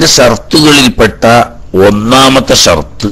നിസ്കാരത്തിന്റെ ഷർത്തുകളിൽപ്പെട്ട ഒന്നാമത്തെ ഷർത്ത്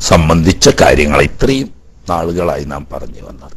സംബന്ധിച്ച കാര്യങ്ങൾ ഇത്രയും നാളുകളായി നാം പറഞ്ഞു വന്നത്.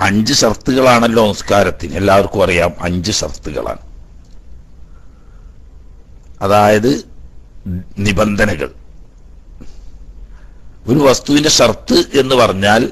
അഞ്ച് ഷർത്തുകളാണല്ലോ നമസ്കാരത്തിന് എല്ലാവർക്കും അറിയാം അഞ്ച് ഷർത്തുകളാണ്. അതായത് നിബന്ധനകൾ. ഒരു വസ്തുവിന്റെ ഷർത്ത് എന്ന് പറഞ്ഞാൽ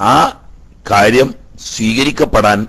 ആ കാര്യം സ്വീകരിക്കപ്പെടാൻ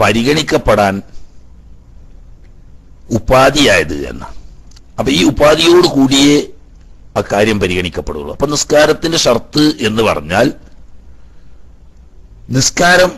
പരിഗണിക്കപ്പെടാൻ ഉപാധിയായത് എന്നാണ് അപ്പൊ ഈ ഉപാധിയോട് കൂടിയേ ആ കാര്യം പരിഗണിക്കപ്പെടുള്ളൂ. അപ്പൊ നിസ്കാരത്തിന്റെ ഷർത്ത് എന്ന് പറഞ്ഞാൽ നിസ്കാരം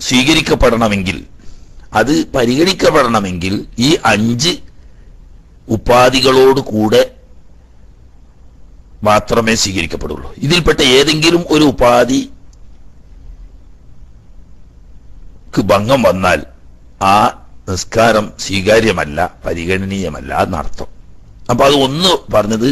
സ്വീകരിക്കപ്പെടണമെങ്കിൽ അത് പരിഗണിക്കപ്പെടണമെങ്കിൽ ഈ അഞ്ച് ഉപാധികളോട് കൂടെ മാത്രമേ സ്വീകരിക്കപ്പെടുള്ളൂ. ഇതിൽപ്പെട്ട ഏതെങ്കിലും ഒരു ഉപാധി ഭംഗം വന്നാൽ ആ നിസ്കാരം സ്വീകാര്യമല്ല പരിഗണനീയമല്ല എന്നർത്ഥം. അപ്പൊ അത് ഒന്ന് പറഞ്ഞത്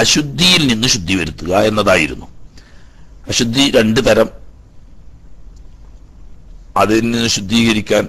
അശുദ്ധിയിൽ നിന്ന് ശുദ്ധി വരുത്തുക എന്നതായിരുന്നു. അശുദ്ധി രണ്ട് തരം. അതിൽ നിന്ന് ശുദ്ധീകരിക്കാൻ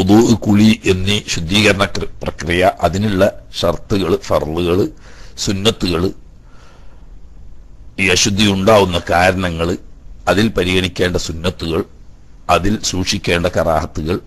ഉദു കുളി എന്നീ ശുദ്ധീകരണ പ്രക്രിയ അതിനുള്ള ഷർത്തുകൾ ഫർളുകൾ സുന്നത്തുകൾ ഈ അശുദ്ധി ഉണ്ടാവുന്ന കാരണങ്ങൾ അതിൽ പരിഗണിക്കേണ്ട സുന്നത്തുകൾ അതിൽ സൂക്ഷിക്കേണ്ട കറാഹത്തുകൾ.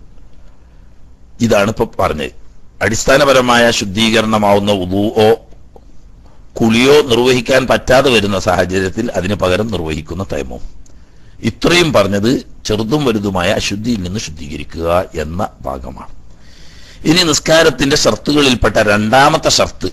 ഇതാണ് ഇപ്പൊ പറഞ്ഞത്. അടിസ്ഥാനപരമായ ശുദ്ധീകരണമാവുന്ന ഉദുവോ കുളിയോ നിർവഹിക്കാൻ പറ്റാതെ വരുന്ന സാഹചര്യത്തിൽ അതിന് പകരം നിർവഹിക്കുന്ന തൈമവും ഇത്രയും പറഞ്ഞത് ചെറുതും വലുതുമായ അശുദ്ധിയിൽ നിന്ന് ശുദ്ധീകരിക്കുക എന്ന ഭാഗമാണ്. ഇനി നിസ്കാരത്തിന്റെ ഷർത്തുകളിൽപ്പെട്ട രണ്ടാമത്തെ ഷർത്ത്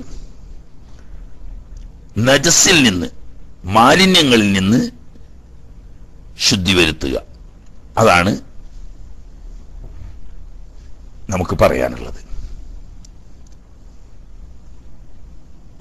നജസിൽ നിന്ന് മാലിന്യങ്ങളിൽ നിന്ന് ശുദ്ധി വരുത്തുക. അതാണ് നമുക്ക് പറയാനുള്ളത്.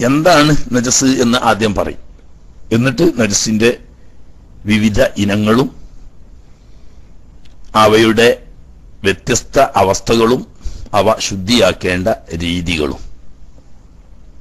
എന്താണ് നജസ് എന്ന് ആദ്യം പറയും. എന്നിട്ട് നജസിന്റെ വിവിധ ഇനങ്ങളും അവയുടെ വ്യത്യസ്ത അവസ്ഥകളും അവ ശുദ്ധിയാക്കേണ്ട രീതികളും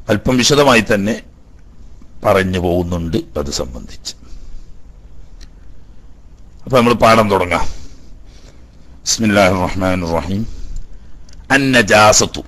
അല്പം വിശദമായി തന്നെ പറഞ്ഞു പോകുന്നുണ്ട് അത് സംബന്ധിച്ച്. അപ്പൊ നമ്മൾ പാഠം തുടങ്ങാം. ബിസ്മില്ലാഹി റഹീം അന്നജാസത്തു.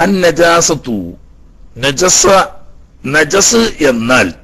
അന്നജാസത്തു. നജസ നജസ് എന്നാൽ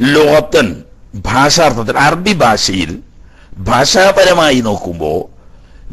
ലോകത്തൻ ഭാഷാർത്ഥത്തിൽ അറബി ഭാഷയിൽ ഭാഷാപരമായി നോക്കുമ്പോൾ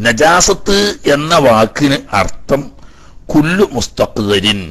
നജാസത്ത് എന്ന വാക്കിന് അർത്ഥം കുല്ലു മുസ്തഖരിൻ.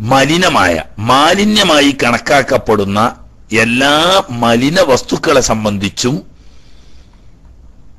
മലിനമായ മാലിന്യമായി കണക്കാക്കപ്പെടുന്ന എല്ലാ മലിന വസ്തുക്കളെ സംബന്ധിച്ചും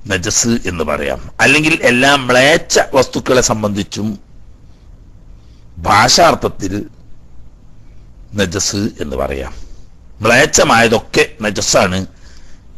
നജസ് എന്ന് പറയാം. അല്ലെങ്കിൽ എല്ലാ മ്ലേച്ഛ വസ്തുക്കളെ സംബന്ധിച്ചും ഭാഷാർത്ഥത്തിൽ നജസ് എന്ന് പറയാം. മ്ലേച്ഛമായതൊക്കെ നജസ്സാണ്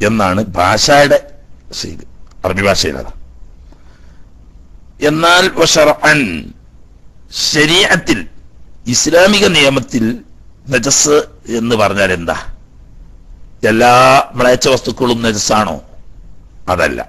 എന്നാണ് ഭാഷയുടെ ശൈലി അറബി ഭാഷയിലത് എന്നാൽ ശരീരത്തിൽ ഇസ്ലാമിക നിയമത്തിൽ നജസ് എന്ന് പറഞ്ഞാൽ എന്താ? എല്ലാ മ്ലേച്ഛ വസ്തുക്കളും നജസ്സാണോ? അതല്ല.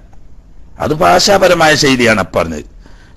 അത് ഭാഷാപരമായ ശൈലിയാണ് പറഞ്ഞത്.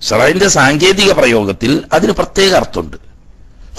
ഷറൈന്റെ സാങ്കേതിക പ്രയോഗത്തിൽ അതിന് പ്രത്യേക അർത്ഥമുണ്ട്.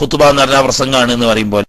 ഹുത്തുബ എന്ന് പറഞ്ഞാൽ പ്രസംഗമാണ് എന്ന് പറയുമ്പോൾ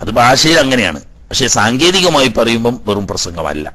അത് ഭാഷയിൽ അങ്ങനെയാണ്. പക്ഷെ സാങ്കേതികമായി പറയുമ്പം വെറും പ്രസംഗമല്ല.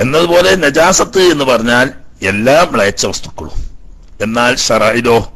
എന്നതുപോലെ നജാസത്ത് എന്ന് പറഞ്ഞാൽ എല്ലാ മ്ലേച്ഛ വസ്തുക്കളും. എന്നാൽ ഷറൈലോ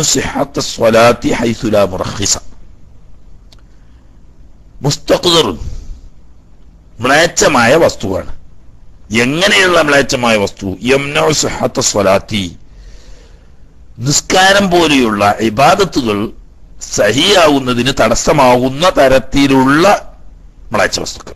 സിഹത്ത സ്വലാത്തി ലാ മുറഖിസ. മുസ്തഖ്ദറുൻ മ്ലേച്ഛമായ വസ്തുവാണ്. എങ്ങനെയുള്ള മ്ലേച്ഛമായ വസ്തു? യംനഉ സിഹത്ത സ്വലാത്തി. നിസ്കാരം പോലെയുള്ള ഇബാദത്തുകൾ സഹിയാവുന്നതിന് തടസ്സമാവുന്ന തരത്തിലുള്ള മ്ലേച്ഛ വസ്തുക്കൾ.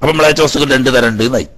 അപ്പൊ മ്ലേച്ഛ വസ്തുക്കൾ രണ്ട് തരം ഉണ്ട് എന്നായി.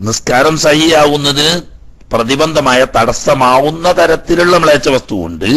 നിസ്കാരം സഹിയാവുന്നതിന് പ്രതിബന്ധമായ തടസ്സമാവുന്ന തരത്തിലുള്ള മ്ലേച്ഛ വസ്തുവുണ്ട്.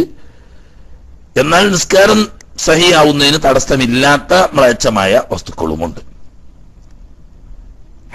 എന്നാൽ നിസ്കാരം സഹിയാവുന്നതിന് തടസ്സമില്ലാത്ത മ്ലേച്ഛമായ വസ്തുക്കളുമുണ്ട്.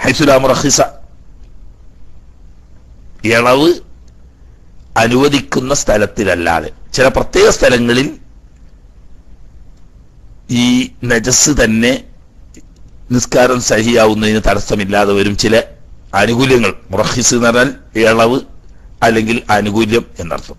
ഹൈസുലാമുറഹിസ ഇളവ് അനുവദിക്കുന്ന സ്ഥലത്തിലല്ലാതെ. ചില പ്രത്യേക സ്ഥലങ്ങളിൽ ഈ നജസ് തന്നെ നിസ്കാരം സഹിയാവുന്നതിന് തടസ്സമില്ലാതെ വരും. ചില ആനുകൂല്യങ്ങൾ. മുറഹിസ് എന്ന് പറഞ്ഞാൽ ഇളവ് അല്ലെങ്കിൽ ആനുകൂല്യം എന്നർത്ഥം.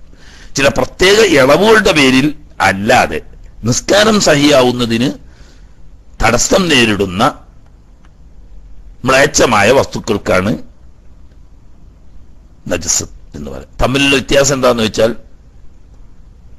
ചില പ്രത്യേക ഇളവുകളുടെ പേരിൽ അല്ലാതെ നിസ്കാരം സഹിയാവുന്നതിന് തടസ്സം നേരിടുന്ന മ്ലേച്ഛമായ വസ്തുക്കൾക്കാണ് നജസ് എന്ന് പറയുന്നത്. തമ്മിലുള്ള വ്യത്യാസം എന്താന്ന് വെച്ചാൽ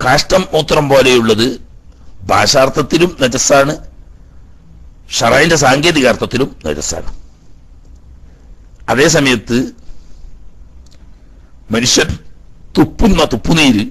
കാഷ്ടം മൂത്രം പോലെയുള്ളത് ഭാഷാർത്ഥത്തിലും നജസ്സാണ് ഷറൈന്റെ സാങ്കേതികാർത്ഥത്തിലും നജസ്സാണ്. അതേ സമയത്ത് മനുഷ്യർ തുപ്പുന്ന തുപ്പുനീര്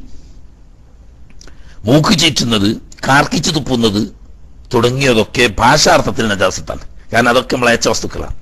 മൂക്ക് ചീറ്റുന്നത് കാർക്കിച്ച് തുപ്പുന്നത് തുടങ്ങിയതൊക്കെ ഭാഷാർത്ഥത്തിൽ നജാസത്താണ്. കാരണം അതൊക്കെ നമ്മൾ അയച്ച വസ്തുക്കളാണ്.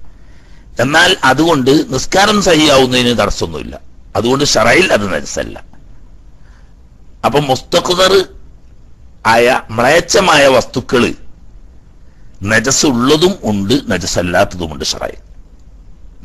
എന്നാൽ അതുകൊണ്ട് നിസ്കാരം സഹിയാവുന്നതിന് തടസ്സമൊന്നുമില്ല. അതുകൊണ്ട് ഷറയിൽ അത് നജസല്ല അപ്പൊ മുസ്തഖുദർ ആയ മ്ലേച്ഛമായ വസ്തുക്കൾ നജസ് ഉള്ളതും ഉണ്ട് നജസല്ലാത്തതുമുണ്ട് ഷറയിൽ.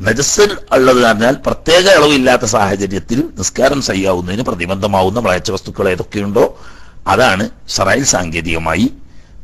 നജസ് ഉള്ളത് പറഞ്ഞാൽ പ്രത്യേക ഇളവില്ലാത്ത സാഹചര്യത്തിൽ നിസ്കാരം ചെയ്യാവുന്നതിന് പ്രതിബന്ധമാവുന്ന മ്ലേച്ഛ വസ്തുക്കൾ ഏതൊക്കെയുണ്ടോ അതാണ് ഷറായിൽ സാങ്കേതികമായി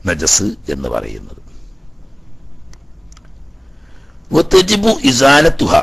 നജസ് എന്ന് പറയുന്നത്. വത്തജിബു ഇസാലത്തുഹ.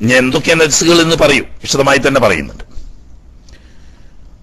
ഇനി എന്തൊക്കെ നജസുകൾ എന്ന് പറയും. വിശദമായി തന്നെ പറയുന്നുണ്ട്.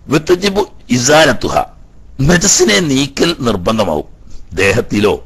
വത്തജിബു നജസിനെ നീക്കൽ നിർബന്ധമാവും. ദേഹത്തിലോ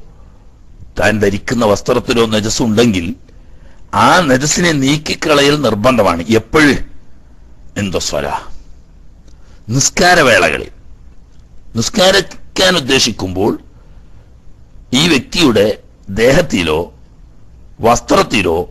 താൻ ധരിക്കുന്ന വസ്ത്രത്തിലോ നജസ് ഉണ്ടെങ്കിൽ ആ നജസിനെ നീക്കിക്കളയൽ നിർബന്ധമാണ്. എപ്പോഴും? എന്തോ സ്വല നിസ്കാരവേളകളിൽ നിസ്കാരിക്കാൻ ഉദ്ദേശിക്കുമ്പോൾ ഈ വ്യക്തിയുടെ ദേഹത്തിലോ വസ്ത്രത്തിലോ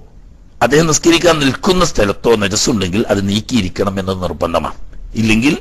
അദ്ദേഹം നിസ്കരിക്കാൻ നിൽക്കുന്ന സ്ഥലത്തോ നജസ്സുണ്ടെങ്കിൽ അത് നീക്കിയിരിക്കണം എന്നത് നിർബന്ധമാണ്. ഇല്ലെങ്കിൽ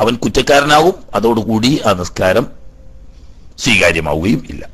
അവൻ കുറ്റക്കാരനാവും. അതോടുകൂടി ആ നിസ്കാരം സ്വീകാര്യമാവുകയും ഇല്ല.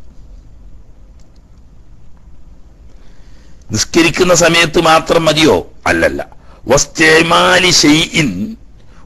നിസ്കരിക്കുന്ന സമയത്ത് മാത്രം മതിയോ? അല്ലല്ല. വസ്തേമാലി ഷെയ്ഇൻ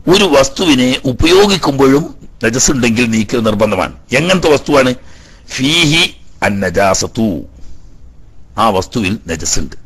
ഒരു വസ്തുവിനെ ഉപയോഗിക്കുമ്പോഴും നജസ് ഉണ്ടെങ്കിൽ നീക്കൽ നിർബന്ധമാണ്. എങ്ങനത്തെ വസ്തുവാണ്? ഫീഹി അന്നജാസത്തു. ആ വസ്തുവിൽ നജസ്സുണ്ട്.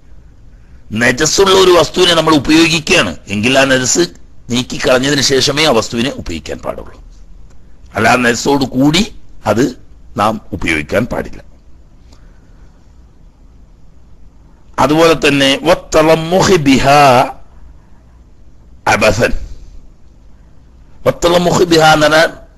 നജസ്സുള്ള ഒരു വസ്തുവിനെ നമ്മൾ ഉപയോഗിക്കുകയാണ്. എങ്കിൽ ആ നജസ് നീക്കി കളഞ്ഞതിന് ശേഷമേ ആ വസ്തുവിനെ ഉപയോഗിക്കാൻ പാടുള്ളൂ. അല്ലാതെ നജസ്സോട് കൂടി അത് നാം ഉപയോഗിക്കാൻ പാടില്ല. അതുപോലെ തന്നെ അബസൻ.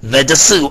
നജസ്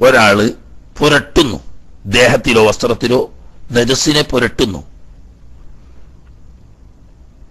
ഒരാൾ പുരട്ടുന്നു. ദേഹത്തിലോ വസ്ത്രത്തിലോ നജസ്സിനെ പുരട്ടുന്നു.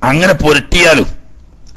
അങ്ങനെ പുരട്ടിയാലും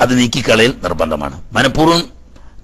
അത് നീക്കിക്കളയൽ നിർബന്ധമാണ്. മനഃപൂർവം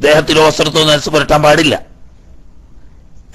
ദേഹത്തിലോ വസ്ത്രത്തിലോ നജസ് പുരട്ടാൻ പാടില്ല.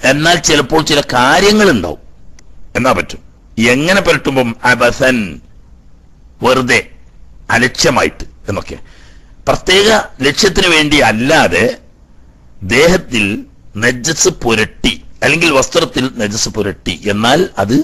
എന്നാൽ ചിലപ്പോൾ ചില കാര്യങ്ങളുണ്ടാവും. എന്നാ പറ്റും? എങ്ങനെ പുരട്ടുമ്പം അബസൻ വെറുതെ അലക്ഷ്യമായിട്ട് എന്നൊക്കെ. പ്രത്യേക ലക്ഷ്യത്തിന് വേണ്ടി അല്ലാതെ ദേഹത്തിൽ നജസ് പുരട്ടി അല്ലെങ്കിൽ വസ്ത്രത്തിൽ നജസ് പുരട്ടി എന്നാൽ അത്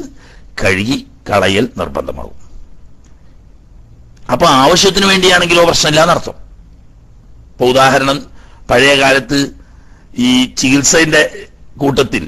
കഴുകി കളയൽ നിർബന്ധമാകും അപ്പൊ ആവശ്യത്തിന് വേണ്ടിയാണെങ്കിലോ പ്രശ്നമില്ല എന്നർത്ഥം ഇപ്പൊ ഉദാഹരണം പഴയ കാലത്ത് ഈ ചികിത്സയുടെ കൂട്ടത്തിൽ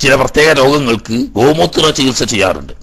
ചില പ്രത്യേക രോഗങ്ങൾക്ക് ഗോമൂത്ര ചികിത്സ ചെയ്യാറുണ്ട്.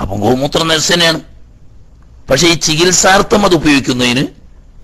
അപ്പം ഗോമൂത്ര നിരസനയാണ് പക്ഷെ ഈ ചികിത്സാർത്ഥം അത് ഉപയോഗിക്കുന്നതിന്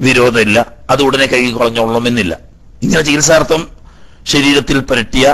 വിരോധമില്ല. അത് ഉടനെ കഴുകി കളഞ്ഞോളണമെന്നില്ല ഇങ്ങനെ ചികിത്സാർത്ഥം ശരീരത്തിൽ പുരട്ടിയ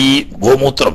ഈ ഗോമൂത്രം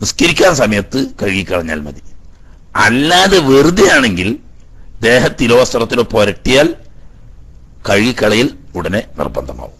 നിസ്കരിക്കാൻ സമയത്ത് കഴുകിക്കളഞ്ഞാൽ മതി. അല്ലാതെ വെറുതെ ആണെങ്കിൽ ദേഹത്തിലോ വസ്ത്രത്തിലോ പുരട്ടിയാൽ കഴുകിക്കളയിൽ ഉടനെ നിർബന്ധമാവും.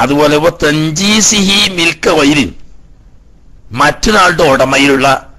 അതുപോലെ മിൽക്ക വൈരിൻ. മറ്റൊരാളുടെ ഉടമയിലുള്ള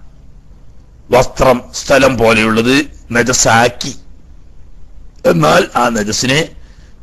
വസ്ത്രം സ്ഥലം പോലെയുള്ളത് നജസാക്കി. എന്നാൽ ആ നജസിനെ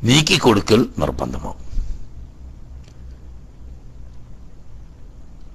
നീക്കിക്കൊടുക്കൽ നിർബന്ധമാവും.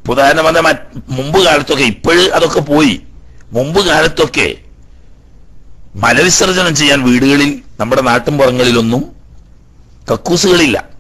ഉദാഹരണം പറഞ്ഞാൽ മുമ്പ് കാലത്തൊക്കെ ഇപ്പോഴും അതൊക്കെ പോയി. മുമ്പ് കാലത്തൊക്കെ മലവിസർജനം ചെയ്യാൻ വീടുകളിൽ നമ്മുടെ നാട്ടിൻ പുറങ്ങളിലൊന്നും കക്കൂസുകളില്ല.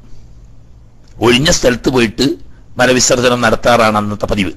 ഒഴിഞ്ഞ സ്ഥലത്ത് പോയിട്ട് മലവിസർജനം നടത്താറാണ് അന്നത്തെ പതിവ്.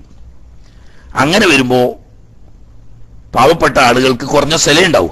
അങ്ങനെ വരുമ്പോ പാവപ്പെട്ട ആളുകൾക്ക് കുറഞ്ഞ സ്ഥലം ഉണ്ടാവും.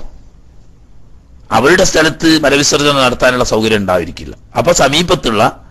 അവരുടെ സ്ഥലത്ത് മലവിസർജനം നടത്താനുള്ള സൗകര്യം ഉണ്ടായിരിക്കില്ല. അപ്പൊ സമീപത്തുള്ള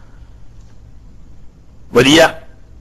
വലിയ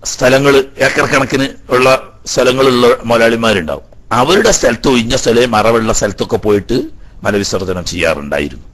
സ്ഥലങ്ങൾ ഏക്കർ കണക്കിന് ഉള്ള സ്ഥലങ്ങളുള്ള മുതലാളിമാരുണ്ടാവും. അവരുടെ സ്ഥലത്ത് ഒഴിഞ്ഞ സ്ഥലം മറവുള്ള സ്ഥലത്തൊക്കെ പോയിട്ട് മലവിസർജനം ചെയ്യാറുണ്ടായിരുന്നു.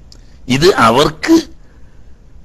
ഇത് അവർക്ക്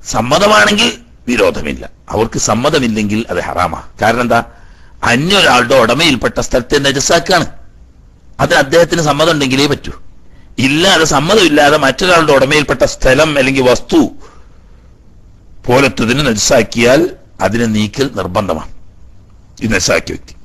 സമ്മതമാണെങ്കിൽ വിരോധമില്ല. അവർക്ക് സമ്മതമില്ലെങ്കിൽ അത് ഹറാമാ. കാരണം എന്താ അന്യൊരാളുടെ ഉടമയിൽപ്പെട്ട സ്ഥലത്തെ നജസാക്കാണ് അത് അദ്ദേഹത്തിന് സമ്മതം ഉണ്ടെങ്കിലേ പറ്റൂ ഇല്ലാതെ സമ്മതമില്ലാതെ മറ്റൊരാളുടെ ഉടമയിൽപ്പെട്ട സ്ഥലം അല്ലെങ്കിൽ വസ്തു പോലത്തതിന് നജസാക്കിയാൽ അതിനെ നീക്കൽ നിർബന്ധമാണ്. ഈ നജസാക്കിയ വ്യക്തി.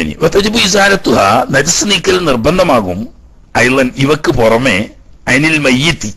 ഇനി വത്തജിബു ഇസാരത്തുഹ നജസ് നീക്കൽ നിർബന്ധമാകും. അയലൻ ഇവക്ക് പുറമെ അനിൽ മയ്യത്തി.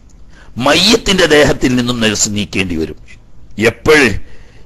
മയ്യത്തിന്റെ ദേഹത്തിൽ നിന്നും നജസ് നീക്കേണ്ടി വരും. എപ്പോഴ്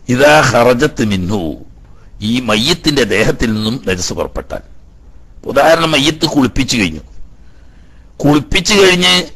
ഇതാ ഹറജത്ത് മിന്നു ഈ മയ്യത്തിന്റെ ദേഹത്തിൽ നിന്നും നജസ് പുറപ്പെട്ടാൽ ഉദാഹരണം മയ്യത്ത് കുളിപ്പിച്ചു കഴിഞ്ഞു. കുളിപ്പിച്ചു കഴിഞ്ഞ്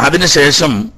അതിനുശേഷം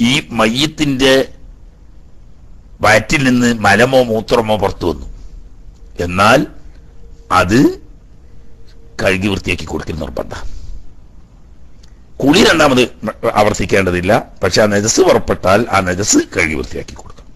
ഈ മയ്യത്തിന്റെ വയറ്റിൽ നിന്ന് മലമോ മൂത്രമോ പുറത്തു വന്നു. എന്നാൽ അത് കഴുകി വൃത്തിയാക്കി കൊടുക്കൽ നിർബന്ധ. കുളി രണ്ടാമത് ആവർത്തിക്കേണ്ടതില്ല. പക്ഷെ ആ നജസ് പുറപ്പെട്ടാൽ ആ നജസ് കഴുകി വൃത്തിയാക്കി കൊടുക്കണം.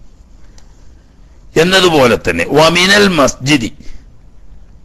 എന്നതുപോലെ തന്നെ വമിനൽ മസ്ജിദി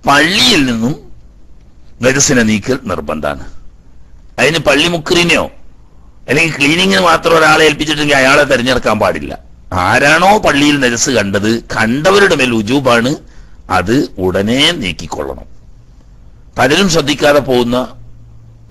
പള്ളിയിൽ നിന്നും നജസിനെ നീക്കൽ നിർബന്ധമാണ് അതിന് പള്ളി മുക്കറിനെയോ അല്ലെങ്കിൽ ക്ലീനിങ്ങിന് മാത്രം ഒരാളെ ഏൽപ്പിച്ചിട്ടെങ്കിൽ അയാളെ തെരഞ്ഞെടുക്കാൻ പാടില്ല. ആരാണോ പള്ളിയിൽ നജസ് കണ്ടത് കണ്ടവരുടെ മേൽ ഉജൂബാണ് അത് ഉടനെ നീക്കിക്കൊള്ളണം. പലരും ശ്രദ്ധിക്കാതെ പോകുന്ന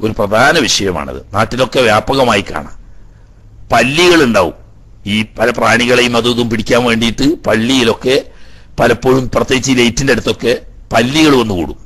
ഒരു പ്രധാന വിഷയമാണത്. നാട്ടിലൊക്കെ വ്യാപകമായി കാണാം. പല്ലികളുണ്ടാവും ഈ പല പ്രാണികളെയും അതും ഇതും പിടിക്കാൻ വേണ്ടിയിട്ട് പള്ളിയിലൊക്കെ പലപ്പോഴും പ്രത്യേകിച്ച് ഈ ലൈറ്റിന്റെ അടുത്തൊക്കെ പല്ലികൾ വന്നുകൂടും.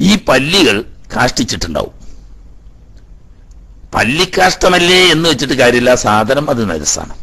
ഈ പല്ലികൾ കാഷ്ടിച്ചിട്ടുണ്ടാവും. പല്ലിക്കാഷ്ടമല്ലേ എന്ന് വെച്ചിട്ട് കാര്യമില്ല. സാധനം അത് നരസാണ്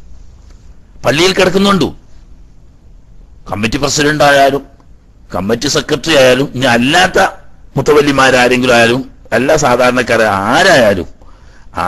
പള്ളിയിൽ കിടക്കുന്നുണ്ടു. കമ്മിറ്റി പ്രസിഡന്റ് ആയാലും കമ്മിറ്റി സെക്രട്ടറി ആയാലും ഇനി അല്ലാത്ത മുത്തവല്ലിമാരാരെങ്കിലും ആയാലും എല്ലാ സാധാരണക്കാർ ആരായാലും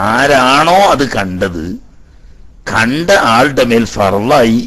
ആരാണോ അത് കണ്ടത് കണ്ട ആളുടെ മേൽ ഫറലായി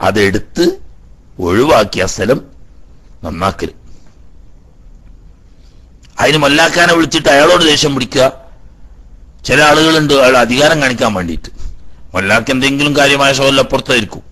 അതെടുത്ത് ഒഴിവാക്കിയ സ്ഥലം നന്നാക്കൽ. അതിന് മല്ലാക്കാനെ വിളിച്ചിട്ട് അയാളോട് ദേഷ്യം പിടിക്കുക. ചില ആളുകളുണ്ട് അയാൾ അധികാരം കാണിക്കാൻ വേണ്ടിയിട്ട്. മല്ലാക്ക് എന്തെങ്കിലും കാര്യമായ ഷോലപ്പുറത്തായിരിക്കും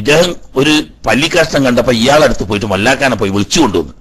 ഇദ്ദേഹം ഒരു പള്ളിക്കാഷ്ടം കണ്ടപ്പോ ഇയാളടുത്ത് പോയിട്ട് മല്ലാക്കാനെ പോയി വിളിച്ചു കൊണ്ടുവന്നു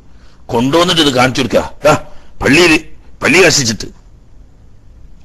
കൊണ്ടുവന്നിട്ട് ഇത് കാണിച്ചു കൊടുക്കുക. പള്ളിയിൽ പള്ളി കർഷിച്ചിട്ട്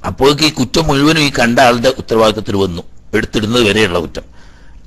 അപ്പോഴേക്ക് ഈ കുറ്റം മുഴുവനും ഈ കണ്ട ആളുടെ ഉത്തരവാദിത്തത്തിൽ വന്നു. എടുത്തിടുന്നത് വരെയുള്ള കുറ്റം.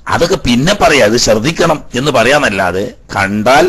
അതൊക്കെ പിന്നെ പറയാം. അത് ശ്രദ്ധിക്കണം എന്ന് പറയാന്നല്ലാതെ കണ്ടാൽ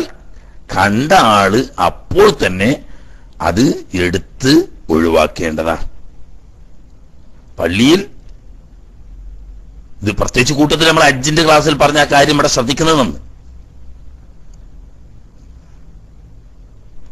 കണ്ട ആൾ അപ്പോൾ തന്നെ അത് എടുത്ത് ഒഴിവാക്കേണ്ടതാണ് പള്ളിയിൽ ഇത് പ്രത്യേകിച്ച് കൂട്ടത്തിൽ നമ്മൾ അജിന്റെ ക്ലാസ്സിൽ പറഞ്ഞ ആ കാര്യം ഇവിടെ ശ്രദ്ധിക്കുന്നത് നന്ന്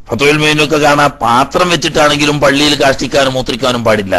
ഫത്തോയിൽ മീനൊക്കെ കാണാൻ പാത്രം വെച്ചിട്ടാണെങ്കിലും പള്ളിയിൽ കാഷ്ടിക്കാനും മൂത്രിക്കാനും പാടില്ല.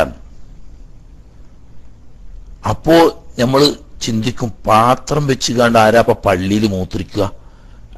അപ്പോ നമ്മൾ ചിന്തിക്കും പാത്രം വെച്ച് കണ്ട് ആരാ പള്ളിയിൽ മൂത്രിക്കുക?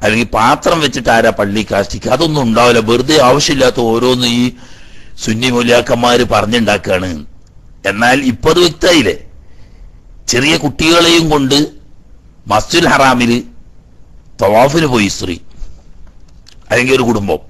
അല്ലെങ്കിൽ പാത്രം വെച്ചിട്ട് ആരാ പള്ളി കാഷ്ടിക്കുക? അതൊന്നും ഉണ്ടാവില്ല. വെറുതെ ആവശ്യമില്ലാത്ത ഓരോന്ന് ഈ സുന്നി മൂല്യാക്കന്മാര് പറഞ്ഞുണ്ടാക്കുകയാണ് എന്നാൽ ഇപ്പൊ അത് വ്യക്തമായില്ലേ? ചെറിയ കുട്ടികളെയും കൊണ്ട് മസ്ജിദ് ഹറാമിൽ തവാഫിന് പോയി സ്ത്രീ അല്ലെങ്കിൽ ഒരു കുടുംബം.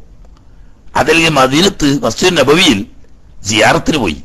അതല്ലെങ്കിൽ മദീനത്ത് മസ്ജിദ് നബവിയിൽ ജിയാറത്തിന് പോയി.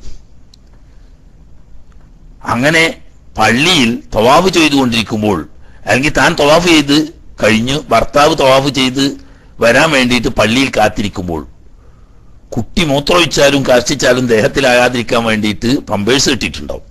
അങ്ങനെ പള്ളിയിൽ തവാഫ് ചെയ്തുകൊണ്ടിരിക്കുമ്പോൾ അല്ലെങ്കിൽ താൻ തവാഫ് ചെയ്ത് കഴിഞ്ഞ് ഭർത്താവ് തവാഫ് ചെയ്ത് വരാൻ വേണ്ടിയിട്ട് പള്ളിയിൽ കാത്തിരിക്കുമ്പോൾ കുട്ടി മൂത്രമൊഴിച്ചാലും കാഷ്ടിച്ചാലും ദേഹത്തിലാകാതിരിക്കാൻ വേണ്ടിയിട്ട് പമ്പേഴ്സ് കിട്ടിയിട്ടുണ്ടാവും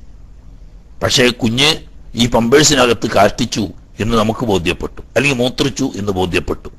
പക്ഷേ കുഞ്ഞ് ഈ പമ്പേഴ്സിനകത്ത് കാഷ്ടിച്ചു എന്ന് നമുക്ക് ബോധ്യപ്പെട്ടു. അല്ലെങ്കിൽ മൂത്രിച്ചു എന്ന് ബോധ്യപ്പെട്ടു.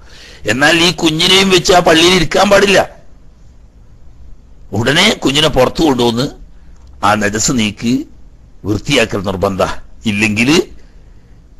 എന്നാൽ ഈ കുഞ്ഞിനെയും വെച്ച് ആ പള്ളിയിൽ ഇരിക്കാൻ പാടില്ല. ഉടനെ കുഞ്ഞിനെ പുറത്തു കൊണ്ടുവന്ന് ആ നജസ് നീക്കി വൃത്തിയാക്കൽ നിർബന്ധ. ഇല്ലെങ്കിൽ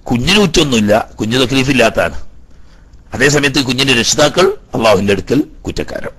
കുഞ്ഞിന് കുറ്റൊന്നുമില്ല കുഞ്ഞു തക്ലീഫില്ലാത്താണ് അതേസമയത്ത് കുഞ്ഞിന്റെ രക്ഷിതാക്കൾ അള്ളാഹുവിന്റെ അടുക്കൽ കുറ്റക്കാരം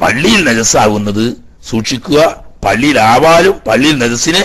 പള്ളിയിൽ നജസ്സാകുന്നത് സൂക്ഷിക്കുക പള്ളിയിൽ ആവാലും പള്ളിയിൽ നജസ്സിനെ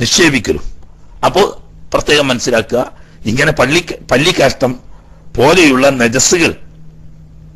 നിക്ഷേപിക്കലും. അപ്പോൾ പ്രത്യേകം മനസ്സിലാക്കുക ഇങ്ങനെ പള്ളി പള്ളി പള്ളിക്കാഷ്ടം പോലെയുള്ള നജസ്സുകൾ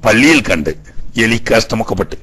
പള്ളിയിൽ കണ്ട് എലിക്കാഷ്ടമൊക്കെ പെട്ട്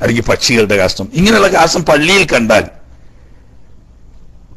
അല്ലെങ്കിൽ പക്ഷികളുടെ കാഷ്ടം ഇങ്ങനെയുള്ള കാഷ്ടം പള്ളിയിൽ കണ്ടാൽ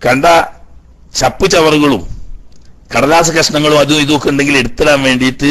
കണ്ട ചപ്പ് ചവറുകളും കടലാസ കഷ്ണങ്ങളും അതും ഇതും ഒക്കെ ഉണ്ടെങ്കിൽ എടുത്തിടാൻ വേണ്ടിയിട്ട്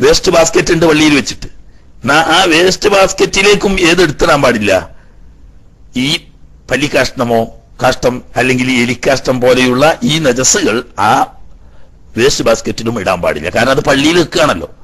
വേസ്റ്റ് ബാസ്ക്കറ്റ് ഉണ്ട് പള്ളിയിൽ വെച്ചിട്ട്. ആ വേസ്റ്റ് ബാസ്ക്കറ്റിലേക്കും ഏത് എടുത്തിടാൻ പാടില്ല? ഈ പല്ലിക്കാഷ്ടമോ കാഷ്ടം അല്ലെങ്കിൽ എലിക്കാഷ്ടം പോലെയുള്ള ഈ നജസ്സുകൾ ആ വേസ്റ്റ് ബാസ്ക്കറ്റിലും ഇടാൻ പാടില്ല. കാരണം അത് പള്ളിയിൽ വെക്കുകയാണല്ലോ.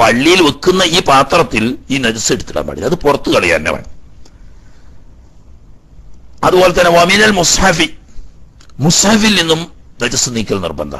പള്ളിയിൽ വെക്കുന്ന ഈ പാത്രത്തിൽ ഈ നജസ് എടുത്തിടാൻ പാടില്ല. അത് പുറത്തു കളയാൻ തന്നെ വേണം. അതുപോലെ തന്നെ വമീനൽ മുസാഫി മുസാഫിൽ നിന്നും നജസ് നീക്കൽ നിർബന്ധ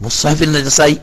മുസാഫിൽ നജസായി.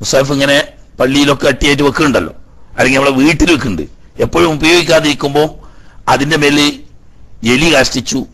മുസാഫ് ഇങ്ങനെ പള്ളിയിലൊക്കെ അട്ടിയായിട്ട് വെക്കുന്നുണ്ടല്ലോ. അല്ലെങ്കിൽ നമ്മളെ വീട്ടിൽ വെക്കുന്നുണ്ട്. എപ്പോഴും ഉപയോഗിക്കാതിരിക്കുമ്പോൾ അതിന്റെ മേൽ എലി കാഷ്ടിച്ചു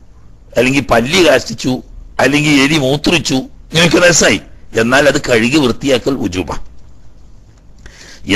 അല്ലെങ്കിൽ പല്ലി കാഷ്ടിച്ചു അല്ലെങ്കിൽ എലി മൂത്രിച്ചു ഇങ്ങനെയൊക്കെ രസമായി എന്നാൽ അത് കഴുകി വൃത്തിയാക്കൽ ഉജുബ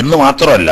എന്ന് മാത്രമല്ല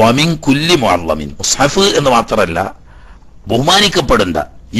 വമിൻ കുല്ലി മുഅല്ലമിൻ. മുസ്ഹഫ് എന്ന് മാത്രമല്ല ബഹുമാനിക്കപ്പെടേണ്ട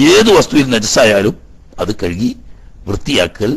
ഏത് വസ്തുവിൽ നജസായാലും അത് കഴുകി വൃത്തിയാക്കൽ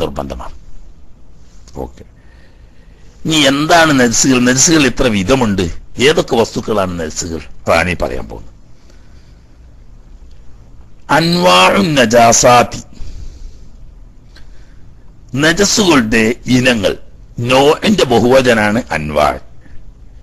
നിർബന്ധമാണ്. ഓക്കെ. ഇനി എന്താണ് നജസുകൾ നജസുകൾ ഇത്ര വിധമുണ്ട്? ഏതൊക്കെ വസ്തുക്കളാണ് നജസുകൾ ഈ പറയാൻ പോകുന്നത് അൻവാഉൻ നജാസാത്തി. നജസ്സുകളുടെ ഇനങ്ങൾ. നോന്റെ ബഹുവചനാണ് അൻവാൾ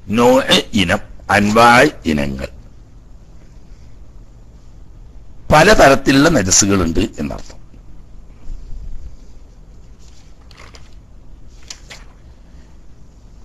നോ ഇനം അൻവാൾ ഇനങ്ങൾ. പലതരത്തിലുള്ള നജസ്സുകളുണ്ട് എന്നർത്ഥം.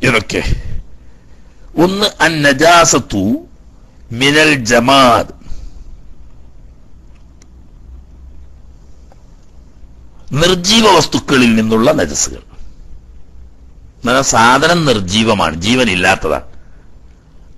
ഇതൊക്കെ. ഒന്ന് അൻ നജാസത്തു മിനൽ ജമാദ് നിർജീവ വസ്തുക്കളിൽ നിന്നുള്ള നജസ്സുകൾ. സാധനം നിർജീവമാണ് ജീവനില്ലാത്തതാണ്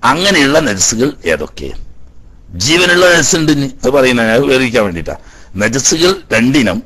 അങ്ങനെയുള്ള നജസ്സുകൾ ഏതൊക്കെ? ജീവനുള്ള നജസ്സുണ്ട്. അത് പറയുന്ന ഞാൻ വിവരിക്കാൻ വേണ്ടിയിട്ടാ. നജസ്സുകൾ രണ്ടിനം.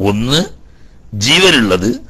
ഒന്ന് ജീവനുള്ളത്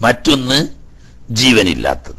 മറ്റൊന്ന് ജീവനില്ലാത്തത്.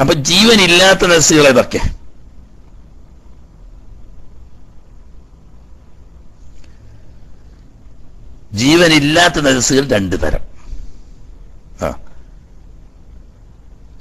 അപ്പൊ ജീവനില്ലാത്ത നജസ്സുകൾ ഏതൊക്കെ? ജീവനില്ലാത്ത നജസ്സുകൾ രണ്ട് തരം.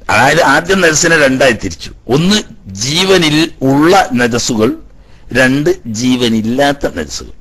അതായത് ആദ്യം നജസ്സിനെ രണ്ടായി തിരിച്ചു. ഒന്ന് ജീവനിൽ ഉള്ള നജസ്സുകൾ രണ്ട് ജീവനില്ലാത്ത നജസ്സുകൾ.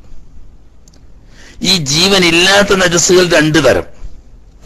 ഈ ജീവനില്ലാത്ത നജസ്സുകൾ രണ്ട് തരം.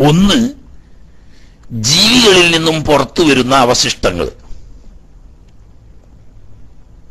ഒന്ന് ജീവികളിൽ നിന്നും പുറത്തു വരുന്ന അവശിഷ്ടങ്ങൾ.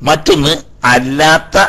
മറ്റൊന്ന് അല്ലാത്ത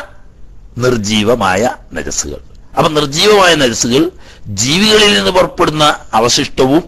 നിർജീവമായ നജസ്സുകൾ. അപ്പൊ നിർജീവമായ നജസ്സുകൾ ജീവികളിൽ നിന്ന് പുറപ്പെടുന്ന അവശിഷ്ടവും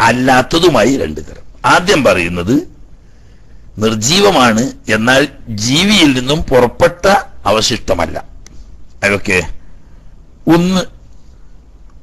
അല്ലാത്തതുമായി രണ്ട് തരം. ആദ്യം പറയുന്നത് നിർജീവമാണ് എന്നാൽ ജീവിയിൽ നിന്നും പുറപ്പെട്ട അവശിഷ്ടമല്ല. അതൊക്കെ ഒന്ന്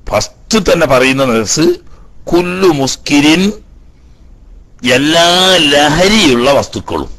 ഫസ്റ്റ് തന്നെ പറയുന്ന നഴ്സ് കുല്ലു മുസ്കിരിൻ എല്ലാ ലഹരിയുള്ള വസ്തുക്കളും.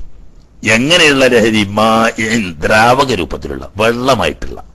എങ്ങനെയുള്ള ലഹരി? മാ ദ്രാവക രൂപത്തിലുള്ള വെള്ളമായിട്ടുള്ള.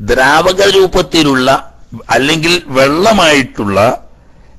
ദ്രാവക രൂപത്തിലുള്ള അല്ലെങ്കിൽ വെള്ളമായിട്ടുള്ള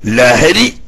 ലഹരി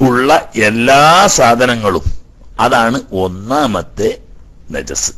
ഉള്ള എല്ലാ സാധനങ്ങളും. അതാണ് ഒന്നാമത്തെ നജസ്.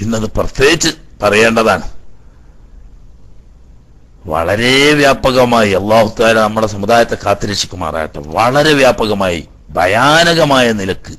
ഇന്നത് പ്രത്യേകിച്ച് പറയേണ്ടതാണ്. വളരെ വ്യാപകമായി അള്ളാഹുത്താല നമ്മുടെ സമുദായത്തെ കാത്തിരക്ഷിക്കുമാറാകട്ടെ. വളരെ വ്യാപകമായി ഭയാനകമായ നിലയ്ക്ക്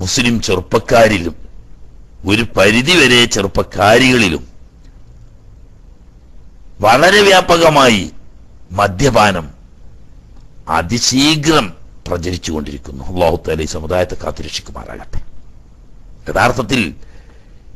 മുസ്ലിം ചെറുപ്പക്കാരിലും ഒരു പരിധിവരെ ചെറുപ്പക്കാരികളിലും വളരെ വ്യാപകമായി മദ്യപാനം അതിശീഘ്രം പ്രചരിച്ചുകൊണ്ടിരിക്കുന്നു. അള്ളാഹുത്താല ഈ സമുദായത്തെ കാത്തുരക്ഷിക്കുമാറാകട്ടെ. യഥാർത്ഥത്തിൽ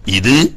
ഇത്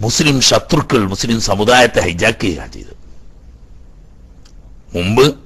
മുസ്ലിം ശത്രുക്കൾ മുസ്ലിം സമുദായത്തെ ഹൈജാക്ക് ചെയ്യുകയാണ് ചെയ്തത്. മുമ്പ്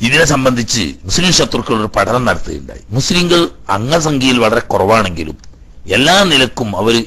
ഇതിനെ സംബന്ധിച്ച് മുസ്ലിം ശത്രുക്കൾ ഒരു പഠനം നടത്തുകയുണ്ടായി. മുസ്ലിങ്ങൾ അംഗസംഖ്യയിൽ വളരെ കുറവാണെങ്കിലും എല്ലാ നിലക്കും അവർ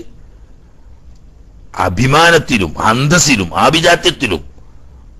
അഭിമാനത്തിലും അന്തസ്സിലും ആഭിജാത്യത്തിലും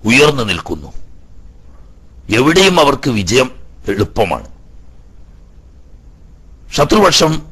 ഉയർന്നു നിൽക്കുന്നു. എവിടെയും അവർക്ക് വിജയം എളുപ്പമാണ്. ശത്രുപക്ഷം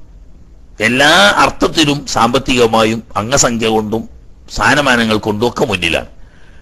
എല്ലാ അർത്ഥത്തിലും സാമ്പത്തികമായും അംഗസംഖ്യ കൊണ്ടും സ്ഥാനമാനങ്ങൾ കൊണ്ടും ഒക്കെ മുന്നിലാണ്.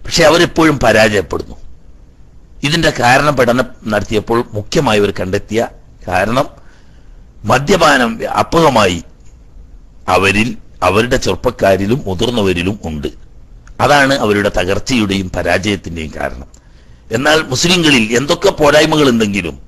പക്ഷെ അവരെപ്പോഴും പരാജയപ്പെടുന്നു. ഇതിന്റെ കാരണം പഠനം നടത്തിയപ്പോൾ മുഖ്യമായി അവർ കണ്ടെത്തിയ കാരണം മദ്യപാനം വ്യാപകമായി അവരിൽ അവരുടെ ചെറുപ്പക്കാരിലും മുതിർന്നവരിലും ഉണ്ട്. അതാണ് അവരുടെ തകർച്ചയുടെയും പരാജയത്തിന്റെയും കാരണം. എന്നാൽ മുസ്ലിങ്ങളിൽ എന്തൊക്കെ പോരായ്മകൾ ഉണ്ടെങ്കിലും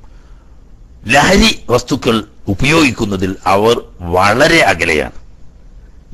ലഹരി വസ്തുക്കൾ ഉപയോഗിക്കുന്നതിൽ അവർ വളരെ അകലെയാണ്.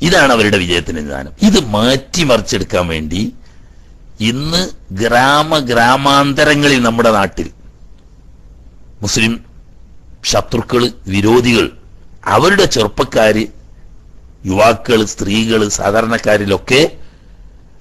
ഇതാണ് അവരുടെ വിജയത്തിന് നിദാനം ഇത് മാറ്റിമറിച്ചെടുക്കാൻ വേണ്ടി ഇന്ന് ഗ്രാമ ഗ്രാമാന്തരങ്ങളിൽ നമ്മുടെ നാട്ടിൽ മുസ്ലിം ശത്രുക്കൾ വിരോധികൾ അവരുടെ ചെറുപ്പക്കാര് യുവാക്കൾ സ്ത്രീകൾ സാധാരണക്കാരിലൊക്കെ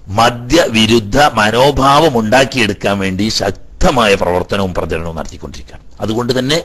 മദ്യവിരുദ്ധ മനോഭാവം ഉണ്ടാക്കിയെടുക്കാൻ വേണ്ടി ശക്തമായ പ്രവർത്തനവും പ്രചരണവും നടത്തിക്കൊണ്ടിരിക്കുകയാണ്. അതുകൊണ്ട് തന്നെ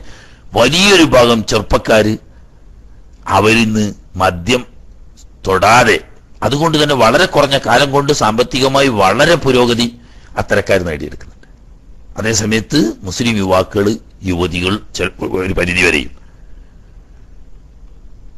വലിയൊരു ഭാഗം ചെറുപ്പക്കാര് അവരിന്ന് മദ്യം തൊടാതെ അതുകൊണ്ട് തന്നെ വളരെ കുറഞ്ഞ കാലം കൊണ്ട് സാമ്പത്തികമായി വളരെ പുരോഗതി അത്തരക്കാർ നേടിയെടുക്കുന്നുണ്ട്. അതേസമയത്ത് മുസ്ലിം യുവാക്കൾ യുവതികൾ ഒരു പരിധി വരെയും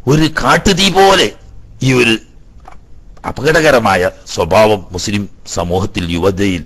ഒരു കാട്ടുതീ പോലെ ഈ ഒരു അപകടകരമായ സ്വഭാവം മുസ്ലിം സമൂഹത്തിൽ യുവതയിൽ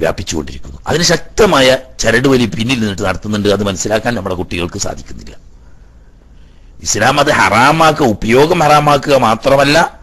വ്യാപിച്ചുകൊണ്ടിരിക്കുന്നു. അതിന് ശക്തമായ ചരടുവലി പിന്നിൽ നിന്നിട്ട് നടത്തുന്നുണ്ട് അത് മനസ്സിലാക്കാൻ നമ്മുടെ കുട്ടികൾക്ക് സാധിക്കുന്നില്ല. ഇസ്ലാം അത് ഹറാമാക്കുക ഉപയോഗം ഹറാമാക്കുക മാത്രമല്ല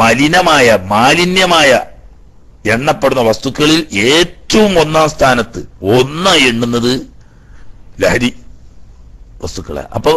മലിനമായ മാലിന്യമായ എണ്ണപ്പെടുന്ന വസ്തുക്കളിൽ ഏറ്റവും ഒന്നാം സ്ഥാനത്ത് ഒന്നായി എണ്ണുന്നത് ലഹരി വസ്തുക്കളെ. അപ്പോ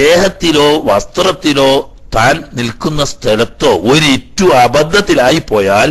ദേഹത്തിലോ വസ്ത്രത്തിലോ താൻ നിൽക്കുന്ന സ്ഥലത്തോ ഒരു ഇറ്റു അബദ്ധത്തിലായി പോയാൽ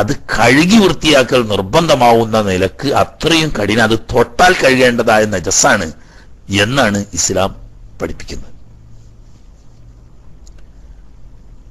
അത് കഴുകി വൃത്തിയാക്കൽ നിർബന്ധമാവുന്ന നിലയ്ക്ക് അത്രയും കഠിന അത് തൊട്ടാൽ കഴുകേണ്ടതായ നജസ്സാണ് എന്നാണ് ഇസ്ലാം പഠിപ്പിക്കുന്നത്.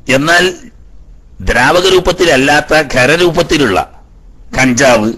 എന്നാൽ ദ്രാവക രൂപത്തിലല്ലാത്ത ഖരരൂപത്തിലുള്ള കഞ്ചാവ്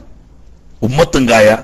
ഉമ്മത്തുങ്കായ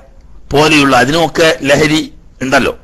പോലെയുള്ള അതിനുമൊക്കെ ലഹരി ഉണ്ടല്ലോ.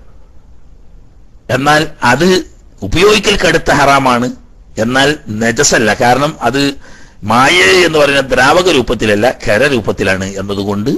എന്നാൽ അത് ഉപയോഗിക്കൽ കടുത്ത ഹറാമാണ്. എന്നാൽ നജസല്ല. കാരണം അത് മായ എന്ന് പറയുന്ന ദ്രാവക രൂപത്തിലല്ല ഖര രൂപത്തിലാണ് എന്നതുകൊണ്ട്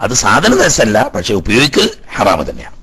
അത് സാധന നജസല്ല പക്ഷെ ഉപയോഗിക്കൽ ഹറാമ് തന്നെയാണ്.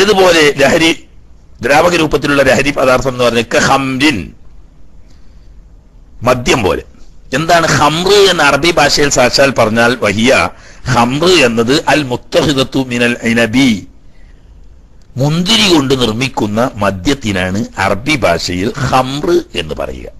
ഏതുപോലെ ലഹരി ദ്രാവക രൂപത്തിലുള്ള ലഹരി പദാർത്ഥം എന്ന് പറഞ്ഞ ഹംരിൻ. മദ്യം പോലെ. എന്താണ് ഹംറ് എന്ന് അറബി ഭാഷയിൽ സാക്ഷാൽ പറഞ്ഞാൽ വഹിയ ഹംറ് എന്നത് അൽ മുത്തഹിദത്തു മിനൽ ഇനബി. മുന്തിരി കൊണ്ട് നിർമ്മിക്കുന്ന മദ്യത്തിനാണ് അറബി ഭാഷയിൽ ഹംറ് എന്ന് പറയുക.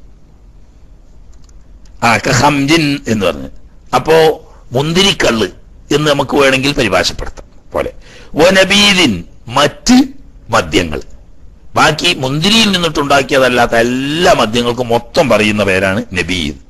ആ ഹംജിൻ എന്ന് പറഞ്ഞു. അപ്പോ മുന്തിരിക്കള്ള് എന്ന് നമുക്ക് വേണമെങ്കിൽ പരിഭാഷപ്പെടുത്താം. പോലെ. വനബീദിൻ മറ്റ് മദ്യങ്ങൾ. ബാക്കി മുന്തിരിയിൽ നിന്നിട്ടുണ്ടാക്കിയതല്ലാത്ത എല്ലാ മദ്യങ്ങൾക്കും മൊത്തം പറയുന്ന പേരാണ് നബീദ്.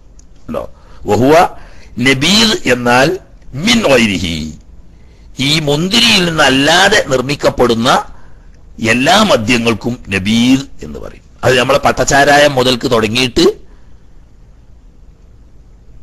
ഉണ്ടോ? വഹുവ നബീദ് എന്നാൽ മിൻ വൈരിഹി ഈ മുന്തിരിയിൽ നിന്നല്ലാതെ നിർമ്മിക്കപ്പെടുന്ന എല്ലാ മദ്യങ്ങൾക്കും നബീദ് എന്ന് പറയും. അത് നമ്മളെ പട്ടച്ചാരായം മുതൽക്ക് തുടങ്ങിയിട്ട്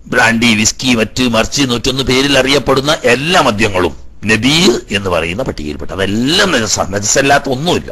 ബ്രാൻഡി വിസ്കി മറ്റ് മറിച്ച് നൂറ്റൊന്ന് പേരിൽ അറിയപ്പെടുന്ന എല്ലാ മദ്യങ്ങളും നബീർ എന്ന് പറയുന്ന പട്ടികയിൽപ്പെട്ട. അതെല്ലാം നജസ നജസല്ലാത്ത ഒന്നുമില്ല.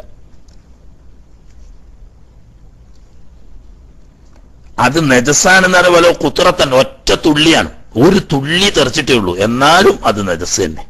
അത് നജസാനെന്ന് പറഞ്ഞ പോലെ കുത്തുറത്തൻ ഒറ്റ തുള്ളിയാണ്. ഒരു തുള്ളി തെറിച്ചിട്ടേ ഉള്ളൂ. എന്നാലും അത് നജസ് തന്നെ.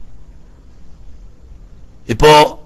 ഇപ്പോ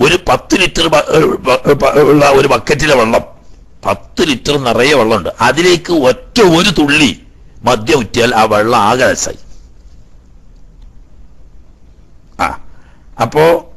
ഒരു പത്ത് ലിറ്റർ ഉള്ള ഒരു ബക്കറ്റിലെ വെള്ളം പത്ത് ലിറ്റർ നിറയെ വെള്ളമുണ്ട്. അതിലേക്ക് ഒറ്റ ഒരു തുള്ളി മദ്യം ഉറ്റിയാൽ ആ വെള്ളം ആകെ രസായി ആ അപ്പോ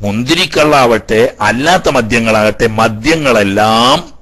മുന്തിരിക്കള്ളാവട്ടെ അല്ലാത്ത മദ്യങ്ങളാകട്ടെ മദ്യങ്ങളെല്ലാം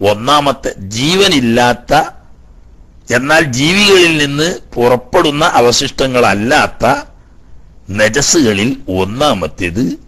ഒന്നാമത്തെ ജീവനില്ലാത്ത എന്നാൽ ജീവികളിൽ നിന്ന് പുറപ്പെടുന്ന അവശിഷ്ടങ്ങളല്ലാത്ത നജസുകളിൽ ഒന്നാമത്തേത്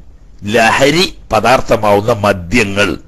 ലഹരി പദാർത്ഥമാവുന്ന മദ്യങ്ങൾ.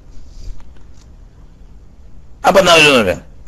അപ്പൊ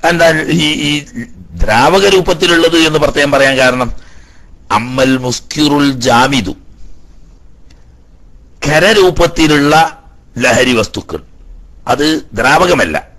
എന്താ ഈ ഈ ദ്രാവക രൂപത്തിലുള്ളത് എന്ന് പ്രത്യേകം പറയാൻ കാരണം അമ്മൽ മുസ്കിറുൽ ജാമിദു. ഖരരൂപത്തിലുള്ള ലഹരി വസ്തുക്കൾ. അത് ദ്രാവകമല്ല.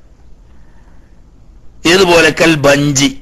ഏതുപോലെ കൽ ബഞ്ചി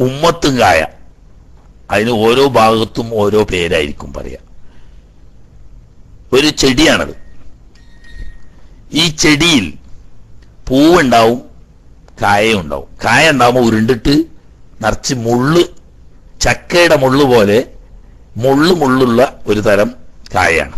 ഉമ്മത്തും കായ. അതിന് ഓരോ ഭാഗത്തും ഓരോ പേരായിരിക്കും പറയാ. ഒരു ചെടിയാണത്. ഈ ചെടിയിൽ പൂവുണ്ടാവും കായ ഉണ്ടാവും. കായ ഉണ്ടാവുമ്പോൾ ഉരുണ്ടിട്ട് നിറച്ച് മുള്ള് ചക്കയുടെ മുള്ള് പോലെ മുള്ളു മുള്ളുള്ള ഒരു തരം കായയാണ്.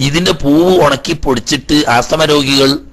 ഇതിന്റെ പൂവ് ഉണക്കി പൊടിച്ചിട്ട് ആസ്തമ രോഗികൾ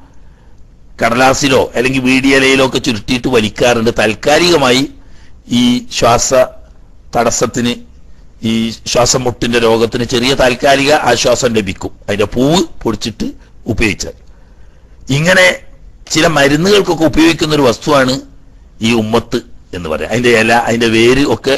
കടലാസിലോ അല്ലെങ്കിൽ വീടിയലയിലോ ഒക്കെ ചുരുട്ടിയിട്ട് വലിക്കാറുണ്ട്. താൽക്കാലികമായി ഈ ശ്വാസ തടസ്സത്തിന് ഈ ശ്വാസം മുട്ടിന്റെ രോഗത്തിന് ചെറിയ താൽക്കാലിക ആശ്വാസം ലഭിക്കും. അതിന്റെ പൂവ് പൊടിച്ചിട്ട് ഉപയോഗിച്ചാൽ. ഇങ്ങനെ ചില മരുന്നുകൾക്കൊക്കെ ഉപയോഗിക്കുന്ന ഒരു വസ്തുവാണ് ഈ ഉമ്മത്ത് എന്ന് പറയാം അതിന്റെ ഇല അതിന്റെ വേര് ഒക്കെ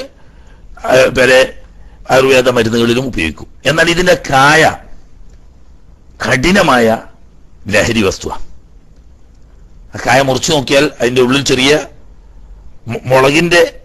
വരെ ആയുർവേദ മരുന്നുകളിലും ഉപയോഗിക്കും. എന്നാൽ ഇതിന്റെ കായ കഠിനമായ ലഹരി വസ്തുവാണ്. കായ മുറിച്ചു നോക്കിയാൽ അതിന്റെ ഉള്ളിൽ ചെറിയ മുളകിന്റെ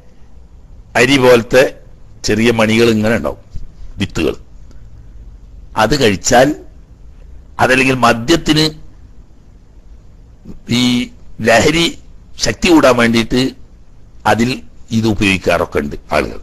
അരി പോലത്തെ ചെറിയ മണികൾ ഇങ്ങനെ ഉണ്ടാവും വിത്തുകൾ. അത് കഴിച്ചാൽ അതല്ലെങ്കിൽ മദ്യത്തിന് ഈ ലഹരി ശക്തി കൂടാൻ വേണ്ടിയിട്ട് അതിൽ ഇത് ഉപയോഗിക്കാറൊക്കെ ഉണ്ട് ആളുകൾ.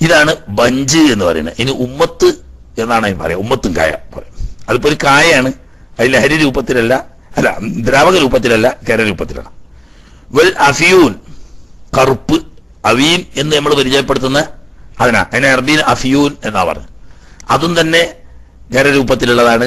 ഇതാണ് ബഞ്ച് എന്ന് പറയുന്നത്. ഇനി ഉമ്മത്ത് എന്നാണ് അതിന് പറയാം. ഉമ്മത്തും കായ പറയും. അതിപ്പോ ഒരു കായയാണ്. അത് ലഹരി രൂപത്തിലല്ല അല്ല ദ്രാവക രൂപത്തിലല്ല കര രൂപത്തിലാണ് വെൽ അഫിയൂൻ കറുപ്പ് അവീൻ എന്ന് നമ്മൾ പരിചയപ്പെടുത്തുന്ന അതിനാ അതിനെ അറബിയിൽ അഫിയൂൻ എന്നാ പറഞ്ഞത്. അതും തന്നെ ഖരരൂപത്തിലുള്ളതാണ്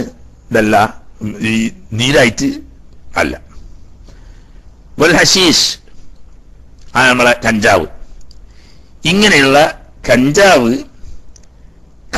ഇതല്ല ഈ നീരായിട്ട് അല്ല. വൽ ഹഷീഷ് ആ നമ്മളെ കഞ്ചാവ്. ഇങ്ങനെയുള്ള കഞ്ചാവ്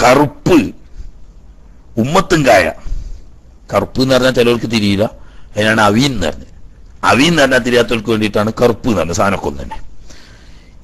കറുപ്പ് ഉമ്മത്തും കായ. കറുപ്പ് എന്ന് പറഞ്ഞാൽ ചിലവർക്ക് തിരിയില്ല. അതിനാണ് അവീൻ എന്ന് പറഞ്ഞത്. അവീൻ എന്ന് പറഞ്ഞാൽ തിരിയാത്തവർക്ക് വേണ്ടിയിട്ടാണ് കറുപ്പ് എന്ന് പറഞ്ഞത് സാധനമൊക്കെ തന്നെ.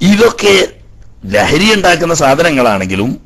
ഇതൊക്കെ ലഹരി ഉണ്ടാക്കുന്ന സാധനങ്ങളാണെങ്കിലും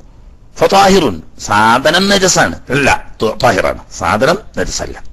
ഫതാഹിറുൻ സാധനം നജസാണ്. അല്ല താഹിറാണ്. സാധനം നജസല്ല.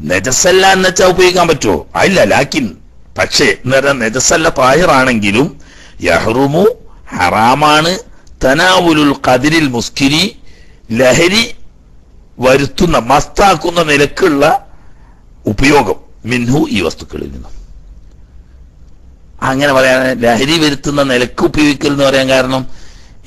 നജസല്ല എന്ന് വെച്ചാൽ ഉപയോഗിക്കാൻ പറ്റുമോ? അല്ല ലാക്കിൻ. പക്ഷേ എന്ന് പറഞ്ഞാൽ നജസല്ല താഹിറാണെങ്കിലും യഹ്റുമു ഹറാമാണ് തനാവുലുൽ കതിരിൽ മുസ്കിരി ലഹരി വരുത്തുന്ന മസ്താക്കുന്ന നിലക്കുള്ള ഉപയോഗം മിൻഹു ഈ വസ്തുക്കളിൽ നിന്നും. അങ്ങനെ പറയാൻ ലഹരി വരുത്തുന്ന നിലയ്ക്ക് ഉപയോഗിക്കൽ എന്ന് പറയാൻ കാരണം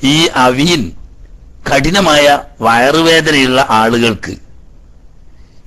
ഈ അവീൻ കഠിനമായ വയറുവേദനയുള്ള ആളുകൾക്ക്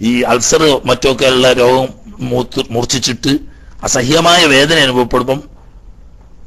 ഈ അൾസർ മറ്റൊക്കെ ഉള്ള രോഗം മൂത്ത് മൂർച്ഛിച്ചിട്ട് അസഹ്യമായ വേദന അനുഭവപ്പെടുമ്പം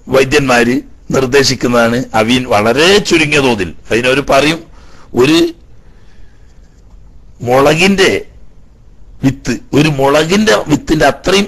വൈദ്യന്മാര് നിർദ്ദേശിക്കുന്നതാണ് അവീൻ വളരെ ചുരുങ്ങിയ തോതിൽ. അതിനവർ പറയും ഒരു മുളകിന്റെ വിത്ത് ഒരു മുളകിന്റെ വിത്തിന്റെ അത്രയും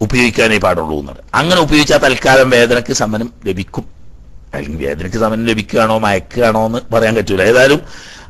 ഉപയോഗിക്കാനേ പാടുള്ളൂ എന്നാണ് അങ്ങനെ ഉപയോഗിച്ചാൽ തൽക്കാലം വേദനയ്ക്ക് സമനം ലഭിക്കും. അല്ലെങ്കിൽ വേദനയ്ക്ക് സമനം ലഭിക്കുകയാണോ മയക്കുകയാണോ എന്ന് പറയാൻ പറ്റൂല. ഏതായാലും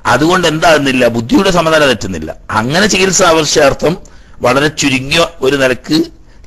അതുകൊണ്ട് എന്താകുന്നില്ല ബുദ്ധിയുടെ സമനില തെറ്റുന്നില്ല. അങ്ങനെ ചികിത്സ ആവശ്യാർത്ഥം വളരെ ചുരുങ്ങിയ ഒരു നിലയ്ക്ക്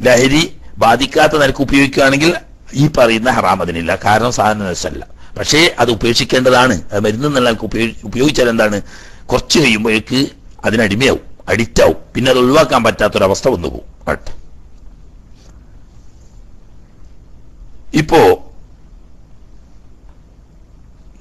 ലഹരി ബാധിക്കാത്ത നിലയ്ക്ക് ഉപയോഗിക്കുകയാണെങ്കിൽ ഈ പറയുന്ന ഹറാം അതിനില്ല കാരണം സാധന നശല്ല പക്ഷേ അത് ഉപേക്ഷിക്കേണ്ടതാണ്. അത് മരുന്ന് നിലയ്ക്ക് ഉപയോഗിച്ചാൽ എന്താണ്? കുറച്ച് കഴിയുമ്പോഴേക്ക് അതിനടിമയാവും അഡിക്റ്റ് ആവും പിന്നെ അത് ഒഴിവാക്കാൻ പറ്റാത്തൊരവസ്ഥ വന്നു പോകും ഇപ്പോ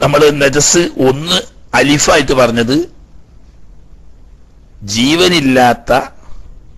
നമ്മൾ നജസ് ഒന്ന് അലിഫായിട്ട് പറഞ്ഞത് ജീവനില്ലാത്ത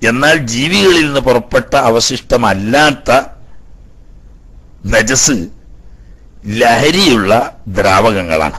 എന്നാൽ ജീവികളിൽ നിന്ന് പുറപ്പെട്ട അവശിഷ്ടമല്ലാത്ത നജസ് ലഹരിയുള്ള ദ്രാവകങ്ങളാണ്.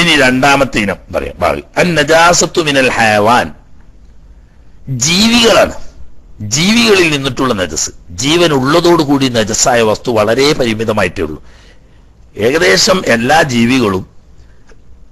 ഇനി രണ്ടാമത്തെ ഇനം പറയാം. ഭാവി അൻ നജാസത്തു മിനൽ ഹയവാൻ ജീവികളാണ്. ജീവികളിൽ നിന്നിട്ടുള്ള നജസ്. ജീവൻ ഉള്ളതോടുകൂടി നജസ്സായ വസ്തു വളരെ പരിമിതമായിട്ടേ ഉള്ളൂ. ഏകദേശം എല്ലാ ജീവികളും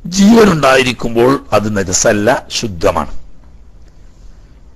ജീവൻ ഉണ്ടായിരിക്കുമ്പോൾ അത് നജസ്സല്ല ശുദ്ധമാണ്.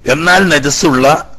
എന്നാൽ നജസ്സുള്ള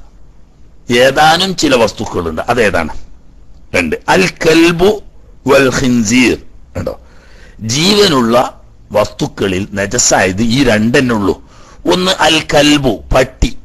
ഏതാനും ചില വസ്തുക്കളുണ്ട്. അതേതാണ്? രണ്ട്. അൽ കൽബു വൽ ഹിൻസീർ കണ്ടോ? ജീവനുള്ള വസ്തുക്കളിൽ നജസായത് ഈ രണ്ടെന്നെ ഉള്ളൂ ഒന്ന് അൽ കൽബു പട്ടി.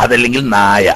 അതല്ലെങ്കിൽ നായ.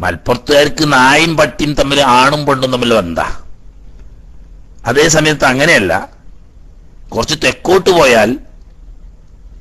മലപ്പുറത്തുകാർക്ക് നായും പട്ടിയും തമ്മിൽ ആണും പെണ്ണും തമ്മിൽ എന്താ അതേ സമയത്ത് അങ്ങനെയല്ല. കുറച്ച് തെക്കോട്ട് പോയാൽ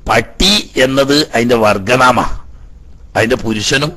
പട്ടി എന്നത് അതിന്റെ വർഗനാമ. അതിന്റെ പുരുഷനും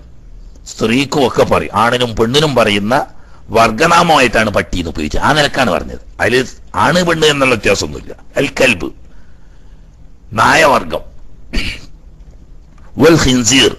സ്ത്രീക്കും ഒക്കെ പറയും. ആണിനും പെണ്ണിനും പറയുന്ന വർഗനാമമായിട്ടാണ് പട്ടി എന്ന് ഉപയോഗിച്ചത്. ആ നിലക്കാണ് പറഞ്ഞത്. അതിൽ ആണ് പെണ്ണ് എന്നുള്ള വ്യത്യാസമൊന്നുമില്ല. അൽ കൽബ്. നായവർഗം. വൽ ഹിൻസീർ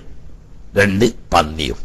രണ്ട് പന്നിയും.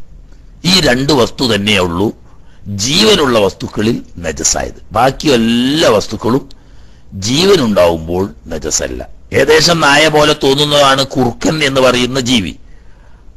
ഈ രണ്ട് വസ്തു തന്നെയേ ഉള്ളൂ ജീവനുള്ള വസ്തുക്കളിൽ നജസായത്. ബാക്കി എല്ലാ വസ്തുക്കളും ജീവനുണ്ടാവുമ്പോൾ നജസല്ല ഏകദേശം നായ പോലെ തോന്നുന്നതാണ് കുറുക്കൻ എന്ന് പറയുന്ന ജീവി.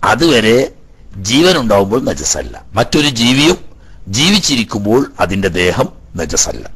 അതുവരെ ജീവനുണ്ടാവുമ്പോൾ നജസല്ല മറ്റൊരു ജീവിയും ജീവിച്ചിരിക്കുമ്പോൾ അതിന്റെ ദേഹം നജസല്ല.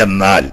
എന്നാൽ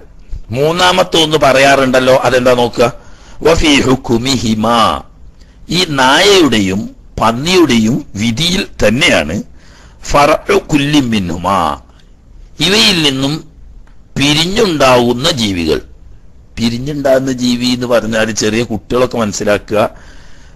മൂന്നാമത്തെ ഒന്ന് പറയാറുണ്ടല്ലോ അതെന്താ നോക്കുക? വഫീ ഈ നായയുടെയും പന്നിയുടെയും വിധിയിൽ തന്നെയാണ് ഫറഉ കുല്ലി മിൻഹുമാ. ഇവയിൽ നിന്നും പിരിഞ്ഞുണ്ടാവുന്ന ജീവികൾ. പിരിഞ്ഞുണ്ടാകുന്ന ജീവി എന്ന് പറഞ്ഞാൽ ചെറിയ കുട്ടികളൊക്കെ മനസ്സിലാക്കുക.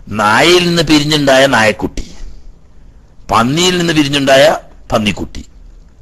നായയിൽ നിന്ന് പിരിഞ്ഞുണ്ടായ നായക്കുട്ടി. പന്നിയിൽ നിന്ന് പിരിഞ്ഞുണ്ടായ പന്നിക്കുട്ടി.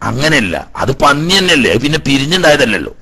അങ്ങനെയല്ല. അത് പന്നി തന്നെയല്ലേ. പിന്നെ പിരിഞ്ഞുണ്ടായതല്ലല്ലോ.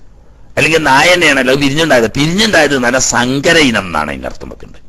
അല്ലെങ്കിൽ നായ തന്നെയാണല്ലോ. പിരിഞ്ഞുണ്ടായത്. പിരിഞ്ഞുണ്ടായത് നല്ല സങ്കര ഇനം എന്നാണ് അതിന്റെ അർത്ഥം വെക്കുന്നത്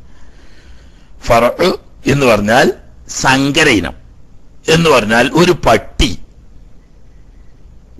ഫറ എന്ന് പറഞ്ഞാൽ സങ്കര ഇനം. എന്ന് പറഞ്ഞാൽ ഒരു പട്ടി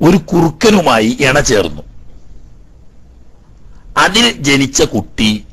ഒരു കുറുക്കനുമായി ഇണ ചേർന്നു. അതിൽ ജനിച്ച കുട്ടി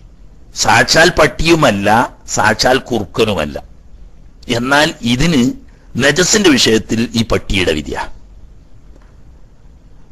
സാക്ഷാൽ പട്ടിയുമല്ല സാക്ഷാൽ കുറുക്കനുമല്ല. എന്നാൽ ഇതിന് നജസിന്റെ വിഷയത്തിൽ ഈ പട്ടിയുടെ വിദ്യ.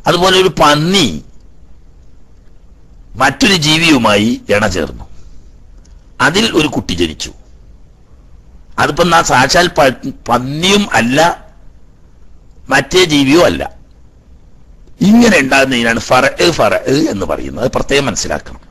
അതുപോലെ ഒരു പന്നി മറ്റൊരു ജീവിയുമായി എണ ചേർന്നു. അതിൽ ഒരു കുട്ടി ജനിച്ചു. അതിപ്പം നാ സാക്ഷാൽ പന്നിയും അല്ല മറ്റേ ജീവിയും അല്ല. ഇങ്ങനെ ഉണ്ടാകുന്നതിനാണ് ഫറ ഫറ എന്ന് പറയുന്നത്. അത് പ്രത്യേകം മനസ്സിലാക്കണം.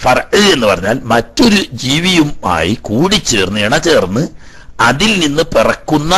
ഫറ എന്ന് പറഞ്ഞാൽ മറ്റൊരു ജീവിയുമായി കൂടിച്ചേർന്ന് ഇണചേർന്ന് അതിൽ നിന്ന് പിറക്കുന്ന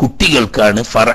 കുട്ടികൾക്കാണ് ഫറ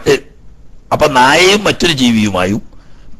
അപ്പൊ നായയും മറ്റൊരു ജീവിയുമായും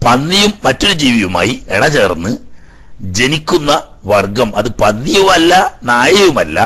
പന്നിയും മറ്റൊരു ജീവിയുമായി ഇണചേർന്ന് ജനിക്കുന്ന വർഗം. അത് പന്നിയുമല്ല നായയുമല്ല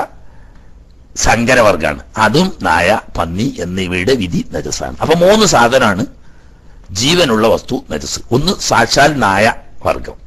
സങ്കരവർഗാണ് അതും നായ പന്നി എന്നിവയുടെ വിധി നജസാണ് അപ്പൊ മൂന്ന് സാധനമാണ് ജീവനുള്ള വസ്തു നജസ് ഒന്ന് സാക്ഷാൽ നായ വർഗം.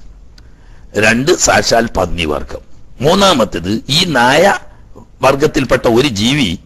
രണ്ട് സാക്ഷാൽ പന്നി വർഗം. മൂന്നാമത്തേത് ഈ നായ വർഗത്തിൽപ്പെട്ട ഒരു ജീവി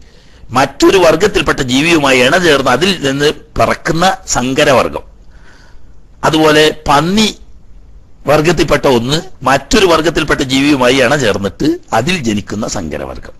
മറ്റൊരു വർഗത്തിൽപ്പെട്ട ജീവിയുമായി ഇണചേർന്ന് അതിൽ നിന്ന് പിറക്കുന്ന സങ്കരവർഗം. അതുപോലെ പന്നി വർഗത്തിൽപ്പെട്ട ഒന്ന് മറ്റൊരു വർഗത്തിൽപ്പെട്ട ജീവിയുമായി ഇണചേർന്നിട്ട് അതിൽ ജനിക്കുന്ന സങ്കരവർഗം.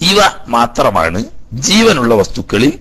ഇവ മാത്രമാണ് ജീവനുള്ള വസ്തുക്കളിൽ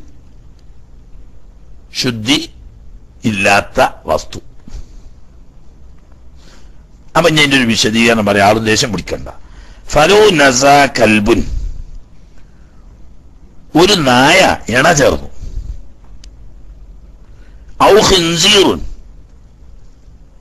ശുദ്ധി ഇല്ലാത്ത വസ്തു. അപ്പൊ ഞാൻ ഒരു വിശദീകരണം പറയാം. ആളും ദേഷ്യം പിടിക്കണ്ട. ഫലോ നസ കൽബുൻ. ഒരു നായ ഇണ ചേർന്നു. ഔ ഹിൻസീറുൻ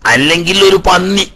അല്ലെങ്കിൽ ഒരു പന്നി.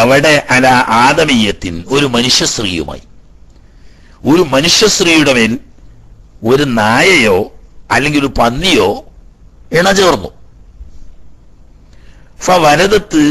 എവിടെ അല ആദമീയത്തിൻ ഒരു മനുഷ്യ സ്ത്രീയുമായി ഒരു മനുഷ്യ സ്ത്രീയുടെ മേൽ ഒരു നായയോ അല്ലെങ്കിൽ ഒരു പന്നിയോ ഇണ ഇണചേർന്നു ഫവരദത്ത്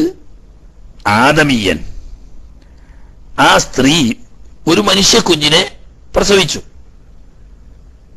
ആദമീയൻ. ആ സ്ത്രീ ഒരു മനുഷ്യ കുഞ്ഞിനെ പ്രസവിച്ചു.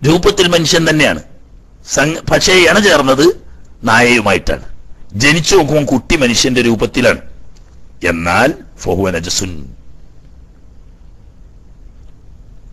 രൂപത്തിൽ മനുഷ്യൻ തന്നെയാണ്. പക്ഷേ പക്ഷേ ഇണചേർന്നത് നായയുമായിട്ടാണ്. ജനിച്ചു നോക്കുമ്പോൾ കുട്ടി മനുഷ്യന്റെ രൂപത്തിലാണ്. എന്നാൽ ഫഹുവ നജസുൻ.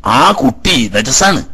ആ കുട്ടി നജസാണ്.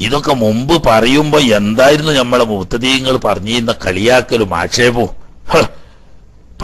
ഇതൊക്കെ മുമ്പ് പറയുമ്പോ എന്തായിരുന്നു നമ്മളെ മുത്തദീങ്ങൾ പറഞ്ഞിരുന്ന കളിയാക്കലും ആക്ഷേപവും?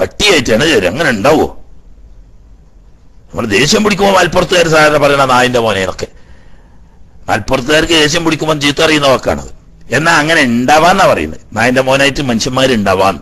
പട്ടിയായിട്ടാണ് അങ്ങനെ ഉണ്ടാവോ? നമ്മൾ ദേഷ്യം പിടിക്കുമ്പോൾ മലപ്പുറത്തുകാർ സാധാരണ പറയണ നായിന്റെ മോനെ എന്നൊക്കെ. മലപ്പുറത്തുകാർക്ക് ദേഷ്യം പിടിക്കുമ്പോൾ ചീത്ത അറിയുന്ന വാക്കാണത് എന്നാ അങ്ങനെ ഉണ്ടാവാന്നാ പറയുന്നത്. നായന്റെ മോനായിട്ട് മനുഷ്യന്മാരുണ്ടാവാൻ.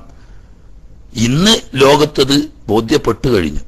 ഇന്ന് ലോകത്തത് ബോധ്യപ്പെട്ടു കഴിഞ്ഞു.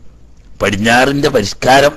പടിഞ്ഞാറിന്റെ പരിഷ്കാരം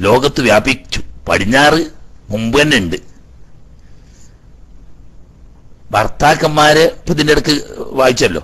ലോകത്ത് വ്യാപിച്ചു. പടിഞ്ഞാറ് മുമ്പ് തന്നെ ഉണ്ട്. ഭർത്താക്കന്മാരെ ഇപ്പൊ ഇതിന്റെ ഇടയ്ക്ക് വായിച്ചല്ലോ.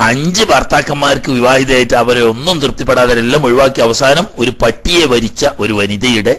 അഞ്ച് ഭർത്താക്കന്മാർക്ക് വിവാഹിതയായിട്ട് അവരെ ഒന്നും തൃപ്തിപ്പെടാതെ എല്ലാം ഒഴിവാക്കി അവസാനം ഒരു പട്ടിയെ വരിച്ച ഒരു വനിതയുടെ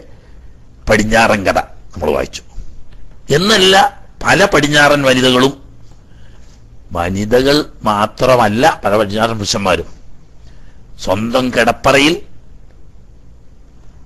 പടിഞ്ഞാറൻ കഥ നമ്മൾ വായിച്ചു. എന്നല്ല പല പടിഞ്ഞാറൻ വനിതകളും വനിതകൾ മാത്രമല്ല പല പടിഞ്ഞാറൻ പുരുഷന്മാരും സ്വന്തം കിടപ്പറയിൽ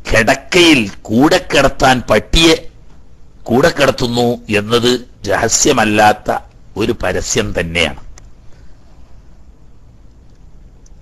കിടക്കയിൽ കൂടെ കിടത്താൻ പട്ടിയെ കൂടെ കിടത്തുന്നു എന്നത് രഹസ്യമല്ലാത്ത ഒരു പരസ്യം തന്നെയാണ്.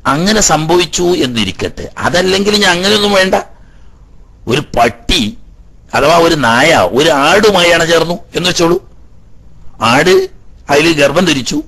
അങ്ങനെ സംഭവിച്ചു എന്നിരിക്കട്ടെ. അതല്ലെങ്കിൽ ഞാൻ അങ്ങനെയൊന്നും വേണ്ട. ഒരു പട്ടി അഥവാ ഒരു നായ ഒരു ആടുമായാണ് ചേർന്നു എന്ന് വെച്ചോളൂ. ആട് അതിൽ ഗർഭം ധരിച്ചു.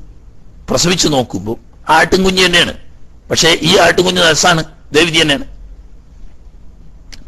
പ്രസവിച്ചു നോക്കുമ്പോൾ ആട്ടിൻകുഞ്ഞ് തന്നെയാണ്. പക്ഷേ ഈ ആട്ടിൻകുഞ്ഞ് നഴ്സാണ്. ദേവിതി തന്നെയാണ്.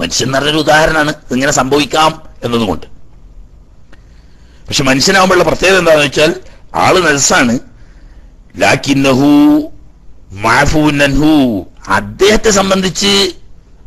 മനുഷ്യൻ നല്ലൊരു ഉദാഹരണമാണ്. ഇങ്ങനെ സംഭവിക്കാം എന്നതുകൊണ്ട്. പക്ഷെ മനുഷ്യനാവുമ്പോഴുള്ള പ്രത്യേകത എന്താണെന്ന് വെച്ചാൽ ആൾ നഴ്സാണ്. ലാക്കിന്നഹു മാഫൂനൻഹു അദ്ദേഹത്തെ സംബന്ധിച്ച്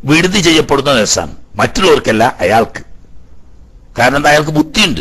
വിടുതി ചെയ്യപ്പെടുന്ന ദിവസമാണ്. മറ്റുള്ളവർക്കല്ല അയാൾക്ക്. കാരണം എന്താ? അയാൾക്ക് ബുദ്ധിയുണ്ട്.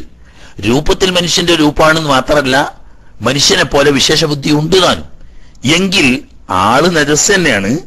രൂപത്തിൽ മനുഷ്യന്റെ രൂപമാണെന്ന് മാത്രമല്ല മനുഷ്യനെ പോലെ വിശേഷ ബുദ്ധി ഉണ്ട് താനും. എങ്കിൽ ആൾ നജസ് തന്നെയാണ്.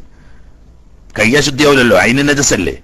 കയ്യാശുദ്ധിയാവില്ലല്ലോ അതിന് നജസല്ലേ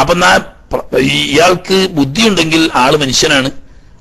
അപ്പൊ നാ പ്ര- ഈ- ഇയാൾക്ക് ബുദ്ധിയുണ്ടെങ്കിൽ ആൾ മനുഷ്യനാണ്.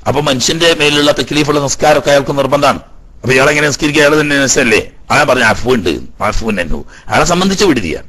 അപ്പൊ മനുഷ്യന്റെ മേലുള്ള തെക്കിലീഫുള്ള നിസ്കാരമൊക്കെ അയാൾക്ക് നിർബന്ധമാണ്. അപ്പൊ ഇയാളെങ്ങനെ നിസ്കരിക്കുക? അയാൾ തന്നെ അല്ലേ അയാൾ പറഞ്ഞ അഫുണ്ട് അഫുൻ എന്നു. അയാളെ സംബന്ധിച്ച് വിടുതിയാണ്.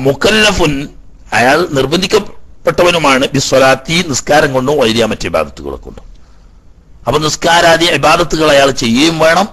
മുക്കല്ലഫുൻ അയാൾ നിർബന്ധിക്കപ്പെട്ടവനുമാണ് ബിസ്വലാത്തി നിസ്കാരം കൊണ്ടും വൈദ്യ മറ്റു ഇബാദത്തുകളെ കൊണ്ടും. അപ്പൊ നിസ്കാരാദി ഇബാദത്തുകൾ അയാൾ ചെയ്യുകയും വേണം.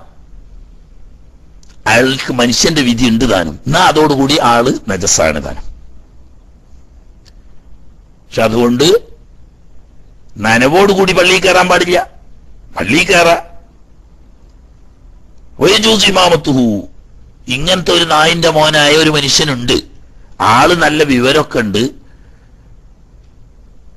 അയാൾക്ക് മനുഷ്യന്റെ വിധി ഉണ്ട് താനും. എന്നാ അതോടുകൂടി ആൾ നജസ്സാണ് താനും. പക്ഷെ അതുകൊണ്ട് നനവോടുകൂടി പള്ളിയിൽ കയറാൻ പാടില്ല. പള്ളിയിൽ കയറാ വയജൂസ് ഇമാമത്തുഹു. ഇങ്ങനത്തെ ഒരു നായിന്റെ മോനായ ഒരു മനുഷ്യനുണ്ട്. ആൾ നല്ല വിവരമൊക്കെ ഉണ്ട്.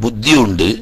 ബുദ്ധിയുണ്ട്.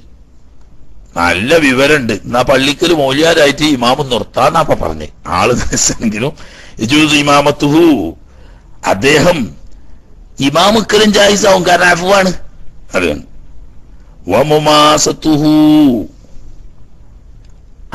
നല്ല വിവരമുണ്ട്. എന്നാ പള്ളിക്കൽ മോലിയാരായിട്ട് ഇമാമ് നിർത്താന്നാപ്പ പറഞ്ഞേ. ആൾ എങ്കിലും യജൂസ് ഇമാമത്തുഹു. അദ്ദേഹം ഇമാമുക്കലും ജായിസാവും. കാരണം അഫുവാണ്. അതെ വമുമാസത്തുഹു.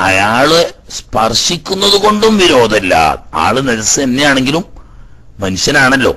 അയാൾ സ്പർശിക്കുന്നത് കൊണ്ടും വിരോധമില്ല. ആൾ നെൽസ് തന്നെയാണെങ്കിലും മനുഷ്യനാണല്ലോ.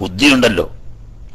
ബുദ്ധിയുണ്ടല്ലോ.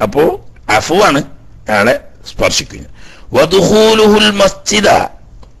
അപ്പോ അഫുവാണ് അയാളെ സ്പർശിക്കുന്നത്. വധുഹൂലുഹുൽ മസ്ജിദ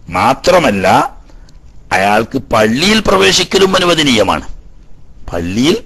മാത്രമല്ല അയാൾക്ക് പള്ളിയിൽ പ്രവേശിക്കലും അനുവദനീയമാണ്. പള്ളിയിൽ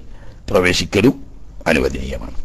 പ്രവേശിക്കലും അനുവദനീയമാണ്.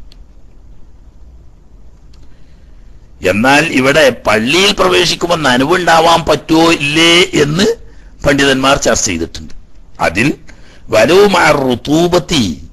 എന്നാൽ ഇവിടെ പള്ളിയിൽ പ്രവേശിക്കുമ്പോൾ നനവുണ്ടാവാൻ പറ്റുമോ ഇല്ലേ എന്ന് പണ്ഡിതന്മാർ ചർച്ച ചെയ്തിട്ടുണ്ട്. അതിൽ വലവുമാറുത്തൂപത്തി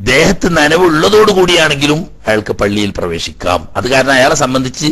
ദേഹത്ത് നനവുള്ളതോടു കൂടിയാണെങ്കിലും അയാൾക്ക് പള്ളിയിൽ പ്രവേശിക്കാം. അത് കാരണം അയാളെ സംബന്ധിച്ച്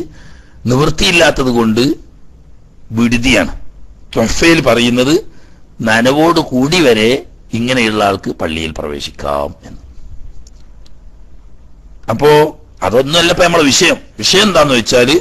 നിവൃത്തിയില്ലാത്തത് കൊണ്ട് വിടുതിയാണ്. തൊഫയിൽ പറയുന്നത് നനവോട് കൂടി വരെ ഇങ്ങനെയുള്ള ആൾക്ക് പള്ളിയിൽ പ്രവേശിക്കാം എന്ന്. അപ്പോ അതൊന്നുമല്ല ഇപ്പൊ നമ്മളെ വിഷയം. വിഷയം എന്താന്ന് വെച്ചാൽ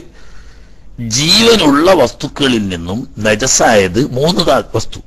ജീവനുള്ള വസ്തുക്കളിൽ നിന്നും നജസായത് മൂന്ന് വസ്തു.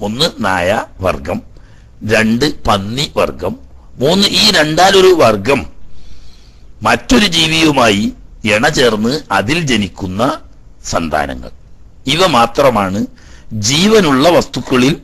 ഒന്ന് നായ വർഗം രണ്ട് പന്നി വർഗം. മൂന്ന് ഈ രണ്ടാലൊരു വർഗം മറ്റൊരു ജീവിയുമായി ഇണ ചേർന്ന് അതിൽ ജനിക്കുന്ന സന്താനങ്ങൾ. ഇവ മാത്രമാണ് ജീവനുള്ള വസ്തുക്കളിൽ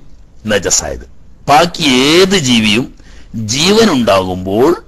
നജസായത്. ബാക്കി ഏത് ജീവിയും ജീവനുണ്ടാകുമ്പോൾ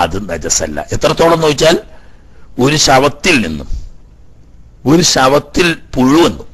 അത് നജസല്ല. എത്രത്തോളം എന്ന് വെച്ചാൽ ഒരു ശവത്തിൽ നിന്നും ഒരു ശവത്തിൽ പുഴുവെന്നും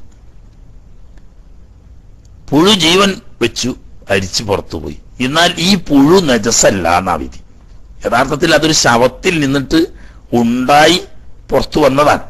പുഴു ജീവൻ വെച്ചു അരിച്ചു പുറത്തുപോയി എന്നാൽ ഈ പുഴു നജസല്ല എന്നാ വിധി. യഥാർത്ഥത്തിൽ അതൊരു ശവത്തിൽ നിന്നിട്ട് ഉണ്ടായി പുറത്തു വന്നതാണ്.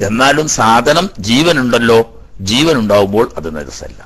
എന്നാലും സാധനം ജീവനുണ്ടല്ലോ ജീവൻ ഉണ്ടാവുമ്പോൾ അത് നജസല്ല.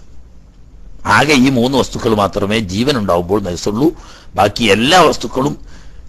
ആകെ ഈ മൂന്ന് വസ്തുക്കൾ മാത്രമേ ജീവൻ ഉണ്ടാവുമ്പോൾ നജസുള്ളൂ. ബാക്കി എല്ലാ വസ്തുക്കളും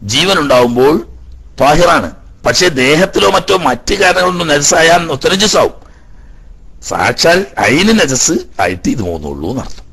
ജീവൻ ഉണ്ടാവുമ്പോൾ താഹിറാണ് പക്ഷെ ദേഹത്തിലോ മറ്റോ മറ്റു കാരണങ്ങളൊന്നും നജസായാൽ നജസാവും സാക്ഷാൽ അയിന് നജസ് ആയിട്ട് ഇത് പോകുന്നുള്ളൂ എന്നർത്ഥം.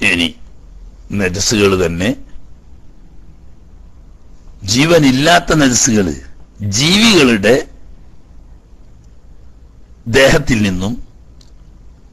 ഇനി നജസ്സുകൾ തന്നെ ജീവനില്ലാത്ത നജസ്സുകൾ ജീവികളുടെ ദേഹത്തിൽ നിന്നും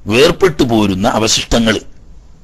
വേർപെട്ടു പോരുന്ന അവശിഷ്ടങ്ങൾ.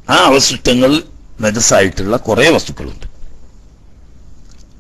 ആ അവശിഷ്ടങ്ങൾ നജസായിട്ടുള്ള കുറെ വസ്തുക്കളുണ്ട്.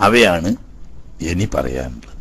അവയാണ് ഇനി പറയാനുള്ളത്.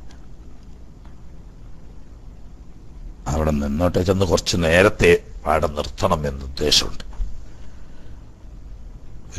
അവിടെ നിന്നോട്ടെ ചെന്ന് കുറച്ച് നേരത്തെ പാഠം നിർത്തണം എന്ന് ഉദ്ദേശമുണ്ട്.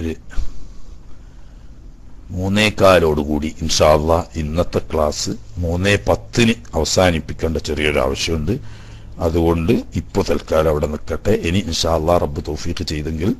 ഒരു മൂന്നേക്കാലോടുകൂടി ഇൻഷാല്ല ഇന്നത്തെ ക്ലാസ് മൂന്നേ പത്തിന് അവസാനിപ്പിക്കേണ്ട ചെറിയൊരു ആവശ്യമുണ്ട്. അതുകൊണ്ട് ഇപ്പൊ തൽക്കാലം അവിടെ നിൽക്കട്ടെ. ഇനി ഇൻഷാല്ല റബ്ബ് തോഫീക്ക് ചെയ്തെങ്കിൽ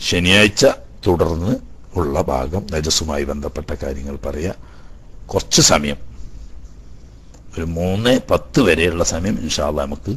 ശനിയാഴ്ച തുടർന്ന് ഉള്ള ഭാഗം നജസുമായി ബന്ധപ്പെട്ട കാര്യങ്ങൾ പറയാ. കുറച്ച് സമയം. ഒരു മൂന്ന് പത്ത് വരെയുള്ള സമയം ഇൻഷാല്ല നമുക്ക്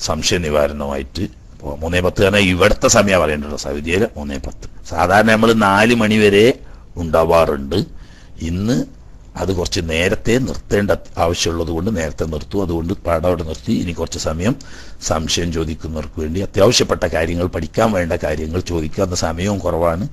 സംശയ നിവാരണമായിട്ട് മൂന്നേ പത്ത് കാരണം ഇവിടുത്തെ സമയം പറയേണ്ടത്. സൗദിയിലെ മൂന്നേ പത്ത്. സാധാരണ നമ്മൾ നാല് മണി വരെ ഉണ്ടാവാറുണ്ട്. ഇന്ന് അത് കുറച്ച് നേരത്തെ നിർത്തേണ്ട ആവശ്യമുള്ളത് കൊണ്ട് നേരത്തെ നിർത്തും. അതുകൊണ്ട് പാഠം അവിടെ നിർത്തി. ഇനി കുറച്ച് സമയം സംശയം ചോദിക്കുന്നവർക്ക് വേണ്ടി അത്യാവശ്യപ്പെട്ട കാര്യങ്ങൾ പഠിക്കാൻ വേണ്ട കാര്യങ്ങൾ ചോദിക്കാവുന്ന സമയവും കുറവാണ്.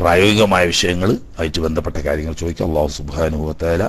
പ്രായോഗികമായ വിഷയങ്ങൾ ആയിട്ട് ബന്ധപ്പെട്ട കാര്യങ്ങൾ ചോദിക്കാം അള്ളാഹു സുബാനുഭവത്തേല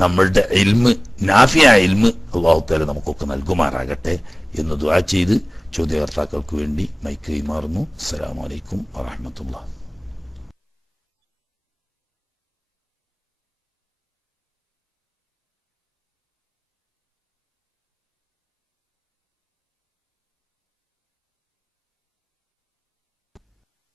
നമ്മളുടെ ഇൽമ് നാഫിയായ ഇൽമ് അള്ളാഹുത്തേല നമുക്കൊക്കെ നൽകുമാറാകട്ടെ എന്ന് ദുആ ചെയ്ത് ചോദ്യകർത്താക്കൾക്ക് വേണ്ടി മൈക്ക് കൈമാറുന്നു അസ്സലാമലൈക്കും വറഹമത്തുള്ള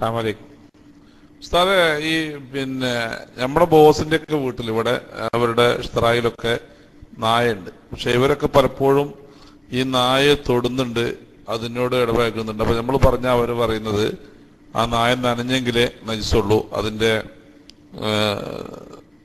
അസ്സാമലൈക്കും ഈ പിന്നെ നമ്മുടെ ബോസിന്റെ ഒക്കെ വീട്ടിൽ ഇവിടെ അവരുടെ ഇഷ്തറായിലൊക്കെ നായുണ്ട് പക്ഷെ ഇവരൊക്കെ പലപ്പോഴും ഈ നായ തൊടുന്നുണ്ട് അതിനോട് ഇടപഴകുന്നുണ്ട്. അപ്പൊ നമ്മൾ പറഞ്ഞ അവർ പറയുന്നത് ആ നായ നനഞ്ഞെങ്കിലേ നജിച്ചുള്ളൂ അതിന്റെ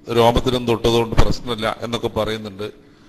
രോമത്തിനും തൊട്ടതുകൊണ്ട് പ്രശ്നമില്ല എന്നൊക്കെ പറയുന്നുണ്ട്.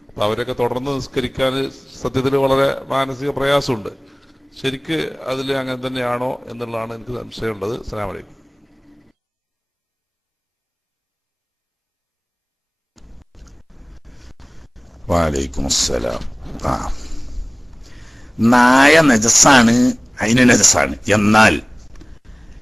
അപ്പൊ അവരൊക്കെ തുടർന്ന് നിസ്കരിക്കാൻ സത്യത്തിൽ വളരെ മാനസിക പ്രയാസമുണ്ട്. ശരിക്ക് അതിൽ അങ്ങനെ തന്നെയാണോ എന്നുള്ളതാണ് എനിക്ക് സംശയമുള്ളത്. അസ്സലാമു അലൈക്കും. വാലൈക്കും അസ്സലാം. ആ. നായ നജസാണ് അതിന് നജസാണ് എന്നാൽ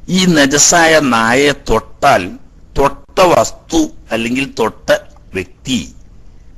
ഈ നജസായ നായയെ തൊട്ടാൽ തൊട്ട വസ്തു അല്ലെങ്കിൽ തൊട്ട വ്യക്തി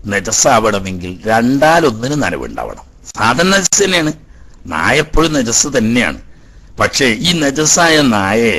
നജസ്സാവണമെങ്കിൽ രണ്ടാലൊന്നിന് നനവുണ്ടാവണം. സാധന നജസ് തന്നെയാണ്. നായ എപ്പോഴും നജസ് തന്നെയാണ്. പക്ഷേ ഈ നജസ്സായ നായയെ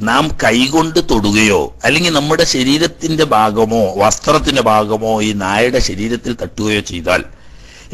നാം കൈകൊണ്ട് തൊടുകയോ അല്ലെങ്കിൽ നമ്മുടെ ശരീരത്തിന്റെ ഭാഗമോ വസ്ത്രത്തിന്റെ ഭാഗമോ ഈ നായയുടെ ശരീരത്തിൽ തട്ടുകയോ ചെയ്താൽ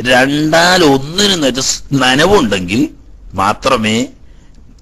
രണ്ടാൽ ഒന്നിന് നജസ് നനവുണ്ടെങ്കിൽ മാത്രമേ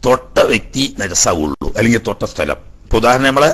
തൊട്ട വ്യക്തി നജസ്സാവുള്ളൂ അല്ലെങ്കിൽ തൊട്ട സ്ഥലം. ഇപ്പൊ ഉദാഹരണം നമ്മളെ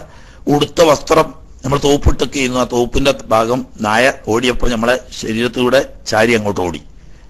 ഉടുത്ത വസ്ത്രം നമ്മൾ തോപ്പിട്ടൊക്കെ ചെയ്യുന്നു ആ തോപ്പിന്റെ ഭാഗം നായ ഓടിയപ്പോൾ നമ്മളെ ശരീരത്തിലൂടെ ചാരി അങ്ങോട്ട് ഓടി.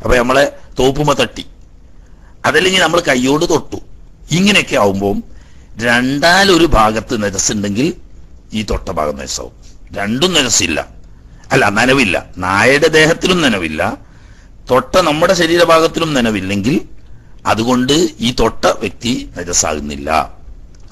അപ്പൊ നമ്മളെ തോപ്പുമ തട്ടി. അതല്ലെങ്കിൽ നമ്മൾ കൈയോട് തൊട്ടു. ഇങ്ങനെയൊക്കെ ആവുമ്പോൾ രണ്ടാലൊരു ഭാഗത്ത് നിരസുണ്ടെങ്കിൽ ഈ തൊട്ട ഭാഗം നിരസാവും. രണ്ടും നിരസില്ല. അല്ല നനവില്ല. നായയുടെ ദേഹത്തിലും നനവില്ല. തൊട്ട നമ്മുടെ ശരീരഭാഗത്തിലും നനവില്ലെങ്കിൽ അതുകൊണ്ട് ഈ തൊട്ട വ്യക്തി നിരസാകുന്നില്ല.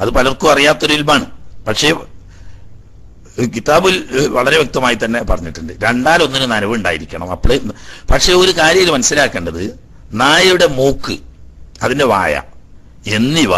അത് പലർക്കും അറിയാത്തൊരു ഇൽമാണ്. പക്ഷേ കിതാബിൽ വളരെ വ്യക്തമായി തന്നെ പറഞ്ഞിട്ടുണ്ട്. രണ്ടാലൊന്നിന് നനവുണ്ടായിരിക്കണം അപ്പോൾ പക്ഷേ ഒരു കാര്യം മനസ്സിലാക്കേണ്ടത് നായയുടെ മൂക്ക് അതിന്റെ വായ എന്നിവ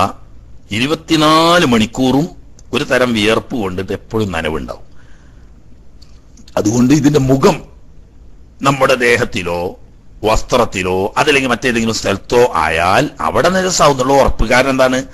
ഇരുപത്തിനാല് മണിക്കൂറും ഒരു തരം വിയർപ്പ് കൊണ്ടിട്ട് എപ്പോഴും നനവുണ്ടാവും. അതുകൊണ്ട് ഇതിന്റെ മുഖം നമ്മുടെ ദേഹത്തിലോ വസ്ത്രത്തിലോ അതല്ലെങ്കിൽ മറ്റേതെങ്കിലും സ്ഥലത്തോ ആയാൽ അവിടെ നിരസാവുന്നുള്ള ഉറപ്പ്. കാരണം എന്താണ്?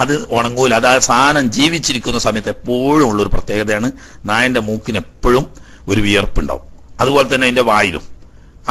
അത് ഉണങ്ങൂല. അത് ആ സാധനം ജീവിച്ചിരിക്കുന്ന സമയത്ത് എപ്പോഴും ഉള്ള ഒരു പ്രത്യേകതയാണ് നായന്റെ മൂക്കിന് എപ്പോഴും ഒരു വിയർപ്പുണ്ടാവും. അതുപോലെ തന്നെ അതിന്റെ വായിലും.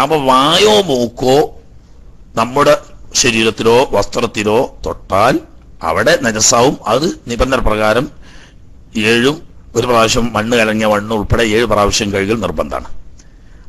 അപ്പൊ വായോ മൂക്കോ നമ്മുടെ ശരീരത്തിലോ വസ്ത്രത്തിലോ തൊട്ടാൽ അവിടെ നജസാവും. അത് നിബന്ധന പ്രകാരം ഏഴും ഒരു പ്രാവശ്യം മണ്ണ് കലങ്ങിയ മണ്ണ് ഉൾപ്പെടെ ഏഴ് പ്രാവശ്യം കഴുകൽ നിർബന്ധമാണ്.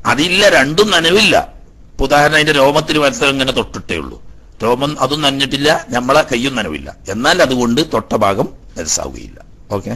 അതില്ല രണ്ടും നനവില്ല. ഉദാഹരണം അതിന്റെ രോമത്തിന് മത്സരം ഇങ്ങനെ തൊട്ടിട്ടേ ഉള്ളൂ. രോമം അതും നനഞ്ഞിട്ടില്ല നമ്മളെ കയ്യും നനവില്ല. എന്നാൽ അതുകൊണ്ട് തൊട്ട ഭാഗം നരസാവുകയില്ല ഓക്കെ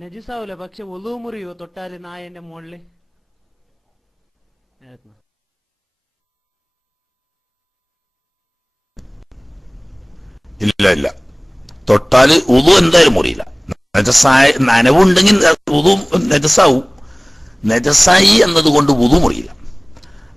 നജിസാവൂല? പക്ഷെ ഒതുവ് മുറിയോ തൊട്ടാൽ നായന്റെ മുകളിൽ? ഇല്ല തൊട്ടാൽ ഉതു എന്തായാലും മുറിയില്ല. നജസായ നനവുണ്ടെങ്കിൽ ഉതു നജസാവും. നജസായി എന്നതുകൊണ്ട് ഉതു മുറിയില്ല.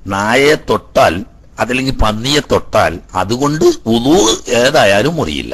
നായയെ തൊട്ടാൽ അതല്ലെങ്കിൽ പന്നിയെ തൊട്ടാൽ അതുകൊണ്ട് ഉതു ഏതായാലും മുറിയില്ല.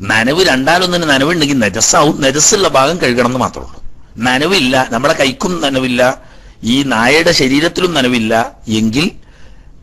നനവ് രണ്ടാലൊന്നിന് നനവുണ്ടെങ്കിൽ നജസാവും. നജസ്സുള്ള ഭാഗം കഴുകണം എന്ന് മാത്രമേ ഉള്ളൂ നനവില്ല നമ്മുടെ കൈക്കും നനവില്ല ഈ നായയുടെ ശരീരത്തിലും നനവില്ല എങ്കിൽ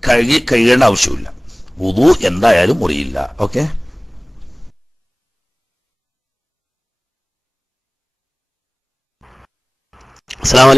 കഴുകി കഴുകേണ്ട ആവശ്യമില്ല. ഉതു എന്തായാലും മുറിയില്ല. ഓക്കെ? അസ്സാം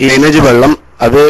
ഡ്രൈനേജ് വെള്ളം അത്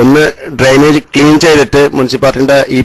ഒന്ന് ഡ്രൈനേജ് ക്ലീൻ ചെയ്തിട്ട് മുനിസിപ്പാലിറ്റിന്റെ ഈ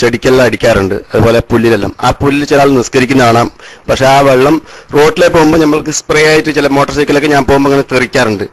ചെടിക്കെല്ലാം അടിക്കാറുണ്ട്. അതുപോലെ പുല്ലിലെല്ലാം. ആ പുല്ലിൽ ചില ആൾ നിസ്കരിക്കുന്ന കാണാം. പക്ഷെ ആ വെള്ളം റോഡിലെ പോകുമ്പോൾ നമ്മൾക്ക് സ്പ്രേ ആയിട്ട് ചില മോട്ടോർ സൈക്കിളൊക്കെ ഞാൻ പോകുമ്പോൾ അങ്ങനെ തെറിക്കാറുണ്ട്.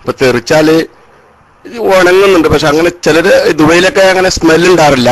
അപ്പൊ തെറിച്ചാൽ ഉണങ്ങുന്നുണ്ട്. പക്ഷെ അങ്ങനെ ചിലർ ദുബൈയിലൊക്കെ അങ്ങനെ സ്മെല്ലുണ്ടാറില്ല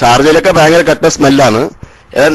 ഷാർജയിലൊക്കെ ഭയങ്കര കട്ട സ്മെല്ലാണ്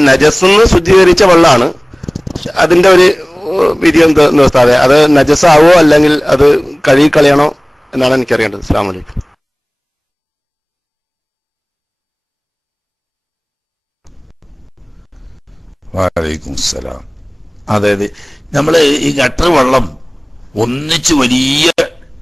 നജസ്ന്ന് ശുദ്ധീകരിച്ച വെള്ളമാണ് അതിന്റെ ഒരു വിധി എന്താ ഉസ്താദെ? അത് നജസാവോ അല്ലെങ്കിൽ അത് കഴുകി കളയണോ എന്നാണ് എനിക്കറിയേണ്ടത്. അസ്സാം വലൈക്കും വാലൈക്കും സലാം. അതെ അതെ നമ്മൾ ഈ ഗട്ടർ വെള്ളം ഒന്നിച്ച് വലിയ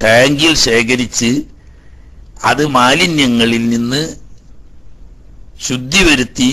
ടാങ്കിൽ ശേഖരിച്ച് അത് മാലിന്യങ്ങളിൽ നിന്ന് ശുദ്ധി വരുത്തി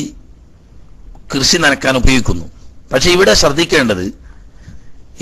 കൃഷി നനക്കാൻ ഉപയോഗിക്കുന്നു. പക്ഷെ ഇവിടെ ശ്രദ്ധിക്കേണ്ടത്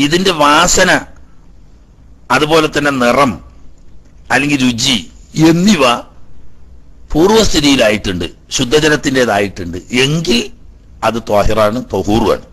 ഇതിന്റെ വാസന അതുപോലെ തന്നെ നിറം അല്ലെങ്കിൽ രുചി എന്നിവ പൂർവസ്ഥിതിയിലായിട്ടുണ്ട് ശുദ്ധജലത്തിന്റെതായിട്ടുണ്ട്. എങ്കിൽ അത് തോഹിറാണ് തൊഹൂറുമാണ്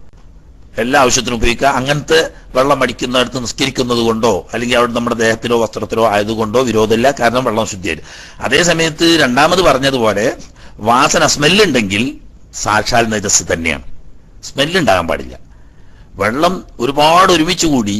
എല്ലാ ആവശ്യത്തിനും ഉപയോഗിക്കുക അങ്ങനത്തെ വെള്ളം അടിക്കുന്നിടത്ത് നിസ്കരിക്കുന്നത് കൊണ്ടോ അല്ലെങ്കിൽ അവിടെ നമ്മുടെ ദേഹത്തിലോ വസ്ത്രത്തിലോ ആയതുകൊണ്ടോ വിരോധമില്ല. കാരണം വെള്ളം ശുദ്ധിയായി അതേ സമയത്ത് രണ്ടാമത് പറഞ്ഞതുപോലെ വാസന സ്മെല്ലുണ്ടെങ്കിൽ സാക്ഷാൽ നജസ് തന്നെയാണ്. സ്മെല്ലുണ്ടാകാൻ പാടില്ല. വെള്ളം ഒരുപാട് ഒരുമിച്ച് കൂടി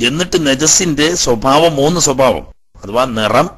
എന്നിട്ട് നജസിന്റെ സ്വഭാവം മൂന്ന് സ്വഭാവം അഥവാ നിറം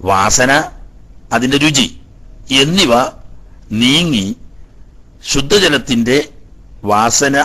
വാസന അതിന്റെ രുചി എന്നിവ നീങ്ങി ശുദ്ധജലത്തിന്റെ വാസന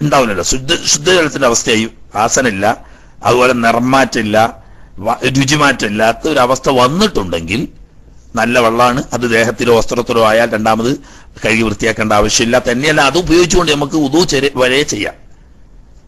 ഉണ്ടാവില്ലല്ലോ. ശുദ്ധ ശുദ്ധജലത്തിന്റെ അവസ്ഥയായി വാസന ഇല്ല അതുപോലെ നിറം മാറ്റമില്ല രുചി മാറ്റില്ലാത്ത ഒരു അവസ്ഥ വന്നിട്ടുണ്ടെങ്കിൽ നല്ല വെള്ളമാണ്. അത് ദേഹത്തിലോ വസ്ത്രത്തിലോ ആയാൽ രണ്ടാമത് കഴുകി വൃത്തിയാക്കേണ്ട ആവശ്യമില്ല. തന്നെയല്ല അത് ഉപയോഗിച്ചുകൊണ്ട് നമുക്ക് ഉദു വരെ ചെയ്യാം.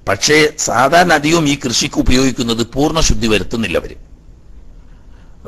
പക്ഷേ സാധാരണ അധികവും ഈ കൃഷിക്ക് ഉപയോഗിക്കുന്നത് പൂർണ ശുദ്ധി വരുത്തുന്നില്ല അവർ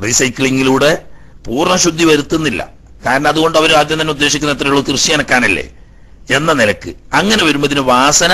റീസൈക്ലിങ്ങിലൂടെ പൂർണ ശുദ്ധി വരുത്തുന്നില്ല. കാരണം അതുകൊണ്ട് അവർ ആദ്യം തന്നെ ഉദ്ദേശിക്കുന്ന എത്രയുള്ളൂ കൃഷി അനക്കാനല്ലേ എന്ന നിലയ്ക്ക്. അങ്ങനെ വരുമ്പോൾ ഇതിന് വാസന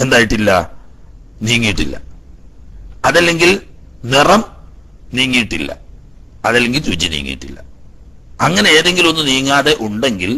എന്തായിട്ടില്ല? നീങ്ങിയിട്ടില്ല. അതല്ലെങ്കിൽ നിറം നീങ്ങിയിട്ടില്ല. അതല്ലെങ്കിൽ രുചി നീങ്ങിയിട്ടില്ല. അങ്ങനെ ഏതെങ്കിലും ഒന്ന് നീങ്ങാതെ ഉണ്ടെങ്കിൽ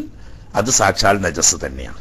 അത് സാക്ഷാൽ നജസ് തന്നെയാണ്.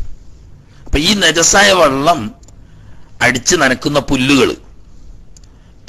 അപ്പൊ ഈ നജസായ വെള്ളം അടിച്ച് നനക്കുന്ന പുല്ലുകൾ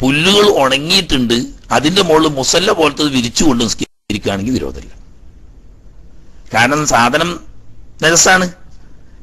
പുല്ലുകൾ ഉണങ്ങിയിട്ടുണ്ട് അതിന്റെ മുകളിൽ മുസല്ല പോലത്തെ വിരിച്ചുകൊണ്ട് നിസ്കരിക്കുകയാണെങ്കിൽ വിരോധമില്ല. കാരണം സാധനം നജസാണ്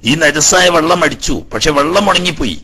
ഈ നജസായ വെള്ളം അടിച്ചു പക്ഷെ വെള്ളം ഉണങ്ങിപ്പോയി.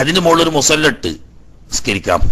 അതിന്റെ മുകളിൽ ഒരു മുസല്ലിട്ട് നിസ്കരിക്കാം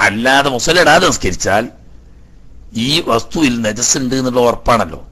അല്ലാതെ മുസലിടാതെ നിസ്കരിച്ചാൽ ഈ വസ്തുവിൽ നജസ് ഉണ്ട് എന്നുള്ള ഉറപ്പാണല്ലോ.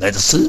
നജസ്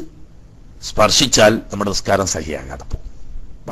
സ്പർശിച്ചാൽ നമ്മുടെ നിസ്കാരം സഹിയാകാതെ പോകും.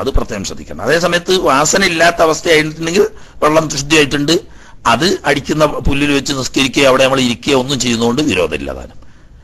അത് പ്രത്യേകം ശ്രദ്ധിക്കണം. അതേ സമയത്ത് വാസന ഇല്ലാത്ത അവസ്ഥയായിട്ടുണ്ടെങ്കിൽ വെള്ളം ശുദ്ധിയായിട്ടുണ്ട്. അത് അടിക്കുന്ന പുല്ലിൽ വെച്ച് നിസ്കരിക്കുക അവിടെ നമ്മൾ ഇരിക്കുക ഒന്നും ചെയ്യുന്നതുകൊണ്ട് വിരോധമില്ല താനും.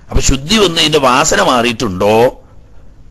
അപ്പൊ ശുദ്ധി വന്ന് ഇതിന്റെ വാസന മാറിയിട്ടുണ്ടോ?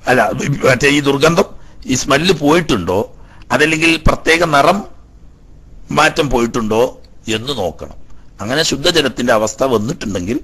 അല്ല മറ്റേ ഈ ദുർഗന്ധം ഈ സ്മെല്ല് പോയിട്ടുണ്ടോ? അതല്ലെങ്കിൽ പ്രത്യേക നിറം മാറ്റം പോയിട്ടുണ്ടോ എന്ന് നോക്കണം. അങ്ങനെ ശുദ്ധജലത്തിന്റെ അവസ്ഥ വന്നിട്ടുണ്ടെങ്കിൽ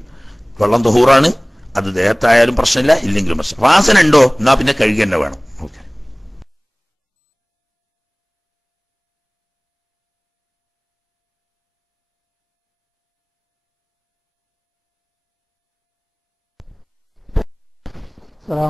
വെള്ളം തൊഹൂറാണ് അത് ദേഹത്തായാലും പ്രശ്നമില്ല ഇല്ലെങ്കിലും പ്രശ്നം. വാസന ഉണ്ടോ? എന്നാ പിന്നെ കഴുകി തന്നെ വേണം. ഓക്കെ.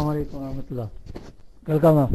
വലൈക്കും വാഹമത്തുള്ള കേൾക്കാമോ?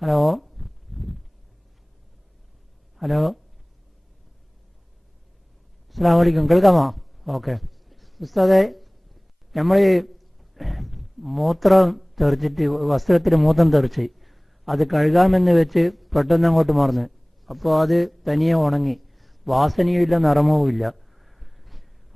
ഹലോ? ഹലോ. അസ്സാം വലൈക്കും കേൾക്കാമോ? ഓക്കെ. ഉസ്താദെ നമ്മൾ മൂത്രം തെറിച്ചിട്ട് വസ്ത്രത്തിൽ മൂത്രം തെറിച്ച് അത് കഴുകാമെന്ന് വെച്ച് പെട്ടെന്ന് അങ്ങോട്ട് മറന്ന്. അപ്പോൾ അത് തനിയെ ഉണങ്ങി. വാസനയും ഇല്ല നിറമവും ഇല്ല.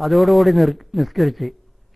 അതോടുകൂടി നിർ- നിസ്കരിച്ച്.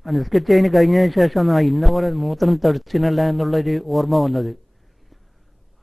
ആ നിസ്കരിച്ചതിന് കഴിഞ്ഞതിന് ശേഷം ആ ഇന്ന പോലെ മൂത്രം തെറിച്ചിനല്ല എന്നുള്ളൊരു ഓർമ്മ വന്നത്.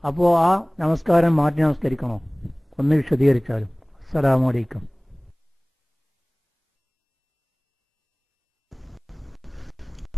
അപ്പോൾ ആ നമസ്കാരം മാറ്റി നമസ്കരിക്കണോ? ഒന്ന് വിശദീകരിച്ചാലും. അസ്സലാമലൈക്കും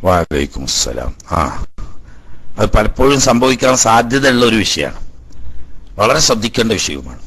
വാലൈക്കും അസ്സലാം ആ അത് പലപ്പോഴും സംഭവിക്കാൻ സാധ്യതയുള്ള ഒരു വിഷയമാണ്. വളരെ ശ്രദ്ധിക്കേണ്ട വിഷയവുമാണ്.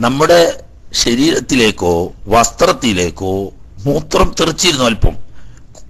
നമ്മുടെ ശരീരത്തിലേക്കോ വസ്ത്രത്തിലേക്കോ മൂത്രം തെറിച്ചിരുന്നു അല്പം.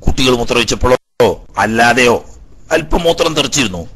കുട്ടികൾ മൂത്രമൊഴിച്ചപ്പോഴോ അല്ലാതെയോ അല്പം മൂത്രം തെറിച്ചിരുന്നു.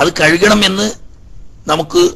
അത് കഴുകണം എന്ന് നമുക്ക്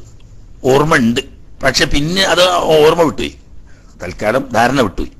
ഓർമ്മ ഉണ്ട് പക്ഷെ പിന്നെ അത് ഓർമ്മ വിട്ടുപോയി. തൽക്കാലം ധാരണ വിട്ടുപോയി.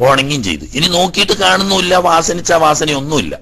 ഓണങ്ങിയും ചെയ്തു. ഇനി നോക്കിയിട്ട് കാണുന്നുമില്ല വാസനിച്ച വാസനയൊന്നുമില്ല.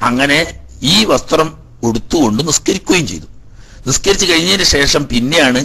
അങ്ങനെ ഈ വസ്ത്രം ഉടുത്തുകൊണ്ട് നിസ്കരിക്കുകയും ചെയ്തു. നിസ്കരിച്ചു കഴിഞ്ഞതിന് ശേഷം പിന്നെയാണ്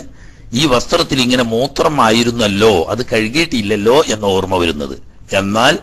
ഈ വസ്ത്രത്തിൽ ഇങ്ങനെ മൂത്രമായിരുന്നല്ലോ അത് കഴുകിയിട്ടില്ലല്ലോ എന്ന ഓർമ്മ വരുന്നത്. എന്നാൽ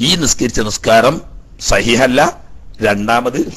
ഈ നിസ്കരിച്ച നിസ്കാരം സഹിഹല്ല. രണ്ടാമത്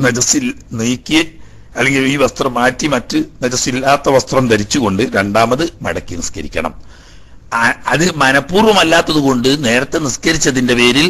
നജസിൽ നീക്കി അല്ലെങ്കിൽ ഈ വസ്ത്രം മാറ്റി മറ്റ് നജസില്ലാത്ത വസ്ത്രം ധരിച്ചുകൊണ്ട് രണ്ടാമത് മടക്കി നിസ്കരിക്കണം. അത് മനഃപൂർവമല്ലാത്തത് കൊണ്ട് നേരത്തെ നിസ്കരിച്ചതിന്റെ പേരിൽ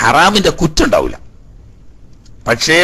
ഹറാമിന്റെ കുറ്റുണ്ടാവില്ല. പക്ഷേ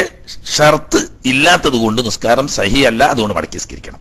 ഷർത്ത് ഇല്ലാത്തത് കൊണ്ട് നിസ്കാരം സഹിയല്ല അതുകൊണ്ട് മടക്കി നിസ്കരിക്കണം.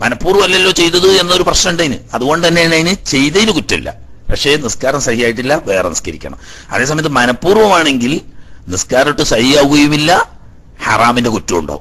മനഃപൂർവം അല്ലല്ലോ ചെയ്തത് എന്നൊരു പ്രശ്നം ഉണ്ടതിന് അതുകൊണ്ട് തന്നെയാണ് അതിന് ചെയ്തതിന് കുറ്റമില്ല. പക്ഷേ നിസ്കാരം സഹിയായിട്ടില്ല വേറെ നിസ്കരിക്കണം. അതേസമയത്ത് മനഃപൂർവമാണെങ്കിൽ നിസ്കാരം ഇട്ട് സഹിയാവുകയുമില്ല ഹറാമിന്റെ കുറ്റം ഉണ്ടാവും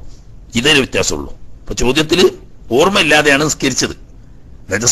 ഇതേ ഒരു വ്യത്യാസമുള്ളൂ. അപ്പൊ ചോദ്യത്തിൽ ഓർമ്മയില്ലാതെയാണ് നിസ്കരിച്ചത്.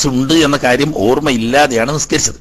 ഉണ്ട് എന്ന കാര്യം ഓർമ്മയില്ലാതെയാണ് നിസ്കരിച്ചത്.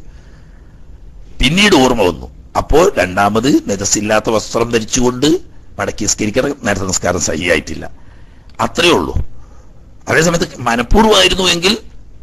പിന്നീട് ഓർമ്മ വന്നു. അപ്പോൾ രണ്ടാമത് നജസില്ലാത്ത വസ്ത്രം ധരിച്ചുകൊണ്ട് മടക്കി നിസ്കരിക്കണം നേരത്തെ നിസ്കാരം സഹിയായിട്ടില്ല. അത്രയേ ഉള്ളൂ. അതേസമയത്ത് മനഃപൂർവമായിരുന്നു എങ്കിൽ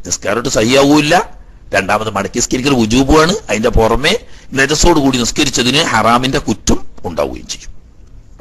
നിസ്കാരമായിട്ട് സഹിയാവൂല്ല രണ്ടാമത് മടക്കി നിസ്കരിക്കൽ ഉജൂബുമാണ് അതിന്റെ പുറമെ നജസോട് കൂടി നിസ്കരിച്ചതിന് ഹറാമിന്റെ കുറ്റം ഉണ്ടാവുകയും ചെയ്യും.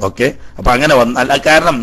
ഓക്കെ? അപ്പൊ അങ്ങനെ വന്നാൽ കാരണം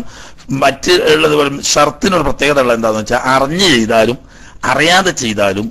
മറ്റ് ഉള്ളത് ഷർത്തിനൊരു പ്രത്യേകത ഉള്ളത് എന്താണെന്ന് വെച്ചാൽ അറിഞ്ഞു ചെയ്താലും അറിയാതെ ചെയ്താലും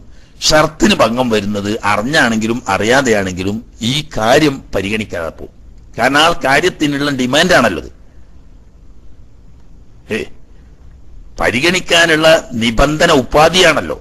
ഷർത്തിന് ഭംഗം വരുന്നത് അറിഞ്ഞാണെങ്കിലും അറിയാതെയാണെങ്കിലും ഈ കാര്യം പരിഗണിക്കാതെ പോകും. കാരണം ആ കാര്യത്തിനുള്ള ഡിമാൻഡാണല്ലോ ആണല്ലോ ഏ പരിഗണിക്കാനുള്ള നിബന്ധന ഉപാധിയാണല്ലോ.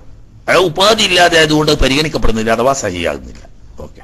ആ ഉപാധി ഇല്ലാതെ ആയതുകൊണ്ട് പരിഗണിക്കപ്പെടുന്നില്ല അഥവാ സഹിയാകുന്നില്ല. ഓക്കെ.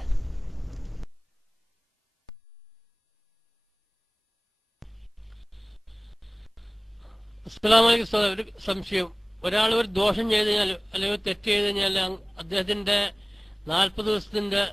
അസ്സലാമലൈക്കും ഒരു സംശയം. ഒരാൾ ഒരു ദോഷം ചെയ്തു കഴിഞ്ഞാൽ അല്ലെങ്കിൽ തെറ്റ് ചെയ്തു കഴിഞ്ഞാൽ അദ്ദേഹത്തിന്റെ നാൽപ്പത് ദിവസത്തിന്റെ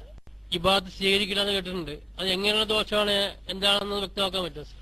ഇബാദത്ത് സ്വീകരിക്കില്ല എന്ന് കേട്ടിട്ടുണ്ട്. അത് എങ്ങനെയുള്ള ദോഷമാണ്? എന്താണെന്ന് വ്യക്തമാക്കാൻ പറ്റും സർ?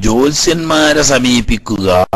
ജ്യോത്സ്യന്മാരെ സമീപിക്കുക.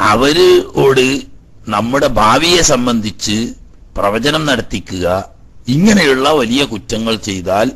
അവരോട് നമ്മുടെ ഭാവിയെ സംബന്ധിച്ച് പ്രവചനം നടത്തിക്കുക ഇങ്ങനെയുള്ള വലിയ കുറ്റങ്ങൾ ചെയ്താൽ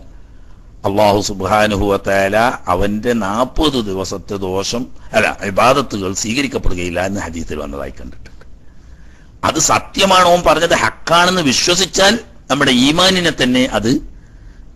അള്ളാഹു സുബാനുഹുവത്തേല അവന്റെ നാൽപ്പത് ദിവസത്തെ ദോഷം അല്ല ഇബാദത്തുകൾ സ്വീകരിക്കപ്പെടുകയില്ല എന്ന് ഹദീസിൽ വന്നതായി കണ്ടിട്ടുണ്ട്. അത് സത്യമാണോ പറഞ്ഞത് ഹക്കാണെന്ന് വിശ്വസിച്ചാൽ നമ്മുടെ ഈമാനിനെ തന്നെ അത്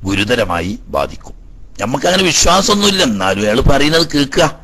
ഗുരുതരമായി ബാധിക്കും. നമുക്കങ്ങനെ വിശ്വാസമൊന്നുമില്ല. എന്നാലും അയാൾ പറയുന്നത് കേൾക്കുക.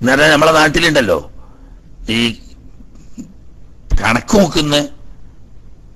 എന്നാലും നമ്മളെ നാട്ടിലുണ്ടല്ലോ. ഈ കണക്ക് നോക്കുന്ന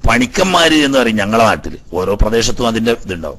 പണിക്കന്മാര് എന്ന് പറയും ഞങ്ങളെ നാട്ടിൽ ഓരോ പ്രദേശത്തും അതിന്റെ ഇതുണ്ടാവും.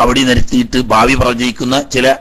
കബഡി നിരത്തിയിട്ട് ഭാവി പ്രവചിക്കുന്ന ചില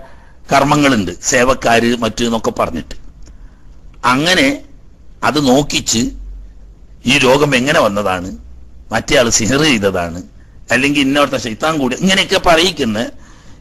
കർമ്മങ്ങളുണ്ട്. സേവക്കാര് മറ്റു എന്നൊക്കെ പറഞ്ഞിട്ട്. അങ്ങനെ അത് നോക്കിച്ച് ഈ രോഗം എങ്ങനെ വന്നതാണ്? മറ്റേ ആൾ സിഹർ ചെയ്തതാണ്. അല്ലെങ്കിൽ ഇന്നവിടുത്തെ ശൈത്താൻ കൂടി. ഇങ്ങനെയൊക്കെ പറയിക്കുന്ന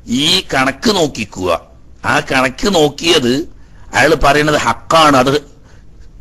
ഈ കണക്ക് നോക്കിക്കുക. ആ കണക്ക് നോക്കിയത് അയാൾ പറയുന്നത് ഹക്കാണ്. അത്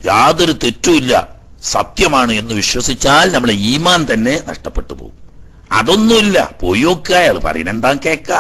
യാതൊരു തെറ്റുമില്ല സത്യമാണ് എന്ന് വിശ്വസിച്ചാൽ നമ്മളെ ഈമാൻ തന്നെ നഷ്ടപ്പെട്ടു പോകും. അതൊന്നുമില്ല. പോയി നോക്കുക അയാൾ പറയുന്നെന്താ കേക്ക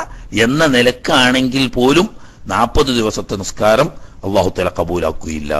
എന്ന നിലക്കാണെങ്കിൽ പോലും നാൽപ്പത് ദിവസത്തെ നിസ്കാരം അള്ളാഹുത്തല കബൂലാക്കുകയില്ല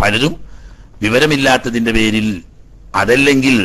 പലരും വിവരമില്ലാത്തതിന്റെ പേരിൽ അതല്ലെങ്കിൽ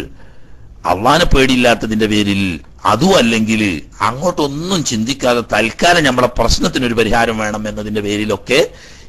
അള്ളാനെ പേടിയില്ലാത്തതിന്റെ പേരിൽ അതും അല്ലെങ്കിൽ അങ്ങോട്ടൊന്നും ചിന്തിക്കാതെ തൽക്കാലം നമ്മളെ പ്രശ്നത്തിനൊരു പരിഹാരം വേണം എന്നതിന്റെ പേരിലൊക്കെ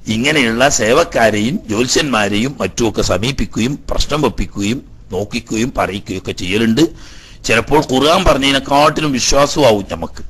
ഇങ്ങനെയുള്ള സേവക്കാരെയും ജ്യോത്സ്യന്മാരെയും മറ്റുമൊക്കെ സമീപിക്കുകയും പ്രശ്നം വെപ്പിക്കുകയും നോക്കിക്കുകയും പറയിക്കുകയും ഒക്കെ ചെയ്യലുണ്ട്. ചിലപ്പോൾ ഖുർആൻ പറഞ്ഞതിനെക്കാട്ടിലും വിശ്വാസമാവും നമുക്ക്.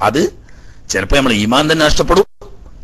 അത് ചിലപ്പോൾ നമ്മൾ ഈമാൻ തന്നെ നഷ്ടപ്പെടും.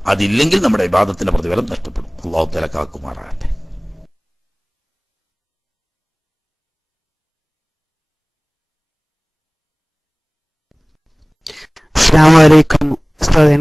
അതില്ലെങ്കിൽ നമ്മുടെ വിവാദത്തിന്റെ പ്രതിഫലം നഷ്ടപ്പെടും. അള്ളാഹു തല കാക്കുമാറാകട്ടെ. അസ്സാം വലൈക്കും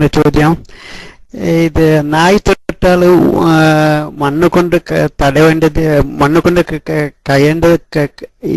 ചോദ്യം. ഇത് നായി തൊട്ടാൽ മണ്ണ് കൊണ്ട് മണ്ണുകൊണ്ട് തടവേണ്ടത് മണ്ണ് കൊണ്ട് കഴിയേണ്ടത്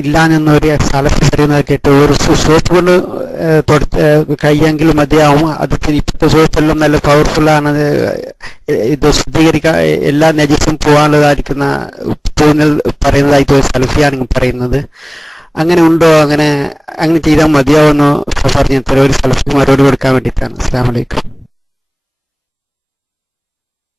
ഇല്ല എന്നൊരു സ്ഥലത്ത് പറയുന്നത് ഒരു സോപ്പ് കൊണ്ട് തൊടുത്ത് കഴിയെങ്കിൽ മതിയാവും. അത് ഇപ്പോഴത്തെ സോപ്പെല്ലാം നല്ല അത് ഇത് ശുദ്ധീകരിക്കാൻ എല്ലാ നജസും പോകാനുള്ളതായിരിക്കുന്ന തോന്നൽ പറയുന്നതായിട്ട് ഒരു സലഫിയാണെങ്കിൽ പറയുന്നത്. അങ്ങനെ ഉണ്ടോ? അങ്ങനെ അങ്ങനെ ചെയ്താൽ മതിയാവുമെന്ന് പറഞ്ഞു തരാം ഒരു സ്ഥലത്ത് മറുപടി കൊടുക്കാൻ വേണ്ടിയിട്ടാണ്. അസ്സാം വലൈക്കും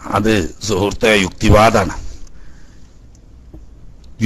അത് സുഹൃത്തെ യുക്തിവാദാണ്.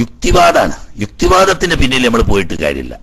യുക്തിവാദാണ്. യുക്തിവാദത്തിന്റെ പിന്നിൽ നമ്മൾ പോയിട്ട് കാര്യമില്ല.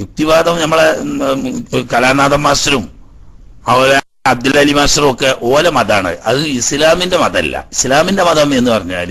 യുക്തിവാദം നമ്മളെ കലാനാഥൻ മാസ്റ്ററും അവരെ അബ്ദുൽ അലി മാസ്റ്ററും ഒക്കെ ഓല മതാണ് അത് ഇസ്ലാമിന്റെ മതമല്ല. ഇസ്ലാമിന്റെ മതം എന്ന് പറഞ്ഞാൽ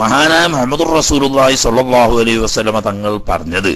മഹാനായ മുഹമ്മദ് റസൂലുള്ളാഹി സ്വല്ലല്ലാഹു അലൈഹി വസല്ലമ തങ്ങൾ പറഞ്ഞത്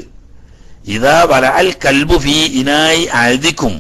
ഇതാ വലഅൽ കൽബു ഫീ ഇനായി അഹദിക്കും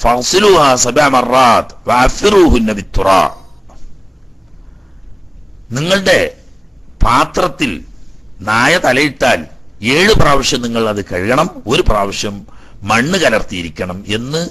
ഫഗ്സിലുഹാ സബഅ മറാത്ത് വഅഫിറുഹുന്ന ബിത്തുറാ നിങ്ങളുടെ പാത്രത്തിൽ നായ തലയിട്ടാൽ ഏഴ് പ്രാവശ്യം നിങ്ങൾ അത് കഴുകണം ഒരു പ്രാവശ്യം മണ്ണ് കലർത്തിയിരിക്കണം എന്ന്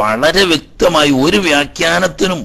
വളരെ വ്യക്തമായി ഒരു വ്യാഖ്യാനത്തിനും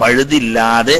പഴുതില്ലാതെ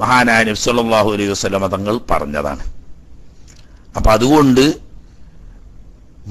മഹാനായ നബി സല്ലല്ലാഹു അലൈഹി വസല്ലമ തങ്ങൾ പറഞ്ഞതാണ്. അപ്പൊ അതുകൊണ്ട്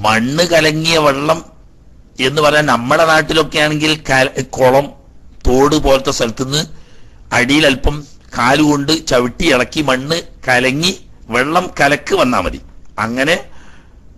മണ്ണ് കലങ്ങിയ വെള്ളം എന്ന് പറയാൻ നമ്മുടെ നാട്ടിലൊക്കെ ആണെങ്കിൽ കുളം തോട് പോലത്തെ സ്ഥലത്തുനിന്ന് അടിയിൽ അല്പം കാലുകൊണ്ട് ചവിട്ടി ഇളക്കി മണ്ണ് കലങ്ങി വെള്ളം കലക്ക് വന്നാൽ മതി. അങ്ങനെ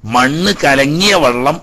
മണ്ണ് കലങ്ങിയ വെള്ളം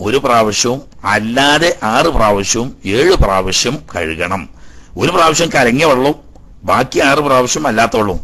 ഒരു പ്രാവശ്യവും അല്ലാതെ ആറ് പ്രാവശ്യവും ഏഴ് പ്രാവശ്യം കഴുകണം. ഒരു പ്രാവശ്യം കലങ്ങിയ വെള്ളവും ബാക്കി ആറ് പ്രാവശ്യം അല്ലാത്ത വെള്ളവും.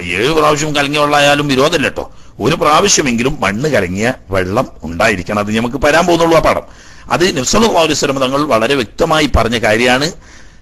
ഏഴ് പ്രാവശ്യം കലങ്ങിയ വെള്ളമായാലും വിരോധമില്ല കേട്ടോ ഒരു പ്രാവശ്യമെങ്കിലും മണ്ണ് കലങ്ങിയ വെള്ളം ഉണ്ടായിരിക്കണം. അത് നമുക്ക് വരാൻ പോകുന്നുള്ളൂ ആ പാഠം. അത് നബ്സല്ലാ അലൈഹി സ്വലം തങ്ങൾ വളരെ വ്യക്തമായി പറഞ്ഞ കാര്യമാണ്.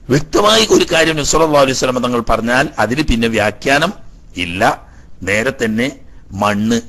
വ്യക്തമായി ഒരു കാര്യം നബ്സല്ലാ അലൈഹി സ്വലം തങ്ങൾ പറഞ്ഞാൽ അതിന് പിന്നെ വ്യാഖ്യാനം ഇല്ല. നേരെ തന്നെ മണ്ണ്.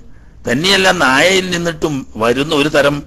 തന്നെയല്ല നായയിൽ നിന്നിട്ടും വരുന്ന ഒരു തരം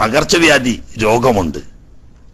പകർച്ചവ്യാധി രോഗമുണ്ട്.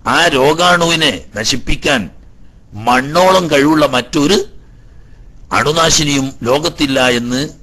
ആ രോഗാണുവിനെ നശിപ്പിക്കാൻ മണ്ണോളം കഴിവുള്ള മറ്റൊരു അണുനാശിനിയും ലോകത്തില്ല എന്ന്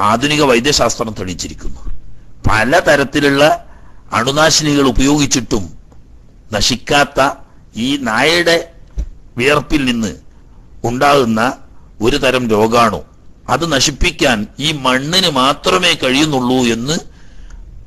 ആധുനിക വൈദ്യശാസ്ത്രം തെളിയിച്ചിരിക്കുന്നു. പലതരത്തിലുള്ള അണുനാശിനികൾ ഉപയോഗിച്ചിട്ടും നശിക്കാത്ത ഈ നായയുടെ വിയർപ്പിൽ നിന്ന് ഉണ്ടാകുന്ന ഒരു തരം രോഗാണു. അത് നശിപ്പിക്കാൻ ഈ മണ്ണിന് മാത്രമേ കഴിയുന്നുള്ളൂ എന്ന്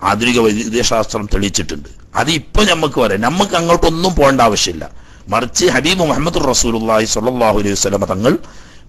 ആധുനിക വൈദ്യശാസ്ത്രം തെളിയിച്ചിട്ടുണ്ട്. അത് ഇപ്പൊ നമുക്ക് പറയാം. നമുക്ക് അങ്ങോട്ടൊന്നും പോകേണ്ട ആവശ്യമില്ല. മറിച്ച് ഹബീബ് മുഹമ്മദ് റസൂലുള്ളാഹി സല്ലാഹു അലൈഹി വസ്ലമ തങ്ങൾ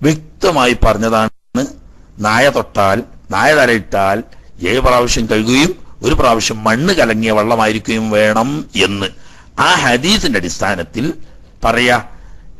വ്യക്തമായി പറഞ്ഞതാണ് നായ തൊട്ടാൽ നായ തലയിട്ടാൽ ഏഴ് പ്രാവശ്യം കഴുകുകയും ഒരു പ്രാവശ്യം മണ്ണ് കലങ്ങിയ വെള്ളമായിരിക്കുകയും വേണം എന്ന്. ആ ഹദീസിന്റെ അടിസ്ഥാനത്തിൽ പറയാ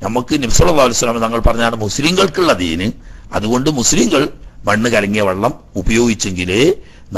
നമുക്ക് നബ്സല്ലാ അലുസ്ലാം തങ്ങൾ പറഞ്ഞാണ് മുസ്ലിങ്ങൾക്കുള്ള ദീന്. അതുകൊണ്ട് മുസ്ലിങ്ങൾ മണ്ണ് കലങ്ങിയ വെള്ളം ഉപയോഗിച്ചെങ്കിലേ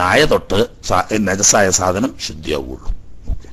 നായ തൊട്ട് നജസായ സാധനം ശുദ്ധിയാവുള്ളൂ ഓക്കെ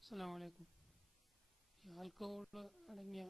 അസ്സലാമു അലൈക്കും ഈ ആൽക്കഹോൾ അടങ്ങിയ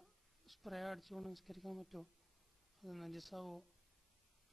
സ്പ്രേ അടിച്ചുകൊണ്ട് നിസ്കരിക്കാൻ പറ്റുമോ? അത് നജസാവോ?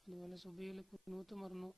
അതുപോലെ സുബിയിൽ കുന്നൂത്ത് മറന്നു.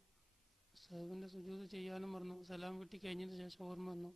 സഹബിന്റെ സുജൂത് ചെയ്യാനും മറന്നു. സലാം കിട്ടി കഴിഞ്ഞതിന് ശേഷം ഓർമ്മ വന്നു.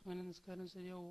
അങ്ങനെ നിസ്കാരം ശരിയാവോ?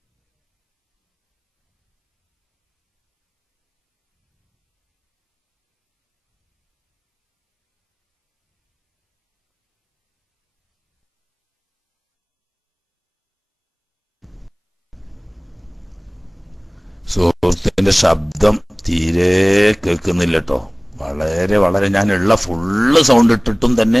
സുഹൃത്തിന്റെ ശബ്ദം തീരെ കേൾക്കുന്നില്ല കേട്ടോ വളരെ വളരെ ഞാൻ ഉള്ള ഫുള്ള് സൗണ്ട് ഇട്ടിട്ടും തന്നെ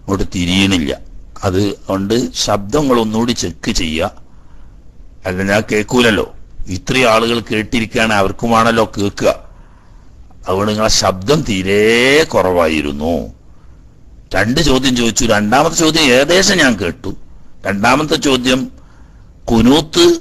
അങ്ങോട്ട് തിരിയണില്ല. അത് കൊണ്ട് ശബ്ദങ്ങൾ ഒന്നുകൂടി ചെക്ക് ചെയ്യുക. അല്ല ഞാൻ കേൾക്കൂലല്ലോ. ഇത്രയും ആളുകൾ കേട്ടിരിക്കുകയാണ് അവർക്കുമാണല്ലോ കേൾക്കുക. അതുകൊണ്ട് നിങ്ങളെ ശബ്ദം തീരെ കുറവായിരുന്നു. രണ്ട് ചോദ്യം ചോദിച്ചു. രണ്ടാമത്തെ ചോദ്യം ഏകദേശം ഞാൻ കേട്ടു. രണ്ടാമത്തെ ചോദ്യം കുനൂത്ത്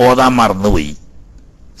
ഓതാൻ മറന്നുപോയി.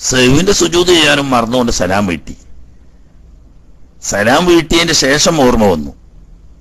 സെവിന്റെ സുജൂത് ചെയ്യാനും മറന്നുകൊണ്ട് സലാം വീട്ടി. സലാം വീട്ടിയതിന്റെ ശേഷം ഓർമ്മ വന്നു.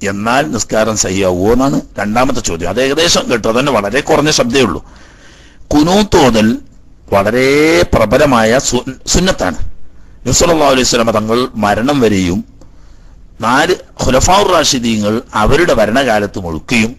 എന്നാൽ നിസ്കാരം സഹിയാവോ എന്നാണ് രണ്ടാമത്തെ ചോദ്യം. അത് ഏകദേശം കേട്ടു. അതന്നെ വളരെ കുറഞ്ഞ ശബ്ദമേ ഉള്ളൂ. കുനൂത്തോതൽ വളരെ പ്രബലമായ സുന്നത്താണ്. നബ്സല്ലാ അലൈഹി സ്വലമ തങ്ങൾ മരണം വരെയും നാല് ഖുലഫാഉർ റാഷിദീങ്ങൾ അവരുടെ ഭരണകാലത്ത് മുഴുക്കുകയും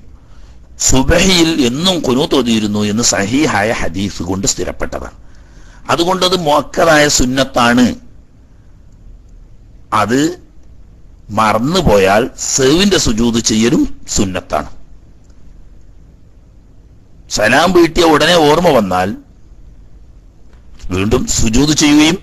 സുബഹിയിൽ എന്നും കുനൂത്തോതിയിരുന്നു എന്ന് സഹീഹായ ഹദീസ് കൊണ്ട് സ്ഥിരപ്പെട്ടതാണ്. അതുകൊണ്ട് അത് മുഅക്കറായ സുന്നത്താണ്. അത് മറന്നുപോയാൽ സെവിന്റെ സുജൂത് ചെയ്യലും സുന്നത്താണ്. സലാം വീട്ടിയ ഉടനെ ഓർമ്മ വന്നാൽ വീണ്ടും സുജൂത് ചെയ്യുകയും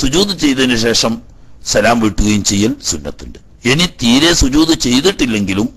സുജൂത് ചെയ്തതിന് ശേഷം സലാം വീട്ടുകയും ചെയ്യൽ സുന്നത്തുണ്ട്. ഇനി തീരെ സുജൂത് ചെയ്തിട്ടില്ലെങ്കിലും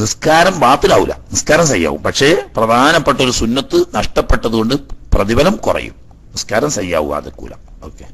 നിസ്കാരം ബാത്തിലാവില്ല നിസ്കാരം ചെയ്യാവും പക്ഷേ പ്രധാനപ്പെട്ട ഒരു സുന്നത്ത് നഷ്ടപ്പെട്ടതുകൊണ്ട് പ്രതിഫലം കുറയും. നിസ്കാരം അത് കൂല ഓക്കെ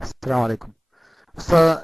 അസ്സാം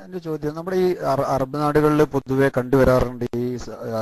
എന്റെ ചോദ്യം. നമ്മുടെ ഈ അറ- അറബ് നാടുകളിൽ പൊതുവെ കണ്ടുവരാറുണ്ട് ഈ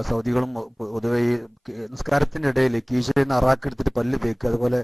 സൗദികളും പൊതുവെ ഈ നിസ്കാരത്തിന്റെ ഇടയിൽ കീശയിൽ നിന്ന് അറാക്ക് എടുത്തിട്ട് പല്ല് തേക്കുക. അതുപോലെ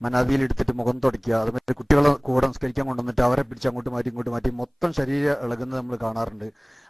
മനാദിയിൽ എടുത്തിട്ട് മുഖം തുടയ്ക്കുക അതുപോലെ കുട്ടികളെ കൂടെ സ്കരിക്കാൻ കൊണ്ടുവന്നിട്ട് അവരെ പിടിച്ച് അങ്ങോട്ട് മാറ്റി ഇങ്ങോട്ട് മാറ്റി മൊത്തം ശരീരം ഇളകുന്നത് നമ്മൾ കാണാറുണ്ട്.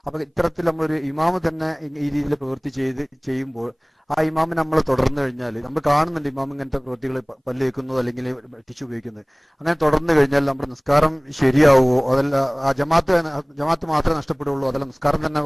അപ്പൊ ഇത്തരത്തിൽ നമ്മളൊരു ഇമാമ് തന്നെ ഈ രീതിയിൽ പ്രവൃത്തി ചെയ്ത് ചെയ്യുമ്പോൾ ആ ഇമാമിനെ നമ്മൾ തുടർന്നു കഴിഞ്ഞാൽ നമ്മൾ കാണുന്നുണ്ട് ഇമാം ഇങ്ങനത്തെ പ്രവൃത്തികൾ പല്ല് വെക്കുന്നത് അല്ലെങ്കിൽ ടിഷ്യൂ ഉപയോഗിക്കുന്നത്. അങ്ങനെ തുടർന്നു കഴിഞ്ഞാൽ നമ്മുടെ നിസ്കാരം ശരിയാവുമോ അതല്ല ആ ജമാഅത്ത് ജമാഅത്ത് മാത്രമേ നഷ്ടപ്പെടുള്ളൂ അതല്ല നിസ്കാരം തന്നെ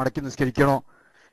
മടക്കി നിസ്കരിക്കണോ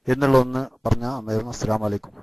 എന്നുള്ളതൊന്ന് പറഞ്ഞ അന്നേരം അസ്സലാം വലൈക്കും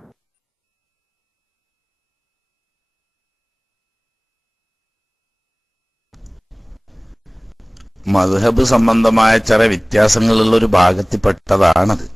മദ്ഹബ് സംബന്ധമായ ചില വ്യത്യാസങ്ങളുള്ള ഒരു ഭാഗത്തിൽപ്പെട്ടതാണത്.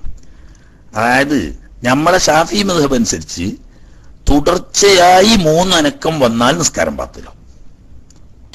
അതായത് നമ്മളെ ഷാഫി മധുഹബ് അനുസരിച്ച് തുടർച്ചയായി മൂന്നനക്കം വന്നാൽ നിസ്കാരം പാത്തില്ല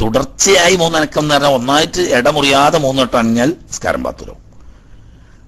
തുടർച്ചയായി മൂന്നനക്കം എന്ന് പറഞ്ഞാൽ ഒന്നായിട്ട് ഇടമുറിയാതെ മൂന്നോട്ടം അണിഞ്ഞാൽ നിസ്കാരം പാത്തില്ല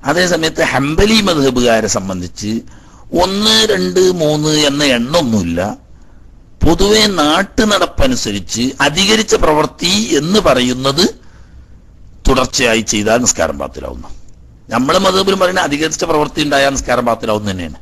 അതേസമയത്ത് ഹംബലി മധുഹബുകാരെ സംബന്ധിച്ച് ഒന്ന് രണ്ട് മൂന്ന് എന്ന എണ്ണൊന്നുമില്ല. പൊതുവെ നാട്ടു നടപ്പനുസരിച്ച് അധികരിച്ച പ്രവൃത്തി എന്ന് പറയുന്നത് തുടർച്ചയായി ചെയ്താൽ നിസ്കാരം പാത്തിലാവുന്നു നമ്മളെ മതബിലും പറയുന്ന അധികരിച്ച പ്രവൃത്തി ഉണ്ടായാൽ നിസ്കാരം പാത്തിലാവുന്ന തന്നെയാണ്.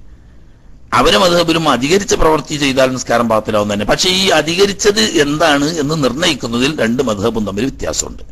അവരെ മതബിലും അധികരിച്ച പ്രവൃത്തി ചെയ്താൽ നിസ്കാരം പാത്തിലാവുന്ന തന്നെ. പക്ഷേ ഈ അധികരിച്ചത് എന്താണ് എന്ന് നിർണയിക്കുന്നതിൽ രണ്ട് മധബും തമ്മിൽ വ്യത്യാസമുണ്ട്.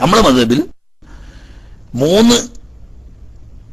നമ്മളെ മതബിൽ മൂന്ന്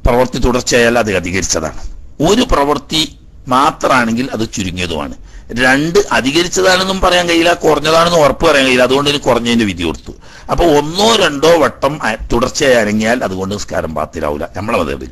പ്രവൃത്തി തുടർച്ചയായാൽ അത് അധികരിച്ചതാണ്. ഒരു പ്രവൃത്തി മാത്രമാണെങ്കിൽ അത് ചുരുങ്ങിയതുമാണ്. രണ്ട് അധികരിച്ചതാണെന്നും പറയാൻ കഴിയില്ല കുറഞ്ഞതാണെന്നും ഉറപ്പ് പറയാൻ കഴിയില്ല. അതുകൊണ്ട് കുറഞ്ഞതിന്റെ വിധി കൊടുത്തു. അപ്പൊ ഒന്നോ രണ്ടോ വട്ടം തുടർച്ചയായി അനങ്ങിയാൽ അതുകൊണ്ട് നിസ്കാരം പാത്തിലാവില്ല നമ്മളെ മതബിൽ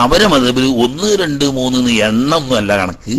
അവരെ മതബിൽ ഒന്ന് രണ്ട് മൂന്ന് എണ്ണൊന്നും അല്ല കണക്ക്.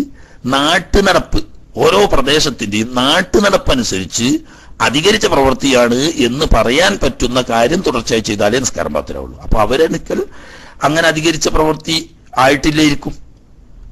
നാട്ടുനടപ്പ് ഓരോ പ്രദേശത്തിന്റെയും നാട്ടു നടപ്പനുസരിച്ച് അധികരിച്ച പ്രവൃത്തിയാണ് എന്ന് പറയാൻ പറ്റുന്ന കാര്യം തുടർച്ചയായി ചെയ്താലേ നിസ്കാരം പാത്തിലാവുള്ളൂ അപ്പോൾ അവരെ നിൽക്കൽ അങ്ങനെ അധികരിച്ച പ്രവൃത്തി ആയിട്ടില്ലായിരിക്കും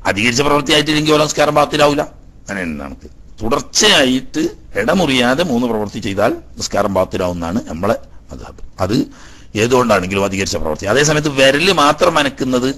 അധികരിച്ച പ്രവൃത്തി ആയിട്ടില്ലെങ്കിൽ ഓരോ നിസ്കാരം ബാത്തിലാവില്ല അങ്ങനെ നമുക്ക് തുടർച്ചയായിട്ട് ഇടമുറിയാതെ മൂന്ന് പ്രവൃത്തി ചെയ്താൽ നിസ്കാരം ബാത്തിലാവുന്നതാണ് നമ്മളെ മദ്ഹബ്. അത് ഏതുകൊണ്ടാണെങ്കിലും അധികരിച്ച പ്രവൃത്തി. അതേസമയത്ത് വിരൽ മാത്രം അനക്കുന്നത്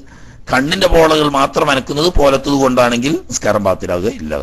കണ്ണിന്റെ പോളകൾ മാത്രം അനക്കുന്നത് പോലത്തത് കൊണ്ടാണെങ്കിൽ നിസ്കാരം ബാത്തിലാവുക ഇല്ല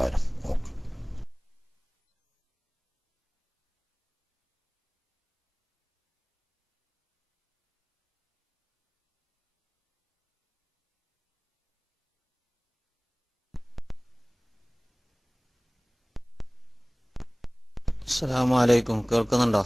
അസ്സലാമലൈക്കും. കേൾക്കുന്നുണ്ടോ?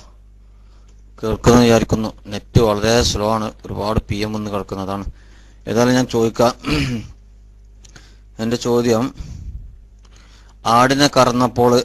കേൾക്കുന്നു വിചാരിക്കുന്നു. നെറ്റ് വളരെ സ്ലോ ആണ്. ഒരുപാട് പി എം ഒന്ന് കേൾക്കുന്നതാണ് ഏതായാലും ഞാൻ ചോദിക്കാം. എന്റെ ചോദ്യം ആടിനെ കറന്നപ്പോൾ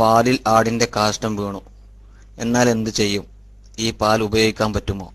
പാലിൽ ആടിന്റെ കാഷ്ടം വീണു. എന്നാൽ എന്ത് ചെയ്യും? ഈ പാൽ ഉപയോഗിക്കാൻ പറ്റുമോ?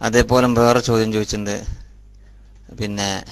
അതേപോലെ വേറെ ചോദ്യം ചോദിച്ചിട്ടുണ്ട്. പിന്നെ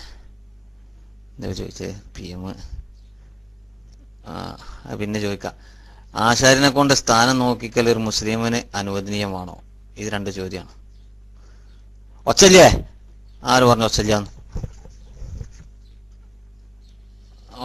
എന്താ ചോദിച്ചത് പി എം ആ പിന്നെ ചോദിക്കാം. ആശാരിനെ കൊണ്ട് സ്ഥാനം നോക്കിക്കൽ ഒരു മുസ്ലിമിന് അനുവദനീയമാണോ? ഇത് രണ്ട് ചോദ്യമാണ്. ഒച്ചല്ലേ? ആര് പറഞ്ഞു ഒച്ചല്ലാന്ന്?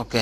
ഓക്കെ.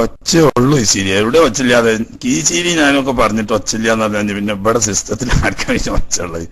ഒച്ച ഉള്ളൂ ഈ എവിടെ ഒച്ചില്ലാതെ ഈ ചീരി ഞാനൊക്കെ പറഞ്ഞിട്ട് ഒച്ചില്ലാന്ന് പറഞ്ഞു പിന്നെ ഇവിടെ സിസ്റ്റത്തിൽ ആർക്കാണ് ഒച്ച ഉള്ളത്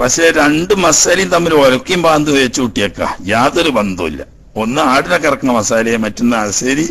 പക്ഷെ രണ്ട് മസാലയും തമ്മിൽ ഒലക്കിയും പാന്ത് വെച്ച് കൂട്ടിയേക്ക. യാതൊരു ബന്ധവുമില്ല. ഒന്ന് ആടിനെ കറക്കുന്ന മസാലയെ മറ്റൊന്ന് അശരി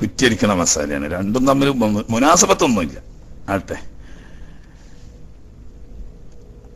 കുറ്റിയടിക്കണ മസാലയാണ്. രണ്ടും തമ്മിൽ മുനാസഭത്തൊന്നുമില്ല ആട്ടെ.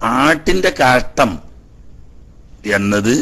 ആട്ടിന്റെ കാട്ടം എന്നത്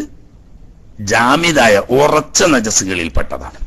ജാമിതായ ഉറച്ച നജസുകളിൽപ്പെട്ടതാണ്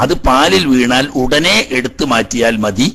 അത് പാലിൽ വീണാൽ ഉടനെ എടുത്തു മാറ്റിയാൽ മതി.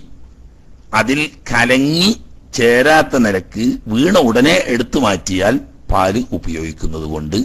അതിൽ കലങ്ങി ചേരാത്ത നിലയ്ക്ക് വീണ ഉടനെ എടുത്തു മാറ്റിയാൽ പാൽ ഉപയോഗിക്കുന്നത് കൊണ്ട്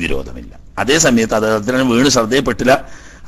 വിരോധമില്ല. അതേ സമയത്ത് അതിനെ വീണ് ശ്രദ്ധയപ്പെട്ടില്ല.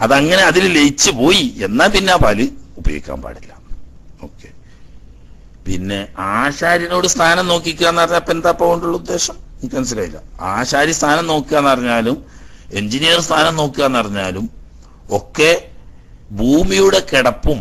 അതങ്ങനെ അതിൽ ലയിച്ചു പോയി. എന്നാൽ പിന്നെ ആ പാൽ ഉപയോഗിക്കാൻ പാടില്ല. ഓക്കെ. പിന്നെ ആശാരിനോട് സ്ഥാനം നോക്കിക്കുക എന്ന് പറഞ്ഞാൽ അപ്പം എന്താ കൊണ്ടുള്ള ഉദ്ദേശം? എനിക്ക് മനസ്സിലായില്ല. ആശാരി സ്ഥാനം നോക്കുക എന്ന് പറഞ്ഞാലും എഞ്ചിനീയർ സ്ഥാനം നോക്കുക എന്ന് പറഞ്ഞാലും ഒക്കെ ഭൂമിയുടെ കിടപ്പും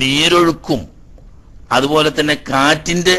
നീരൊഴുക്കും അതുപോലെ തന്നെ കാറ്റിന്റെ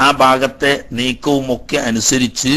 ആ ഭാഗത്തെ നീക്കവും ഒക്കെ അനുസരിച്ച്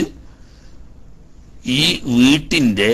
ഈ വീട്ടിന്റെ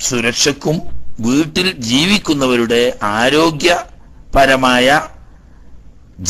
സുരക്ഷക്കും വീട്ടിൽ ജീവിക്കുന്നവരുടെ ആരോഗ്യപരമായ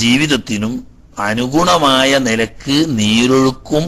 ജീവിതത്തിനും അനുഗുണമായ നിലയ്ക്ക് നീരൊഴുക്കും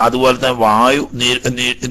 അതുപോലെ തന്നെ വായു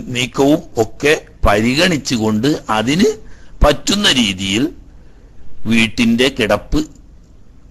നീക്കവും ഒക്കെ പരിഗണിച്ചുകൊണ്ട് അതിന് പറ്റുന്ന രീതിയിൽ വീട്ടിന്റെ കിടപ്പ്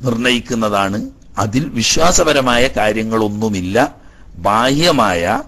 നിർണയിക്കുന്നതാണ്. അതിൽ വിശ്വാസപരമായ കാര്യങ്ങളൊന്നുമില്ല. ബാഹ്യമായ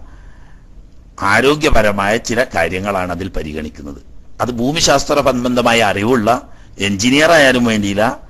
ആരോഗ്യപരമായ ചില കാര്യങ്ങളാണ് അതിൽ പരിഗണിക്കുന്നത്. അത് ഭൂമിശാസ്ത്ര സംബന്ധമായ അറിവുള്ള എഞ്ചിനീയർ ആയാലും വേണ്ടിയില്ല.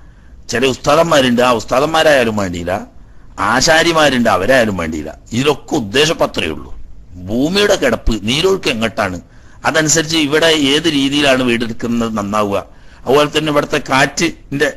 ചില ഉസ്താദന്മാരുണ്ട് ആ ഉസ്താദന്മാരായാലും വേണ്ടിയില്ല. ആശാരിമാരുണ്ട് അവരായാലും വേണ്ടിയില്ല. ഇതിലൊക്കെ ഉദ്ദേശപത്രേ ഉള്ളൂ. ഭൂമിയുടെ കിടപ്പ് നീരൊഴുക്ക് എങ്ങോട്ടാണ്? അതനുസരിച്ച് ഇവിടെ ഏത് രീതിയിലാണ് വീടെടുക്കുന്നത് നന്നാവുക? അതുപോലെ തന്നെ ഇവിടുത്തെ കാറ്റിന്റെ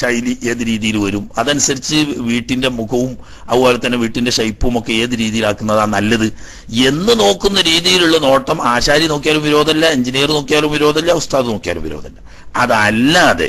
ശൈലി ഏത് രീതിയിൽ വരും? അതനുസരിച്ച് വീട്ടിന്റെ മുഖവും അതുപോലെ തന്നെ വീട്ടിന്റെ ഷൈപ്പും ഒക്കെ ഏത് രീതിയിലാക്കുന്നതാണ് നല്ലത്? എന്ന് നോക്കുന്ന രീതിയിലുള്ള നോട്ടം ആശാരി നോക്കിയാലും വിരോധമല്ല എഞ്ചിനീയർ നോക്കിയാലും വിരോധമല്ല ഉസ്താദ് നോക്കിയാലും വിരോധമല്ല. അതല്ലാതെ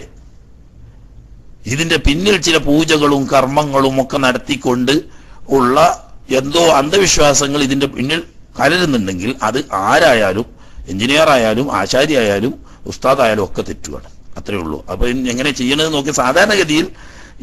ഇതിന്റെ പിന്നിൽ ചില പൂജകളും കർമ്മങ്ങളും ഒക്കെ നടത്തിക്കൊണ്ട് ഉള്ള എന്തോ അന്ധവിശ്വാസങ്ങൾ ഇതിന്റെ പിന്നിൽ കലരുന്നുണ്ടെങ്കിൽ അത് ആരായാലും എഞ്ചിനീയർ ആയാലും ആശാരി ആയാലും ഉസ്താദ് ആയാലും ഒക്കെ തെറ്റുകയാണ് അത്രേ ഉള്ളൂ. അപ്പൊ എങ്ങനെ ചെയ്യണത് നോക്കി സാധാരണഗതിയിൽ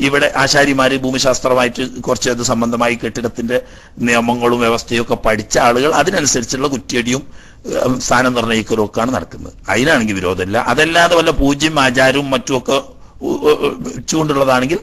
ഇവിടെ ആശാരിമാര് ഭൂമിശാസ്ത്രമായിട്ട് കുറച്ച് അത് സംബന്ധമായി കെട്ടിടത്തിന്റെ നിയമങ്ങളും വ്യവസ്ഥയും ഒക്കെ പഠിച്ച ആളുകൾ അതിനനുസരിച്ചുള്ള കുറ്റിയടിയും സ്ഥാനം നിർണയിക്കലും ഒക്കെയാണ് നടക്കുന്നത്. അതിനാണെങ്കിൽ വിരോധമില്ല. അതല്ലാതെ വല്ല പൂജ്യം ആചാരവും മറ്റുമൊക്കെ വെച്ചുകൊണ്ടുള്ളതാണെങ്കിൽ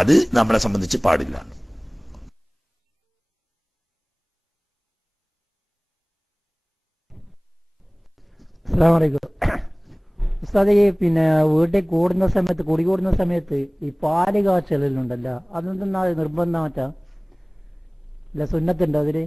അത് നമ്മളെ സംബന്ധിച്ച് പാടില്ല. അസ്സാം വലൈക്കും ഉസ്താദ് പിന്നെ വീട്ടിൽ കൂടുന്ന സമയത്ത് കുടി കൂടുന്ന സമയത്ത് ഈ പാൽ കാച്ചലുണ്ടല്ലോ അതൊന്നും നിർബന്ധം മറ്റാ അല്ല സുന്നത്തുണ്ടോ അതിൽ?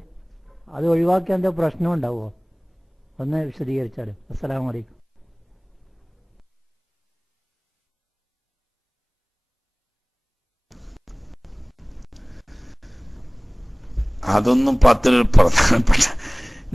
അത് ഒഴിവാക്കിയാൽ എന്തോ പ്രശ്നം ഉണ്ടാവോ? ഒന്ന് വിശദീകരിച്ചാലും. അസ്സലാമു അലൈക്കും. അതൊന്നും പത്തിൽ പ്രധാനപ്പെട്ട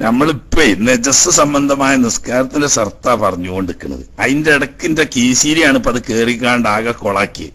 നമ്മളിപ്പോ നജസ് സംബന്ധമായ നിസ്കാരത്തിന്റെ സർത്ത പറഞ്ഞുകൊണ്ടിരിക്കുന്നത്. അതിന്റെ ഇടക്കിന്റെ കീശീരിയാണ് ഇപ്പൊ അത് കേറിക്കാണ്ട് ആകെ കൊളാക്കി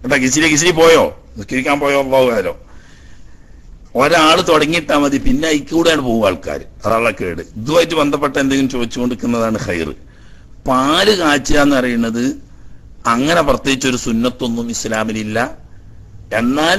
കേട്ടാ കിശിരി കിശിരി പോയോ? നിസ്കരിക്കാൻ പോയോ? പോകാലോ ഒരാൾ തുടങ്ങിയിട്ടാ മതി പിന്നെ അയക്കൂടെയാണ് പോകും ആൾക്കാർ അതാളെ കേട്. ഇതുമായിട്ട് ബന്ധപ്പെട്ട എന്തെങ്കിലും ചോദിച്ചുകൊണ്ടിരിക്കുന്നതാണ് ഹൈർ പാൽ കാച്ചുക എന്ന് പറയുന്നത് അങ്ങനെ പ്രത്യേകിച്ച് ഒരു സുന്നത്തൊന്നും ഇസ്ലാമിലില്ല. എന്നാൽ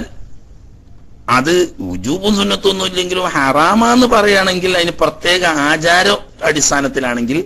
അത് ഉജൂബും സുന്നത്തൊന്നും ഇല്ലെങ്കിലും ഹറാമാന്ന് പറയുകയാണെങ്കിൽ അതിന് പ്രത്യേക ആചാര അടിസ്ഥാനത്തിലാണെങ്കിൽ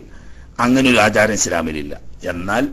അങ്ങനെ ഒരു ആചാരം ഇസ്ലാമിലില്ല. എന്നാൽ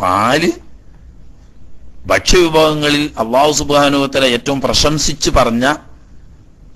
പാൽ ഭക്ഷ്യവിഭവങ്ങളിൽ അള്ളാഹു സുബാനുവത്തല ഏറ്റവും പ്രശംസിച്ച് പറഞ്ഞ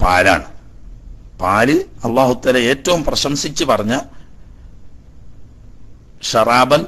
പാലാണ്. പാൽ അള്ളാഹുത്തല ഏറ്റവും പ്രശംസിച്ച് പറഞ്ഞ ഷറാബൻ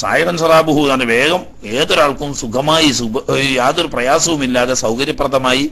സായകൻ സറാബുഹു തന്നെ വേഗം ഏതൊരാൾക്കും സുഖമായി സുഖ പ്രയാസവും യാതൊരു പ്രയാസവുമില്ലാതെ സൗകര്യപ്രദമായി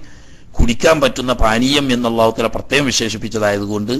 കുടിക്കാൻ പറ്റുന്ന പാനീയം എന്നുള്ളതിലെ പ്രത്യേകം വിശേഷിപ്പിച്ചതായതുകൊണ്ട്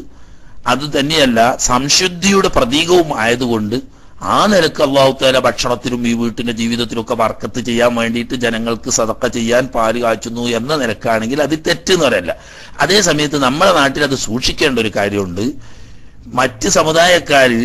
അത് തന്നെയല്ല സംശുദ്ധിയുടെ പ്രതീകവും ആയതുകൊണ്ട് ആ നിലയ്ക്ക് അള്ളാഹുത്താല ഭക്ഷണത്തിലും ഈ വീട്ടിന്റെ ജീവിതത്തിലും ഒക്കെ വർക്കത്ത് ചെയ്യാൻ വേണ്ടിയിട്ട് ജനങ്ങൾക്ക് സതക്ക ചെയ്യാൻ പാൽ കാച്ചുന്നു എന്ന നിലക്കാണെങ്കിൽ അത് തെറ്റെന്ന് പറയല്ല അതേ സമയത്ത് നമ്മുടെ നാട്ടിൽ അത് സൂക്ഷിക്കേണ്ട ഒരു കാര്യമുണ്ട്. മറ്റ് സമുദായക്കാര്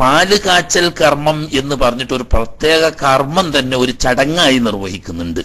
പാൽ കാച്ചൽ കർമ്മം എന്ന് പറഞ്ഞിട്ട് ഒരു പ്രത്യേക കർമ്മം തന്നെ ഒരു ചടങ്ങായി നിർവഹിക്കുന്നുണ്ട്.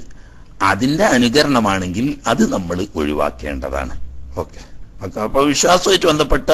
അതിന്റെ അനുകരണമാണെങ്കിൽ അത് നമ്മൾ ഒഴിവാക്കേണ്ടതാണ്. ഓക്കെ. അപ്പൊ വിശ്വാസവുമായിട്ട് ബന്ധപ്പെട്ട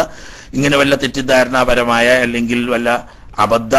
ഇങ്ങനെ വല്ല തെറ്റിദ്ധാരണാപരമായ അല്ലെങ്കിൽ വല്ല അബദ്ധ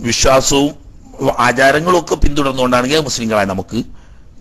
വിശ്വാസവും ആചാരങ്ങളും ഒക്കെ പിന്തുടർന്നുകൊണ്ടാണെങ്കിൽ മുസ്ലിങ്ങളായി നമുക്ക്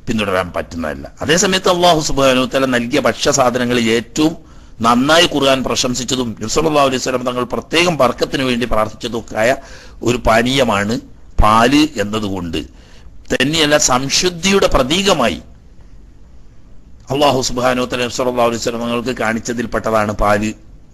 പിന്തുടരാൻ പറ്റുന്നതല്ല. അതേസമയത്ത് അള്ളാഹു സുബാനു തല നൽകിയ ഭക്ഷ്യസാധനങ്ങളിൽ ഏറ്റവും നന്നായി ഖുർആൻ പ്രശംസിച്ചതും നബ്സല്ലാ അലൈഹി സ്വലം തങ്ങൾ പ്രത്യേകം വർക്കത്തിന് വേണ്ടി പ്രാർത്ഥിച്ചതൊക്കെ ഒരു പാനീയമാണ് പാൽ എന്നതുകൊണ്ട്. തന്നെയല്ല സംശുദ്ധിയുടെ പ്രതീകമായി അള്ളാഹു സുബാനോ തല നബ്സല്ലാ അലൈഹി സ്വലം തങ്ങൾക്ക് കാണിച്ചതിൽപ്പെട്ടതാണ് പാൽ.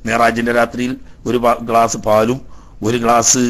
മേറാജിന്റെ രാത്രിയിൽ ഒരു ഗ്ലാസ് പാലും ഒരു ഗ്ലാസ്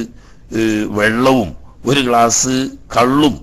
വെള്ളവും ഒരു ഗ്ലാസ് കള്ളും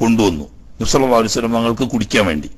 കൊണ്ടുവന്നു. നബ്സല്ലാ അലൈഹി സ്വലം തങ്ങൾക്ക് കുടിക്കാൻ വേണ്ടി.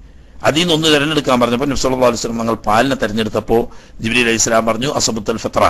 അതിൽ നിന്ന് ഒന്ന് തിരഞ്ഞെടുക്കാൻ പറഞ്ഞപ്പോൾ നബി സല്ലല്ലാഹു അലൈഹി വസല്ലം തങ്ങൾ പാലിനെ തിരഞ്ഞെടുത്തപ്പോൾ ജിബ്രീൽ അലൈഹി സ്വലാം പറഞ്ഞു അസബുത്തൽ ഫിത്ര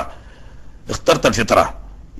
ഇഖ്തർത്തൽ ഫിത്ര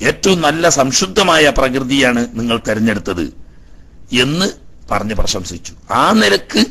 ഏറ്റവും നല്ല സംശുദ്ധമായ പ്രകൃതിയാണ് നിങ്ങൾ തിരഞ്ഞെടുത്തത്. എന്ന് പറഞ്ഞ് പ്രശംസിച്ചു. ആ നിലയ്ക്ക്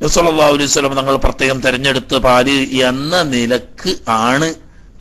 നബി സല്ലല്ലാഹു അലൈഹി സ്വലം തങ്ങൾ പ്രത്യേകം തിരഞ്ഞെടുത്ത പാൽ എന്ന നിലയ്ക്ക് ആണ്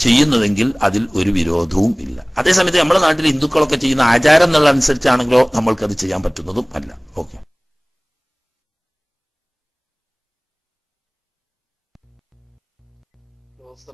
ചെയ്യുന്നതെങ്കിൽ അതിൽ ഒരു വിരോധവും ഇല്ല. അതേസമയത്ത് നമ്മുടെ നാട്ടിൽ ഹിന്ദുക്കളൊക്കെ ചെയ്യുന്ന ആചാരം എന്നുള്ള അനുസരിച്ചാണെങ്കിലോ അത് ചെയ്യാൻ പറ്റുന്നതും അല്ല. ഓക്കെ.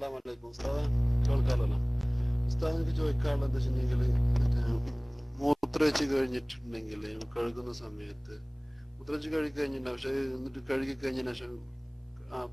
എന്താ വെച്ചിട്ടുണ്ടെങ്കിൽ മൂത്രവെച്ച് കഴിഞ്ഞിട്ടുണ്ടെങ്കിൽ കഴുകുന്ന സമയത്ത് മൂത്രവെച്ച് കഴുകി കഴിഞ്ഞിട്ട് പക്ഷെ എന്നിട്ട് കഴുകി കഴിഞ്ഞ ശേഷം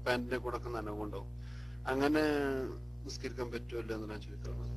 പാന്റിന്റെ കൂടെ ഒക്കെ നനവുണ്ടാവും. അങ്ങനെ നിസ്കരിക്കാൻ പറ്റുമല്ലോ എന്ന് ഞാൻ ചോദിക്കാറുള്ളത്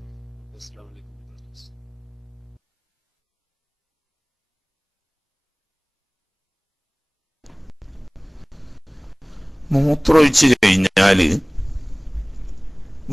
മൂത്രമൊഴിച്ചു കഴിഞ്ഞാൽ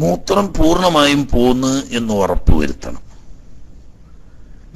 മൂത്രം പൂർണമായും പോന്ന് എന്ന് ഉറപ്പുവരുത്തണം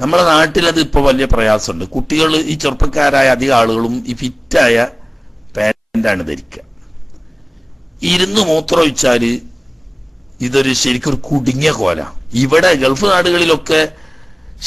നമ്മുടെ നാട്ടിൽ അത് ഇപ്പൊ വലിയ പ്രയാസമുണ്ട്. കുട്ടികൾ ഈ ചെറുപ്പക്കാരായ അധിക ആളുകളും ഈ ഫിറ്റായ പാന്റാണ് ധരിക്കുക ഇരുന്ന് മൂത്രം ഒഴിച്ചാൽ ഇതൊരു ശരിക്കൊരു കുടുങ്ങിയ കോല. ഇവിടെ ഗൾഫ് നാടുകളിലൊക്കെ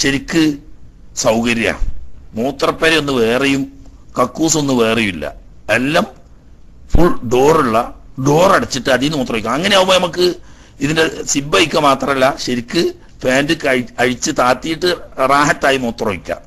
ശരിക്ക് സൗകര്യ. മൂത്രപ്പര ഒന്ന് വേറെയും കക്കൂസ് ഒന്ന് വേറെയും ഇല്ല. എല്ലാം ഫുൾ ഡോറുള്ള ഡോർ അടച്ചിട്ട് അതിൽ നിന്ന് മൂത്രം ഒഴിക്കണം അങ്ങനെ ആവുമ്പോൾ നമുക്ക് ഇതിന്റെ സിബ് മാത്രമല്ല ശരിക്ക് കഴി- അഴിച്ച് താത്തിയിട്ട് റാഹത്തായി മൂത്രമൊഴിക്കാം.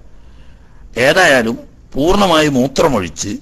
ഏതായാലും പൂർണമായി മൂത്രമൊഴിച്ച്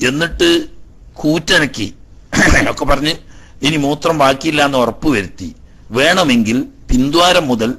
എന്നിട്ട് കൂറ്റനക്കി ഒക്കെ പറഞ്ഞ് ഇനി മൂത്രം ബാക്കിയില്ല എന്ന് ഉറപ്പ് വരുത്തി വേണമെങ്കിൽ പിന്ദ്വാരം മുതൽ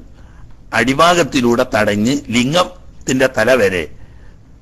അടിഭാഗത്തിലൂടെ തടഞ്ഞ് ലിംഗത്തിന്റെ തല വരെ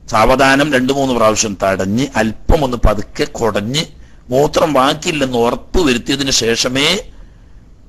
സാവധാനം രണ്ടു മൂന്ന് പ്രാവശ്യം തടഞ്ഞ് അല്പം ഒന്ന് പതുക്കെ കുടഞ്ഞ് മൂത്രം വാക്കില്ലെന്ന് ഉറപ്പ് വരുത്തിയതിന് ശേഷമേ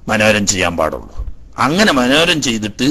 മനോരം ചെയ്യാൻ പാടുള്ളൂ. അങ്ങനെ മനോരം ചെയ്തിട്ട്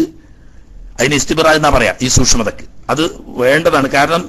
അതിന് ഇസ്തിബറ എന്നാ പറയാ ഈ സൂക്ഷ്മതക്ക് അത് വേണ്ടതാണ്. കാരണം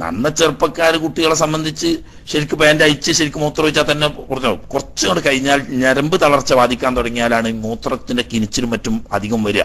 നന്ന ചെറുപ്പക്കാർ കുട്ടികളെ സംബന്ധിച്ച് ശരിക്ക് പാന്റ് അയച്ച് ശരിക്കും മൂത്രം ഒഴിച്ചാൽ തന്നെ കുറഞ്ഞു കുറച്ചുകൂടെ കഴിഞ്ഞാൽ ഞരമ്പ് തളർച്ച ബാധിക്കാൻ തുടങ്ങിയാലാണ് മൂത്രത്തിന്റെ കിനിച്ചിലും മറ്റും അധികം വരിക.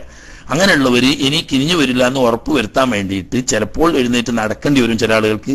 അങ്ങനെയുള്ളവർ ഇനി കിനിഞ്ഞു വരില്ല എന്ന് ഉറപ്പ് വരുത്താൻ വേണ്ടിയിട്ട് ചിലപ്പോൾ എഴുന്നേറ്റ് നടക്കേണ്ടി വരും ചില ആളുകൾക്ക്.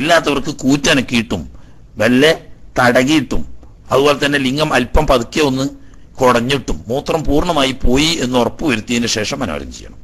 ഇല്ലാത്തവർക്ക് കൂറ്റനക്കിയിട്ടും വല്ല തടകിയിട്ടും അതുപോലെ തന്നെ ലിംഗം അല്പം പതുക്കെ ഒന്ന് കുടഞ്ഞിട്ടും മൂത്രം പൂർണമായി പോയി എന്ന് ഉറപ്പ് വരുത്തിയതിന് ശേഷം മനോരം ചെയ്യണം.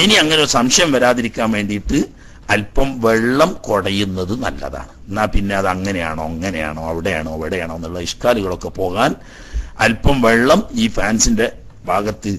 ഇനി അങ്ങനെ ഒരു സംശയം വരാതിരിക്കാൻ വേണ്ടിയിട്ട് അല്പം വെള്ളം കുടയുന്നത് നല്ലതാണ്. എന്നാ പിന്നെ അത് അങ്ങനെയാണോ അങ്ങനെയാണോ അവിടെയാണോ എവിടെയാണോ എന്നുള്ള ഇഷ്കാലുകളൊക്കെ പോകാൻ അല്പം വെള്ളം ഈ ഫാൻസിന്റെ ഭാഗത്ത്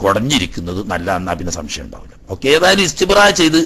കുടഞ്ഞിരിക്കുന്നത് നല്ല എന്നാ പിന്നെ സംശയം ഉണ്ടാവില്ല. ഓക്കെ ഏതായാലും ഇസ്തിബ്ര ചെയ്ത്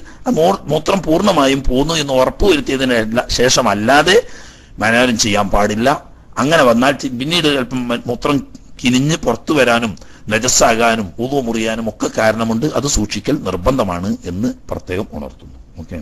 മൂത്രം പൂർണമായും പോന്നു എന്ന് ഉറപ്പുവരുത്തിയതിന് ശേഷം അല്ലാതെ മനോരം ചെയ്യാൻ പാടില്ല. അങ്ങനെ വന്നാൽ പിന്നീട് അല്പം മൂത്രം കിനിഞ്ഞ് പുറത്തു വരാനും നജസ്സാകാനും ഊതു മുറിയാനും ഒക്കെ കാരണമുണ്ട്. അത് സൂക്ഷിക്കൽ നിർബന്ധമാണ് എന്ന് പ്രത്യേകം ഉണർത്തുന്നു. ഓക്കെ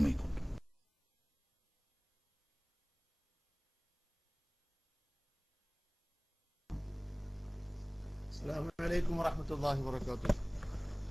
അസ്സലാമലൈക്കും വറഹമത്തല്ലാഹി വബറകാതുഹു.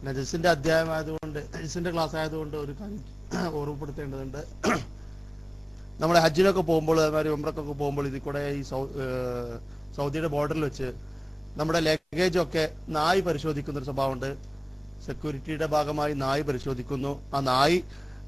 നജസിന്റെ അധ്യായമായതുകൊണ്ട് നജസിന്റെ ക്ലാസ് ആയതുകൊണ്ട് ഒരു ഓർമ്മപ്പെടുത്തേണ്ടതുണ്ട്. നമ്മുടെ ഹജ്ജിനൊക്കെ പോകുമ്പോൾ അതേമാതിരി ഉംറക്കൊക്കെ പോകുമ്പോൾ ഇതിൽ കൂടെ ഈ സൗദിയുടെ ബോർഡറിൽ വെച്ച് നമ്മുടെ ലഗേജ് ഒക്കെ നായി പരിശോധിക്കുന്ന ഒരു സ്വഭാവമുണ്ട്. സെക്യൂരിറ്റിയുടെ ഭാഗമായി നായി പരിശോധിക്കുന്നു. ആ നായി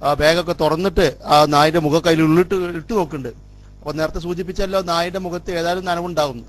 ആ ബാഗൊക്കെ തുറന്നിട്ട് ആ നായിന്റെ മുഖം കയ്യിൽ ഉള്ളിട്ട് ഇട്ട് നോക്കുന്നുണ്ട്. അപ്പൊ നേരത്തെ സൂചിപ്പിച്ചല്ലോ നായിന്റെ മുഖത്ത് ഏതായാലും നനവുണ്ടാകും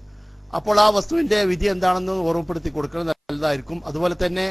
അപ്പോൾ ആ വസ്തുവിന്റെ വിധി എന്താണെന്ന് ഓർമ്മപ്പെടുത്തി കൊടുക്കുന്നത് നല്ലതായിരിക്കും. അതുപോലെ തന്നെ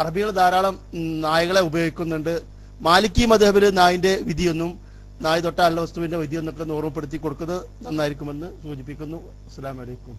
അറബികൾ ധാരാളം നായകളെ ഉപയോഗിക്കുന്നുണ്ട്. മാലിക്കി മധബിൽ നായിന്റെ വിധിയൊന്നും നായ് തൊട്ടാലുള്ള വസ്തുവിന്റെ വിധിയൊന്നൊക്കെ ഓർമ്മപ്പെടുത്തി കൊടുക്കുന്നത് നന്നായിരിക്കുമെന്ന് സൂചിപ്പിക്കുന്നു. അസ്സലാമു വലൈക്കും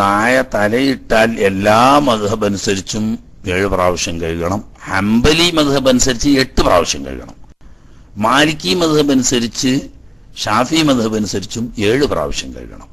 നായ തലയിട്ടാൽ എല്ലാ മധബ് അനുസരിച്ചും ഏഴ് പ്രാവശ്യം കഴുകണം. ഹംബലി മധബ് അനുസരിച്ച് എട്ട് പ്രാവശ്യം കഴുകണം. മാലിക്കി മധബ് അനുസരിച്ച് ഷാഫി മധബ് അനുസരിച്ചും ഏഴ് പ്രാവശ്യം കഴുകണം.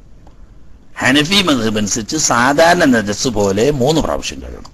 ഹനഫി മധബ് അനുസരിച്ച് സാധാരണ നജസ് പോലെ മൂന്ന് പ്രാവശ്യം കഴുകണം.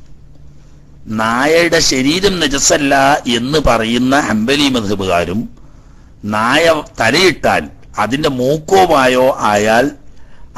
നായയുടെ ശരീരം നജസല്ല എന്ന് പറയുന്ന ഹംബലി മധബുകാരും നായ തലയിട്ടാൽ അതിന്റെ മൂക്കോ വായോ ആയാൽ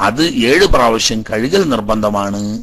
അത് ഏഴ് പ്രാവശ്യം കഴുകൽ നിർബന്ധമാണ്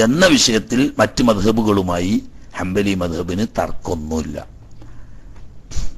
എന്ന വിഷയത്തിൽ മറ്റ് മധബുകളുമായി ഹംബലി മധബിന് തർക്കമൊന്നുമില്ല.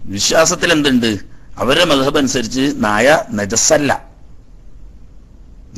വിശ്വാസത്തിൽ എന്തുണ്ട്? അവരുടെ മധബ് അനുസരിച്ച് നായ നജസല്ല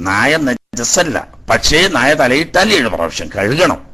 നായ നജസല്ല പക്ഷേ നായ തലയിട്ടാൽ ഏഴ് പ്രാവശ്യം കഴുകണം.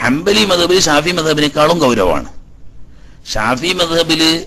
ഹംബലി മധബിൽ ഷാഫി മധബിനേക്കാളും ഗൗരവമാണ്. ഷാഫി മധബിൽ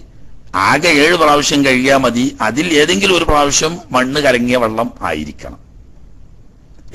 ആകെ ഏഴ് പ്രാവശ്യം കഴിയാൽ മതി. അതിൽ ഏതെങ്കിലും ഒരു പ്രാവശ്യം മണ്ണ് കലങ്ങിയ വെള്ളം ആയിരിക്കണം.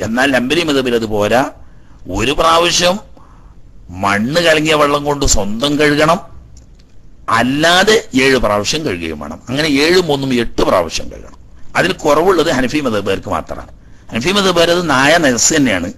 എന്നാൽ അമ്പലി മതബിൽ അത് പോരാ. ഒരു പ്രാവശ്യം മണ്ണ് കലങ്ങിയ വെള്ളം കൊണ്ട് സ്വന്തം കഴുകണം. അല്ലാതെ ഏഴ് പ്രാവശ്യം കഴുകുകയും വേണം. അങ്ങനെ ഏഴ് മൂന്നും എട്ട് പ്രാവശ്യം കഴുകണം. അതിൽ കുറവുള്ളത് ഹനഫി മതബേർക്ക് മാത്രമാണ്. ഹനഫി മതബേർ അത് നായ നെജസ് തന്നെയാണ്.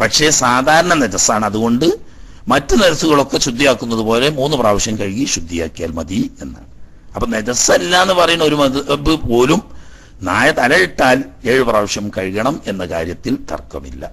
പക്ഷേ സാധാരണ നെജസ്സാണ്. അതുകൊണ്ട് മറ്റു നെജസ്സുകളൊക്കെ ശുദ്ധിയാക്കുന്നത് പോലെ മൂന്ന് പ്രാവശ്യം കഴുകി ശുദ്ധിയാക്കിയാൽ മതി എന്നാണ്. അപ്പൊ നെജസ്സല്ല എന്ന് പറയുന്ന ഒരു മതബ് പോലും നായ തലയിട്ടാൽ ഏഴ് പ്രാവശ്യം കഴുകണം എന്ന കാര്യത്തിൽ തർക്കമില്ല.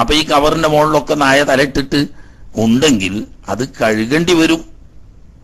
അപ്പൊ ഈ കവറിന്റെ മുകളിലൊക്കെ നായ തലയിട്ടിട്ട് ഉണ്ടെങ്കിൽ അത് കഴുകേണ്ടി വരും.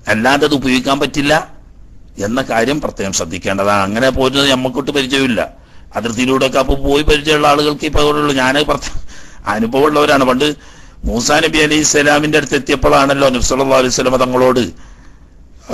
അല്ലാതെ അത് ഉപയോഗിക്കാൻ പറ്റില്ല എന്ന കാര്യം പ്രത്യേകം ശ്രദ്ധിക്കേണ്ടതാണ്. അങ്ങനെ പോരുന്നത് നമ്മക്കൊട്ട് പരിചയമില്ല. അതിർത്തിയിലൂടെ ഒക്കെ അപ്പൊ പോയി പരിചയമുള്ള ആളുകൾക്ക് ഇപ്പൊ ഉള്ളൂ ഞാൻ അനുഭവമുള്ളവരാണ്. പണ്ട് മൂസാ നബി അലൈഹി ഇസ്ലാമിന്റെ അടുത്ത് എത്തിയപ്പോഴാണല്ലോ നബ്സല്ലാ അലൈഹി സ്വലമ തങ്ങളോട്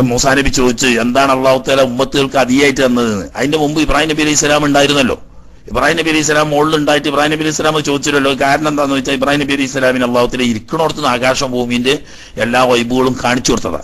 മൂസാ നബി ചോദിച്ച് എന്താണ് അള്ളാഹു താല ഉമ്മത്തുകൾക്ക് അതിയായിട്ട് തന്നത്? അതിന്റെ മുമ്പ് ഇബ്രാഹിം നബി അലൈഹി സ്വലാം ഉണ്ടായിരുന്നല്ലോ. ഇബ്രാഹിം നബി അലൈഹി സ്വലാം മുകളിൽ ഉണ്ടായിട്ട് ഇബ്രാഹിം നബി അലൈഹി സ്വലാം ചോദിച്ചില്ലല്ലോ കാരണം എന്താന്ന് വെച്ചാൽ ഇബ്രാഹിം നബി അലൈഹി സ്വലാമിന് അള്ളാഹുത്തിലെ താല ഇരിക്കണോടത്തുനിന്ന് ആകാശം ഭൂമിന്റെ എല്ലാ വൈബുകളും കാണിച്ചു കൊടുത്തതാ.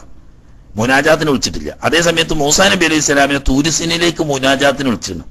മുനാജാത്തിന് വിളിച്ചിട്ടില്ല. അതേസമയത്ത് മൂസാ നബി അലൈഹി സ്വലാമിനെ തൂരിസിനിലേക്ക് മുനാജാത്തിന് വിളിച്ചിരുന്നു.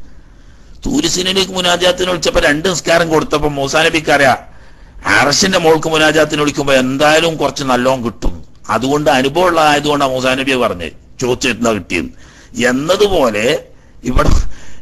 തൂരിസിനിലേക്ക് മുനാജാത്തിന് വിളിച്ചപ്പോ രണ്ട് നിസ്കാരം കൊടുത്തപ്പോ മൂസാ നബിക്ക് അറിയാം അറശിന്റെ മോൾക്ക് മുനാജാത്തിന് വിളിക്കുമ്പോ എന്തായാലും കുറച്ച് നല്ലോണം കിട്ടും. അതുകൊണ്ട് അനുഭവമുള്ള ആയതുകൊണ്ട് മൂസാ നബി പറഞ്ഞത് ചോദിച്ചിരുന്ന കിട്ടിയെന്ന് എന്നതുപോലെ ഇവിടെ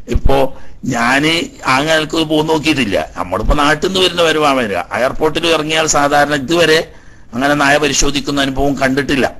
ഇപ്പോ ഞാൻ അങ്ങനെ പോകുന്ന നോക്കിയിട്ടില്ല. നമ്മളിപ്പോ നാട്ടിൽ നിന്ന് വരുന്ന വരുവാൻ വരിക. എയർപോർട്ടിൽ ഇറങ്ങിയാൽ സാധാരണ ഇതുവരെ അങ്ങനെ നായ പരിശോധിക്കുന്ന അനുഭവം കണ്ടിട്ടില്ല.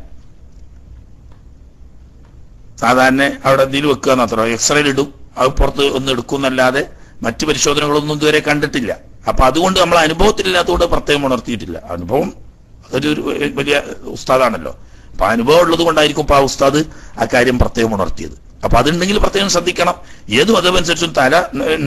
സാധാരണ അവിടെ എന്തെങ്കിലും വെക്കുക മാത്രം. എക്സ്റേ ഇടും. അത് പുറത്ത് ഒന്ന് എടുക്കുന്നല്ലാതെ മറ്റു പരിശോധനകളൊന്നും ഇതുവരെ കണ്ടിട്ടില്ല. അപ്പൊ അതുകൊണ്ട് നമ്മൾ അനുഭവത്തിലില്ലാത്തതുകൊണ്ട് പ്രത്യേകം ഉണർത്തിയിട്ടില്ല. അനുഭവം അതൊരു വലിയ ഉസ്താദാണല്ലോ. അപ്പൊ അനുഭവം ഉള്ളത് കൊണ്ടായിരിക്കും ഇപ്പൊ ആ ഉസ്താദ് ആ കാര്യം പ്രത്യേകം ഉണർത്തിയത്. അപ്പൊ അതുണ്ടെങ്കിൽ പ്രത്യേകം ശ്രദ്ധിക്കണം. ഏത് മതമനുസരിച്ചും തല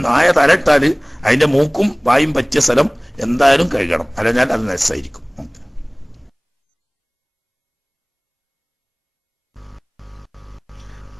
നായ ഇട്ടാൽ അതിന്റെ മൂക്കും വായും പറ്റിയ സ്ഥലം എന്തായാലും കഴുകണം. അല്ലെങ്കിൽ അത് നെസ്സായിരിക്കും.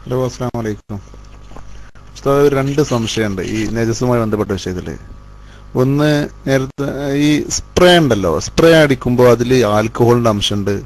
ഹലോ അസ്സാം വലൈക്കും ഉസ്താദ് രണ്ട് സംശയമുണ്ട് ഈ നജസുമായി ബന്ധപ്പെട്ട വിഷയത്തിൽ. ഒന്ന് നേരത്തെ ഈ സ്പ്രേ ഉണ്ടല്ലോ സ്പ്രേ അടിക്കുമ്പോൾ അതിൽ ആൽക്കഹോളിന്റെ അംശമുണ്ട്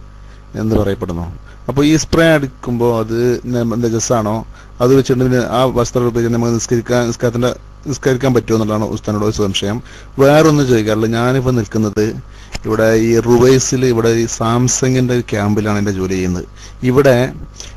എന്ന് പറയപ്പെടുന്നു. അപ്പോൾ ഈ സ്പ്രേ അടിക്കുമ്പോൾ അത് ന- നജസാണോ അത് വെച്ചിട്ട് ആ വസ്ത്രം ഉപയോഗിച്ച് നമുക്ക് നിസ്കരിക്കാൻ നിസ്കാരത്തിന്റെ നിസ്കരിക്കാൻ പറ്റുമോ എന്നുള്ളതാണ് ഉസ്താനോട് സംശയം. വേറൊന്ന് ചോദിക്കാറില്ല. ഞാനിപ്പോൾ നിൽക്കുന്നത് ഇവിടെ ഈ റുവൈസിൽ ഇവിടെ ഈ സാംസങ്ങിന്റെ ഒരു ക്യാമ്പിലാണ് എന്റെ ജോലി ചെയ്യുന്നത്. ഇവിടെ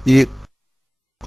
ഈ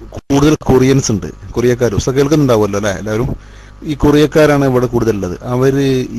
കൂടുതൽ കൊറിയൻസ് ഉണ്ട്. കൊറിയക്കാർ കേൾക്കുന്നുണ്ടാവുമല്ലോ അല്ലേ എല്ലാവരും? ഈ കൊറിയക്കാരാണ് ഇവിടെ കൂടുതലുള്ളത്. അവർ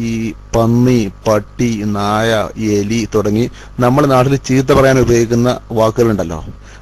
ഈ പന്നി പട്ടി നായ എലി തുടങ്ങി നമ്മുടെ നാട്ടിൽ ചീത്ത പറയാൻ ഉപയോഗിക്കുന്ന വാക്കുകളുണ്ടല്ലോ.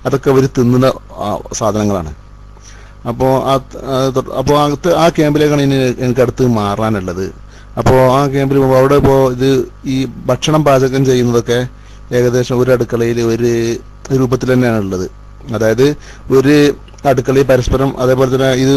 അതൊക്കെ അവർ തിന്നുന്ന സാധനങ്ങളാണ്. അപ്പോ അപ്പോ അകത്ത് ആ ക്യാമ്പിലേക്കാണ് ഇനി എനിക്ക് അടുത്ത് മാറാനുള്ളത്. അപ്പോ ആ ക്യാമ്പിൽ അവിടെ ഇപ്പോ ഇത് ഈ ഭക്ഷണം പാചകം ചെയ്യുന്നതൊക്കെ ഏകദേശം ഒരു അടുക്കളയിൽ ഒരു രൂപത്തിൽ തന്നെയാണ് ഉള്ളത് അതായത് ഒരു അടുക്കളയിൽ പരസ്പരം അതേപോലെ തന്നെ ഇത്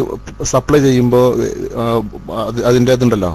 സപ്ലൈ ചെയ്യുമ്പോൾ അതിന്റെ അതുണ്ടല്ലോ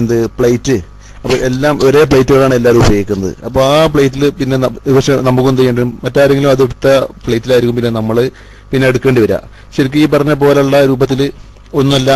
എന്ത് പ്ലേറ്റ് അപ്പൊ എല്ലാം ഒരേ പ്ലേറ്റുകളാണ് എല്ലാവരും ഉപയോഗിക്കുന്നത്. അപ്പൊ ആ പ്ലേറ്റിൽ പിന്നെ പക്ഷെ നമുക്കും ചെയ്യേണ്ടി മറ്റാരെങ്കിലും അത് എടുത്ത പ്ലേറ്റിലായിരിക്കും പിന്നെ നമ്മൾ പിന്നെ എടുക്കേണ്ടി വരിക. ശരിക്കും ഈ പറഞ്ഞ പോലുള്ള രൂപത്തിൽ ഒന്നുമല്ല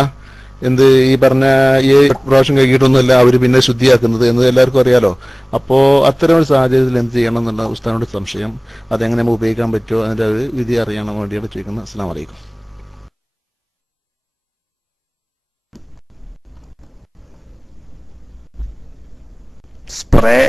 എന്ത് ഈ പറഞ്ഞ ഈ പ്രാവശ്യം കഴിക്കിട്ടൊന്നുമല്ല അവർ പിന്നെ ശുദ്ധിയാക്കുന്നത് എന്ന് എല്ലാവർക്കും അറിയാലോ. അപ്പോ അത്തരം ഒരു സാഹചര്യത്തിൽ എന്ത് ചെയ്യണം എന്നുള്ള ഉസ്താനോട് സംശയം. അതെങ്ങനെ നമുക്ക് ഉപയോഗിക്കാൻ പറ്റുമോ അതിന്റെ ഒരു വിധി അറിയണം വേണ്ടിയാണ് ചോദിക്കുന്നത്. അസ്സാം വലൈക്കും സ്പ്രേ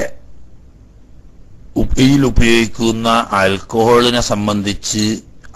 ഉപയോഗിക്കുന്ന ആൽക്കഹോളിനെ സംബന്ധിച്ച്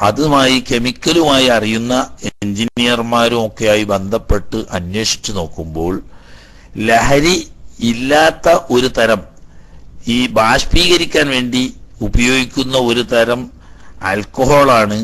അതുമായി കെമിക്കലുമായി അറിയുന്ന എഞ്ചിനീയർമാരും ഒക്കെയായി ബന്ധപ്പെട്ട് അന്വേഷിച്ചു നോക്കുമ്പോൾ ലഹരി ഇല്ലാത്ത ഒരു തരം ഈ ബാഷ്പീകരിക്കാൻ വേണ്ടി ഉപയോഗിക്കുന്ന ഒരു തരം ആൽക്കഹോളാണ്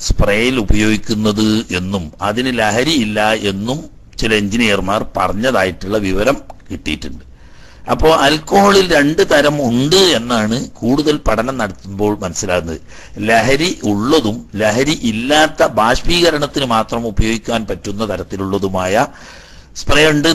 സ്പ്രേയിൽ ഉപയോഗിക്കുന്നത് എന്നും അതിന് ലഹരി ഇല്ല എന്നും ചില എഞ്ചിനീയർമാർ പറഞ്ഞതായിട്ടുള്ള വിവരം കിട്ടിയിട്ടുണ്ട്. അപ്പോൾ ആൽക്കഹോളിൽ രണ്ട് തരം ഉണ്ട് എന്നാണ് കൂടുതൽ പഠനം നടത്തുമ്പോൾ മനസ്സിലാകുന്നത്. ലഹരി ഉള്ളതും ലഹരി ഇല്ലാത്ത ബാഷ്പീകരണത്തിന് മാത്രം ഉപയോഗിക്കാൻ പറ്റുന്ന തരത്തിലുള്ളതുമായ സ്പ്രേ ഉണ്ട്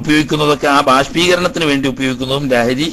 ഉപയോഗിക്കുന്നതൊക്കെ ആ ബാഷ്പീകരണത്തിന് വേണ്ടി ഉപയോഗിക്കുന്നതും ലഹരി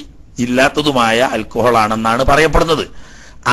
ഇല്ലാത്തതുമായ ആൽക്കഹോൾ ആണെന്നാണ് പറയപ്പെടുന്നത്.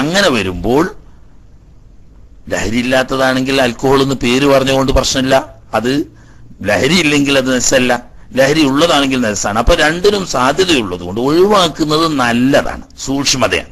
അങ്ങനെ വരുമ്പോൾ ലഹരി ഇല്ലാത്തതാണെങ്കിൽ ആൽക്കഹോൾ എന്ന് പേര് പറഞ്ഞുകൊണ്ട് പ്രശ്നമില്ല. അത് ലഹരി ഇല്ലെങ്കിൽ അത് നെസ്സല്ല ലഹരി ഉള്ളതാണെങ്കിൽ നെസ്സാണ് അപ്പൊ രണ്ടിനും സാധ്യതയുള്ളത് കൊണ്ട് ഒഴിവാക്കുന്നത് നല്ലതാണ് സൂക്ഷ്മതയാണ്.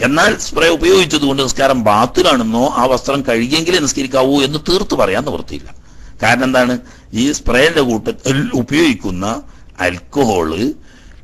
എന്നാൽ സ്പ്രേ ഉപയോഗിച്ചത് കൊണ്ട് നിസ്കാരം ബാത്തിലാണെന്നോ ആ വസ്ത്രം കഴുകിയെങ്കിലേ നിസ്കരിക്കാവൂ എന്ന് തീർത്തു പറയാൻ നിവൃത്തിയില്ല. കാരണം എന്താണ്? ഈ സ്പ്രേന്റെ കൂട്ടത്തിൽ ഉപയോഗിക്കുന്ന അൽക്കഹോൾ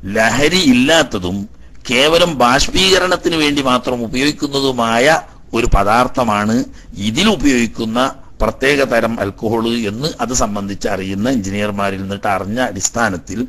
ലഹരി ഇല്ലാത്തതും കേവലം ബാഷ്പീകരണത്തിന് വേണ്ടി മാത്രം ഉപയോഗിക്കുന്നതുമായ ഒരു പദാർത്ഥമാണ് ഇതിൽ ഉപയോഗിക്കുന്ന പ്രത്യേക തരം ആൽക്കഹോൾ എന്ന് അത് സംബന്ധിച്ച് അറിയുന്ന എഞ്ചിനീയർമാരിൽ നിന്നിട്ട് അറിഞ്ഞ അടിസ്ഥാനത്തിൽ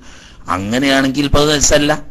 അങ്ങനെയാണെങ്കിൽ ഇപ്പൊ നജസ്സല്ല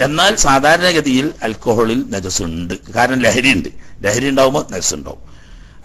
എന്നാൽ സാധാരണഗതിയിൽ ആൽക്കഹോളിൽ നജസ്സുണ്ട്. കാരണം ലഹരി ഉണ്ട് ലഹരി ഉണ്ടാവുമ്പോൾ നജസ് ഉണ്ടാവും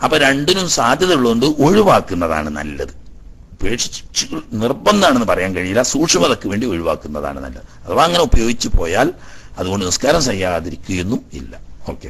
അപ്പൊ രണ്ടിനും സാധ്യത ഉള്ളതുകൊണ്ട് ഒഴിവാക്കുന്നതാണ് നല്ലത്. ഉപേക്ഷിച്ച് നിർബന്ധമാണെന്ന് പറയാൻ കഴിയില്ല. സൂക്ഷ്മതയ്ക്ക് വേണ്ടി ഒഴിവാക്കുന്നതാണ് നല്ലത്. അഥവാ അങ്ങനെ ഉപയോഗിച്ചു പോയാൽ അതുകൊണ്ട് നിസ്കാരം ചെയ്യാതിരിക്കുകയൊന്നും ഇല്ല. ഓക്കെ.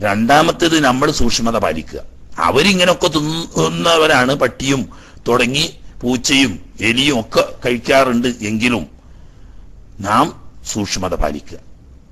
രണ്ടാമത്തേത് നമ്മൾ സൂക്ഷ്മത പാലിക്കുക. അവരിങ്ങനൊക്കെ തിന്നുന്നവരാണ് പട്ടിയും തുടങ്ങി പൂച്ചയും എലിയും ഒക്കെ കഴിക്കാറുണ്ട് എങ്കിലും നാം സൂക്ഷ്മത പാലിക്കുക.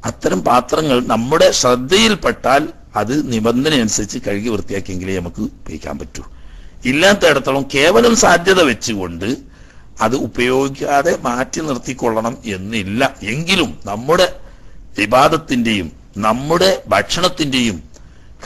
അത്തരം പാത്രങ്ങൾ നമ്മുടെ ശ്രദ്ധയിൽപ്പെട്ടാൽ അത് നിബന്ധന അനുസരിച്ച് കഴുകി വൃത്തിയാക്കിയെങ്കിലേ നമുക്ക് ഉപയോഗിക്കാൻ പറ്റൂ. ഇല്ലാത്തയിടത്തോളം കേവലം സാധ്യത വെച്ചുകൊണ്ട് അത് ഉപയോഗിക്കാതെ മാറ്റി നിർത്തിക്കൊള്ളണം എന്നില്ല. എങ്കിലും നമ്മുടെ വിവാദത്തിന്റെയും നമ്മുടെ ഭക്ഷണത്തിന്റെയും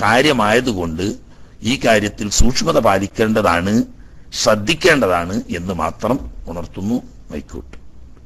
കാര്യമായതുകൊണ്ട് ഈ കാര്യത്തിൽ സൂക്ഷ്മത പാലിക്കേണ്ടതാണ് ശ്രദ്ധിക്കേണ്ടതാണ് എന്ന് മാത്രം ഉണർത്തുന്നു മൈക്കൂട്ട്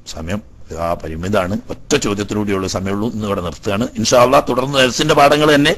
സമയം ആ പരിമിതാണ്. ഒറ്റ ചോദ്യത്തിലൂടെയുള്ള സമയമുള്ളൂ. ഇന്ന് ഇവിടെ നിർത്തുകയാണ്. ഇൻഷാല്ല തുടർന്ന് നഴ്സിന്റെ പാഠങ്ങൾ തന്നെ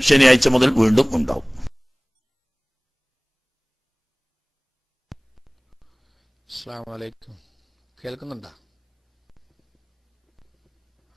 ശനിയാഴ്ച മുതൽ വീണ്ടും ഉണ്ടാവും. അസ്സാം വലൈക്കും കേൾക്കുന്നുണ്ടോ?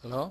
ഹലോ?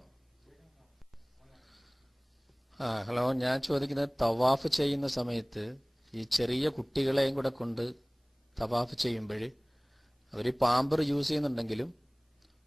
ആ ഹലോ ഞാൻ ചോദിക്കുന്നത് തവാഫ് ചെയ്യുന്ന സമയത്ത് ഈ ചെറിയ കുട്ടികളെയും കൂടെ കൊണ്ട് തവാഫ് ചെയ്യുമ്പോൾ അവർ പാമ്പർ യൂസ് ചെയ്യുന്നുണ്ടെങ്കിലും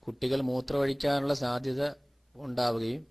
കുട്ടികൾ മൂത്രമൊഴിക്കാനുള്ള സാധ്യത ഉണ്ടാവുകയും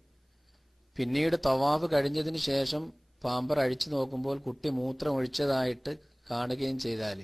പിന്നീട് തവാഫ് കഴിഞ്ഞതിന് ശേഷം പാമ്പർ അഴിച്ചു നോക്കുമ്പോൾ കുട്ടി മൂത്രം ഒഴിച്ചതായിട്ട് കാണുകയും ചെയ്താൽ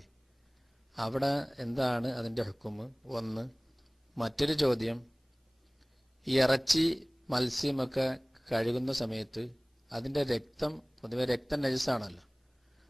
അവിടെ എന്താണ് അതിന്റെ ഹുക്കുമ് ഒന്ന് മറ്റൊരു ചോദ്യം ഈ ഇറച്ചി മത്സ്യമൊക്കെ കഴുകുന്ന സമയത്ത് അതിന്റെ രക്തം പൊതുവെ രക്തം നജസാണല്ലോ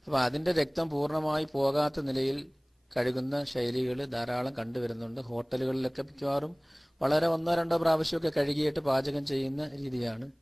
അപ്പോൾ അതിന്റെ രക്തം പൂർണമായി പോകാത്ത നിലയിൽ കഴുകുന്ന ശൈലികൾ ധാരാളം കണ്ടുവരുന്നുണ്ട്. ഹോട്ടലുകളിലൊക്കെ മിക്കവാറും വളരെ ഒന്നോ രണ്ടോ പ്രാവശ്യമൊക്കെ കഴുകിയിട്ട് പാചകം ചെയ്യുന്ന രീതിയാണ്.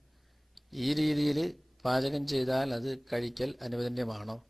ഈ രീതിയിൽ പാചകം ചെയ്താൽ അത് കഴിക്കൽ അനുവദനീയമാണോ?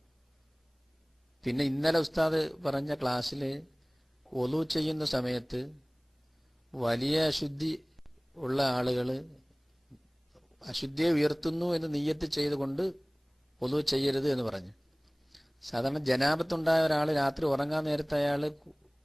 പിന്നെ ഇന്നലെ ഉസ്താദ് പറഞ്ഞ ക്ലാസ്സിൽ ഒലു ചെയ്യുന്ന സമയത്ത് വലിയ അശുദ്ധി ഉള്ള ആളുകൾ അശുദ്ധിയെ ഉയർത്തുന്നു എന്ന് നീയത്ത് ചെയ്തുകൊണ്ട് ഒതു ചെയ്യരുത് എന്ന് പറഞ്ഞു. സാധാരണ ജനാപത്തുണ്ടായ ഒരാൾ രാത്രി ഉറങ്ങാൻ നേരത്തെ അയാൾ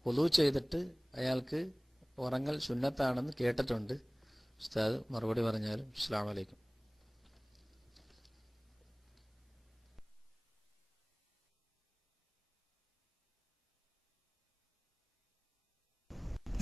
ഒതു ചെയ്തിട്ട് അയാൾക്ക് ഉറങ്ങൽ സുന്നത്താണെന്ന് കേട്ടിട്ടുണ്ട്. ഉസ്താദ് മറുപടി പറഞ്ഞാലും അസ്സാം വലൈക്കും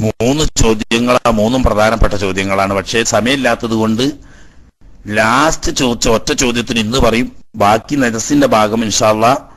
മൂന്ന് ചോദ്യങ്ങളാ മൂന്നും പ്രധാനപ്പെട്ട ചോദ്യങ്ങളാണ്. പക്ഷേ സമയമില്ലാത്തത് കൊണ്ട് ലാസ്റ്റ് ചോദിച്ച ഒറ്റ ചോദ്യത്തിന് ഇന്ന് പറയും. ബാക്കി നജസിന്റെ ഭാഗം ഇൻഷാല്ല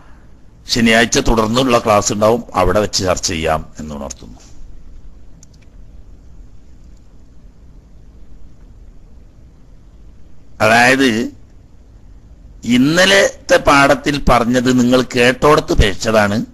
ശനിയാഴ്ച തുടർന്നുള്ള ക്ലാസ് ഉണ്ടാവും. അവിടെ വെച്ച് ചർച്ച ചെയ്യാം എന്ന് ഉണർത്തുന്നു. അതായത് ഇന്നലത്തെ പാഠത്തിൽ പറഞ്ഞത് നിങ്ങൾ കേട്ടോടത്ത് പേച്ചതാണ്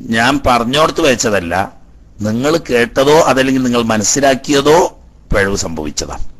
ഞാൻ പറഞ്ഞോടത്ത് വെച്ചതല്ല നിങ്ങൾ കേട്ടതോ അതല്ലെങ്കിൽ നിങ്ങൾ മനസ്സിലാക്കിയതോ പിഴവ് സംഭവിച്ചതാണ്.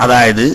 അതായത്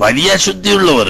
വലിയ അശുദ്ധിയുള്ളവർ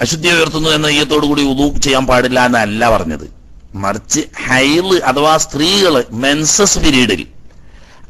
അശുദ്ധി ഉയർത്തുന്നു എന്ന നെയ്യത്തോടു കൂടി ഉദു ചെയ്യാൻ പാടില്ല എന്നല്ല പറഞ്ഞത്. മറിച്ച് ഹൈൽ അഥവാ സ്ത്രീകൾ മെൻസസ് പീരീഡിൽ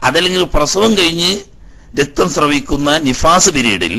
അതല്ലെങ്കിൽ പ്രസവം കഴിഞ്ഞ് രക്തം സ്രവിക്കുന്ന നിഫാസ് പീരീഡിൽ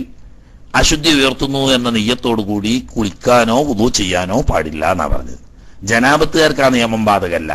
അശുദ്ധി ഉയർത്തുന്നു എന്ന നെയ്യത്തോടു കൂടി കുളിക്കാനോ ഉദു ചെയ്യാനോ പാടില്ല എന്നാ പറഞ്ഞത്. ജനാപത്തുകാർക്ക് ആ നിയമം ബാധകല്ല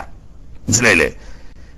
മനസ്സിലായില്ലേ?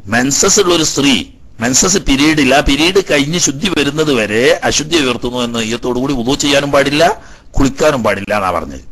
മെൻസസ് ഉള്ള ഒരു സ്ത്രീ മെൻസസ് പീരീഡിൽ ആ പിരീഡ് കഴിഞ്ഞ് ശുദ്ധി വരുന്നത് വരെ അശുദ്ധി ഉയർത്തുന്നു എന്ന് ഈയത്തോടുകൂടി കൂടി ഉദു ചെയ്യാനും പാടില്ല കുളിക്കാനും പാടില്ല എന്നാ പറഞ്ഞത്.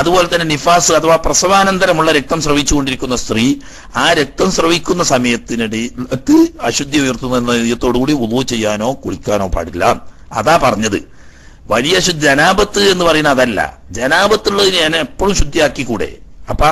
അതുപോലെ തന്നെ നിഫാസ് അഥവാ പ്രസവാനന്തരമുള്ള രക്തം സ്രവിച്ചുകൊണ്ടിരിക്കുന്ന സ്ത്രീ ആ രക്തം സ്രവിക്കുന്ന സമയത്തിനിടയിൽ അശുദ്ധി ഉയർത്തുന്ന എന്ന നെയ്യത്തോടു കൂടി ഉദു ചെയ്യാനോ കുളിക്കാനോ പാടില്ല. അതാ പറഞ്ഞത്. വലിയ ശുദ്ധി ജനാപത്ത് എന്ന് പറയുന്ന അതല്ല. ജനാപത്തുള്ളതിനെ ഞാൻ എപ്പോഴും ശുദ്ധിയാക്കിക്കൂടെ? അപ്പൊ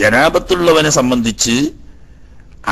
ജനാപത്തുള്ളവനെ സംബന്ധിച്ച്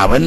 അവൻ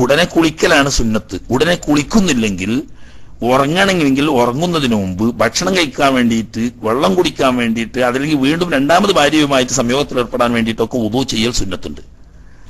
ഉടനെ കുളിക്കലാണ് സുന്നത്ത്. ഉടനെ കുളിക്കുന്നില്ലെങ്കിൽ ഉറങ്ങണമെങ്കിൽ ഉറങ്ങുന്നതിന് മുമ്പ് ഭക്ഷണം കഴിക്കാൻ വേണ്ടിയിട്ട് വെള്ളം കുടിക്കാൻ വേണ്ടിയിട്ട് അതല്ലെങ്കിൽ വീണ്ടും രണ്ടാമത് ഭാര്യയുമായിട്ട് സംയോഗത്തിൽ ഏർപ്പെടാൻ വേണ്ടിയിട്ടൊക്കെ ഉദു ചെയ്യൽ സുന്നത്തുണ്ട്.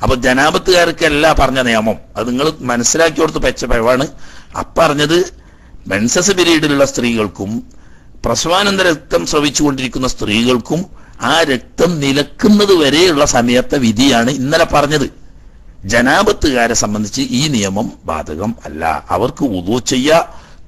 അപ്പൊ ജനാപത്തുകാർക്കല്ല പറഞ്ഞ നിയമം. അത് നിങ്ങൾ മനസ്സിലാക്കി കൊടുത്ത് പെച്ച പഴവാണ് അപ്പറഞ്ഞത് മെൻസസ് പിരീഡിലുള്ള സ്ത്രീകൾക്കും പ്രസവാനന്തര രക്തം ശ്രവിച്ചുകൊണ്ടിരിക്കുന്ന സ്ത്രീകൾക്കും ആ രക്തം നിലക്കുന്നത് വരെയുള്ള സമയത്തെ വിധിയാണ് ഇന്നലെ പറഞ്ഞത്. ജനാപത്തുകാരെ സംബന്ധിച്ച് ഈ നിയമം ബാധകം അല്ല. അവർക്ക് ഉതു ചെയ്യ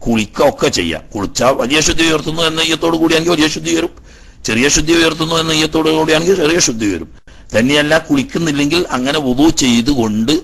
കുളിക്കുക ഒക്കെ ചെയ്യുക കുളിച്ച വലിയ ശുദ്ധി ഉയർത്തുന്നു എന്ന നെയ്യത്തോട് കൂടിയാണെങ്കിൽ വലിയ ശുദ്ധി ഉയരും. ചെറിയ ശുദ്ധി ഉയർത്തുന്നു എന്ന നെയ്യത്തോട് കൂടിയാണെങ്കിൽ ചെറിയ ശുദ്ധി ഉയരും. തന്നെയല്ല കുളിക്കുന്നില്ലെങ്കിൽ അങ്ങനെ ഉതു ചെയ്തുകൊണ്ട്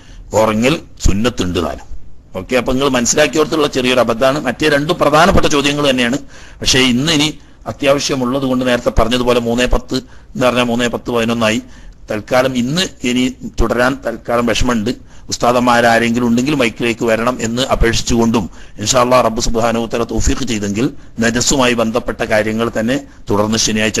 ഉറങ്ങൽ സുന്നത്തുണ്ട് താനും. ഓക്കെ അപ്പൊ നിങ്ങൾ മനസ്സിലാക്കിയോടത്തുള്ള ചെറിയൊരു അബദ്ധമാണ്. മറ്റേ രണ്ടും പ്രധാനപ്പെട്ട ചോദ്യങ്ങൾ തന്നെയാണ്. പക്ഷേ ഇന്ന് ഇനി അത്യാവശ്യമുള്ളത് കൊണ്ട് നേരത്തെ പറഞ്ഞതുപോലെ മൂന്നേ പത്ത് എന്ന് പറഞ്ഞാൽ മൂന്നേ പത്ത് പതിനൊന്നായി. തൽക്കാലം ഇന്ന് ഇനി തുടരാൻ തൽക്കാലം വിഷമമുണ്ട്. ഉസ്താദന്മാരാരെങ്കിലും ഉണ്ടെങ്കിൽ മൈക്കിലേക്ക് വരണം എന്ന് അപേക്ഷിച്ചുകൊണ്ടും ഇൻഷാല്ലാ റബ്ബ് സുബാനോത്തര തൗഫീഖ് ചെയ്തെങ്കിൽ നജസ്സുമായി ബന്ധപ്പെട്ട കാര്യങ്ങൾ തന്നെ തുടർന്ന് ശനിയാഴ്ച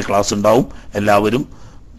ക്ലാസ് ഉണ്ടാവും. എല്ലാവരും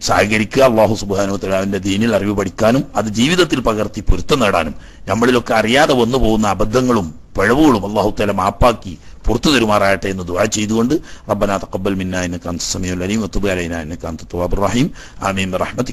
സഹകരിക്കുക. അള്ളാഹു സുബാനു തലാവിന്റെ ദീനിൽ അറിവ് പഠിക്കാനും അത് ജീവിതത്തിൽ പകർത്തി പൊരുത്തം നേടാനും. നമ്മളിലൊക്കെ അറിയാതെ വന്നു പോകുന്ന അബദ്ധങ്ങളും പിഴവുകളും അള്ളാഹു തല മാപ്പാക്കി പുറത്തു തരുമാറാകട്ടെ എന്ന് ദുആ ചെയ്തുകൊണ്ട് റബ്ബന തഖബ്ബൽ മിന്നാ ഇന്നക അൻത സമീഉൽ അലീം വതുബ് അലൈനാ ഇന്നക അൻത തവ്വാബുർ റഹീം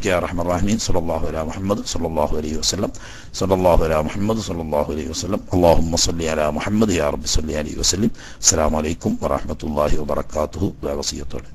യാ അർഹമർ റഹീമീൻ സല്ലല്ലാഹു അലാ മുഹമ്മദ് സല്ലല്ലാഹു അലൈഹി വസല്ലം സല്ലല്ലാഹു അലാ മുഹമ്മദ് സല്ലല്ലാഹു അലൈഹി വസല്ലം അല്ലാഹുമ്മ സല്ലി അലാ മുഹമ്മദ് യാ റബ്ബി സല്ലി അലൈഹി വസല്ലം അസ്സലാമു അലൈക്കും വറഹ്മത്തുള്ളാഹി വബറകാതുഹു വസിയത്തോടെ